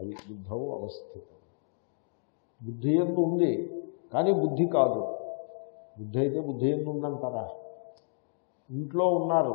అది బుద్ధవు అవస్థిత. బుద్ధి ఎందు ఉంది కానీ బుద్ధి కాదు. బుద్ధి అయితే బుద్ధి ఎందు ఉందంటారా ఇంట్లో ఉన్నారు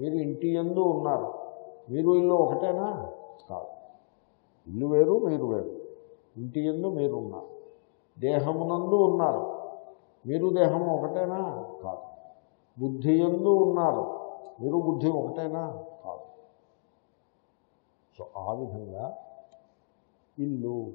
మీరు ఇంటి ఎందు ఉన్నారు మీరు ఇల్లు ఒకటేనా? కాదు. ఇల్లు వేరు మీరు వేరు. ఇంటి ఎందు మీరు ఉన్నారు. దేహమునందు ఉన్నారు మీరు దేహం ఒకటేనా? కాదు. బుద్ధి ఎందు ఉన్నారు మీరు బుద్ధి ఒకటేనా? కాదు. సో ఆ విధంగా ఇల్లు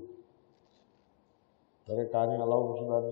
సరే కానీ అలా ఉంటుందని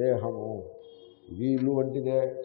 దేహము. ఇది ఇల్లు వంటిదే.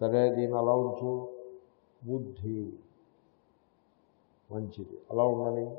సరే దీన్ని అలా ఉంచు. బుద్ధి మంచిది. అలా ఉండని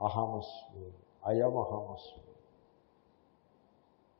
అహమస్మి. అయం అహమస్మి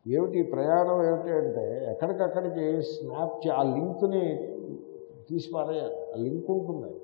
ఏమిటి ప్రయాణం ఏమిటి అంటే ఎక్కడికక్కడికి స్నాప్ చే ఆ లింక్ని తీసి పారేయాలి ఆ లింక్ ఉంటుంది.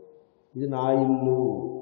ఇది నా ఇల్లు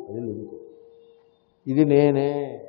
అది లింక్. ఇది నేనే.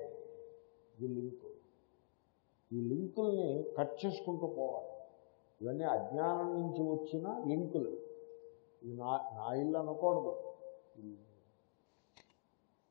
ఇది లింక్. ఈ లింకుల్ని కట్ చేసుకుంటూ పోవాలి. ఇవన్నీ అజ్ఞానం నుంచి వచ్చిన లింకులు. ఇది నా నా ఇల్లు అనకూడదు.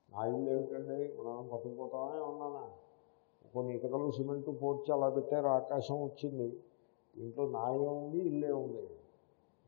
నా ఇల్లు ఏమిటండి? మనం బతుకుపోతామనే ఉన్నానా? కొన్ని ఇటుకలు సిమెంట్ పోడ్చి అలా పెట్టారు ఆకాశం వచ్చింది. ఇంట్లో నాయే ఉంది ఇల్లే ఉంది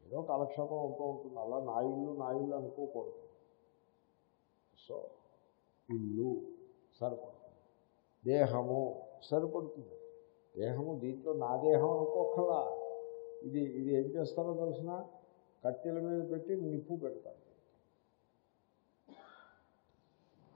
ఏదో కాలక్షేపం అవుతూ ఉంటుంది. అలా నా ఇల్లు నా ఇల్లు అనుకోకూడదు. సో ఇల్లు సరిపడుతుంది. దేహము సరిపడుతుంది. దేహము దీంట్లో నా దేహం అనుకోకల్లా ఇది ఇది ఏం చేస్తారో తెలిసిన కట్టెల మీద పెట్టి నిప్పు పెడతారు.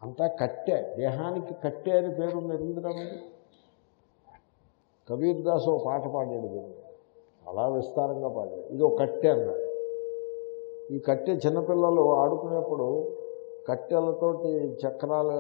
అంతా కట్టె దేహానికి కట్టె అని పేరు నిరంతరా కబీర్ దాస్ ఓ పాట పాడాడు దీన్ని అలా విస్తారంగా పాడాడు. ఇది ఒక కట్టె అన్నాడు. ఈ కట్టె చిన్నపిల్లలు ఆడుకునేప్పుడు కట్టెలతోటి చక్రాలు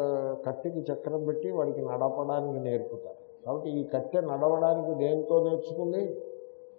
కట్టెకి చక్రం పెట్టి వాడికి నడపడానికి నేర్పుతారు. కాబట్టి ఈ కట్టె నడవడానికి దేంతో నేర్చుకుంది?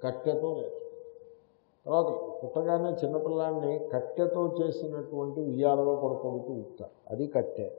కట్టెతో నేర్చుకుంది. తర్వాత పుట్టగానే చిన్నపిల్లాన్ని కట్టెతో చేసినటువంటి ఉయ్యాలలో పడుకోబెట్టి ఊపుతారు అది కట్టె.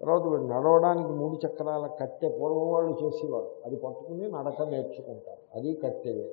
తర్వాత వీడు నడవడానికి మూడు చక్రాల కట్టె పూర్వం వాళ్ళు చేసేవారు. అది పట్టుకుని నడక నేర్చుకుంటారు. అది కట్టెయే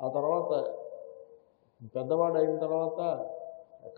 ఆ తర్వాత పెద్దవాడు అయిన తర్వాత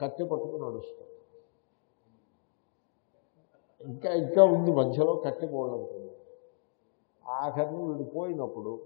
కట్టె పట్టుకుని నడుస్తాడు. ఇంకా ఇంకా ఉంది మధ్యలో కట్టె పోవాలనుకుంది ఆఖరిని విడిపోయినప్పుడు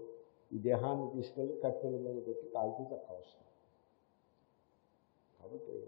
ఈ దేహాన్ని తీసుకెళ్ళి కట్టెల మీద పెట్టి కాల్చి చక్క వస్తుంది కాబట్టి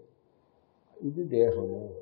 ఇది దేహము.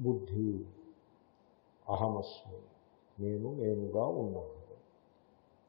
బుద్ధి. అహమస్మి. నేను నేనుగా ఉన్నాను.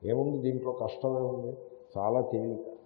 ఏముంది దీంట్లో కష్టమేముంది చాలా తేలిక.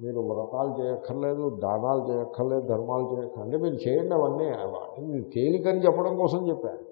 మీరు వ్రతాలు చేయక్కర్లేదు దానాలు చేయక్కర్లేదు ధర్మాలు చేయక్కర్లేదు. అంటే మీరు చేయండి అవన్నీ తేలికని చెప్పడం కోసం చెప్పాను.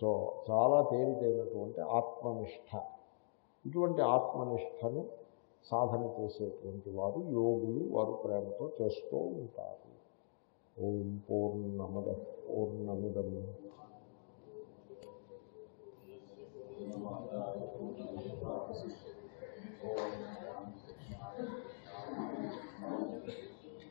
సో చాలా తేలికైనటువంటి ఆత్మనిష్ట. ఇటువంటి ఆత్మనిష్టను సాధన చేసేటువంటి వారు యోగులు వారు ప్రేమతో చేస్తూ ఉంటారు. ఓం పూర్ణమద పూర్ణమిదం.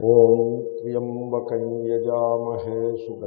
ఓం త్ర్యంబకం యజామహే సుగ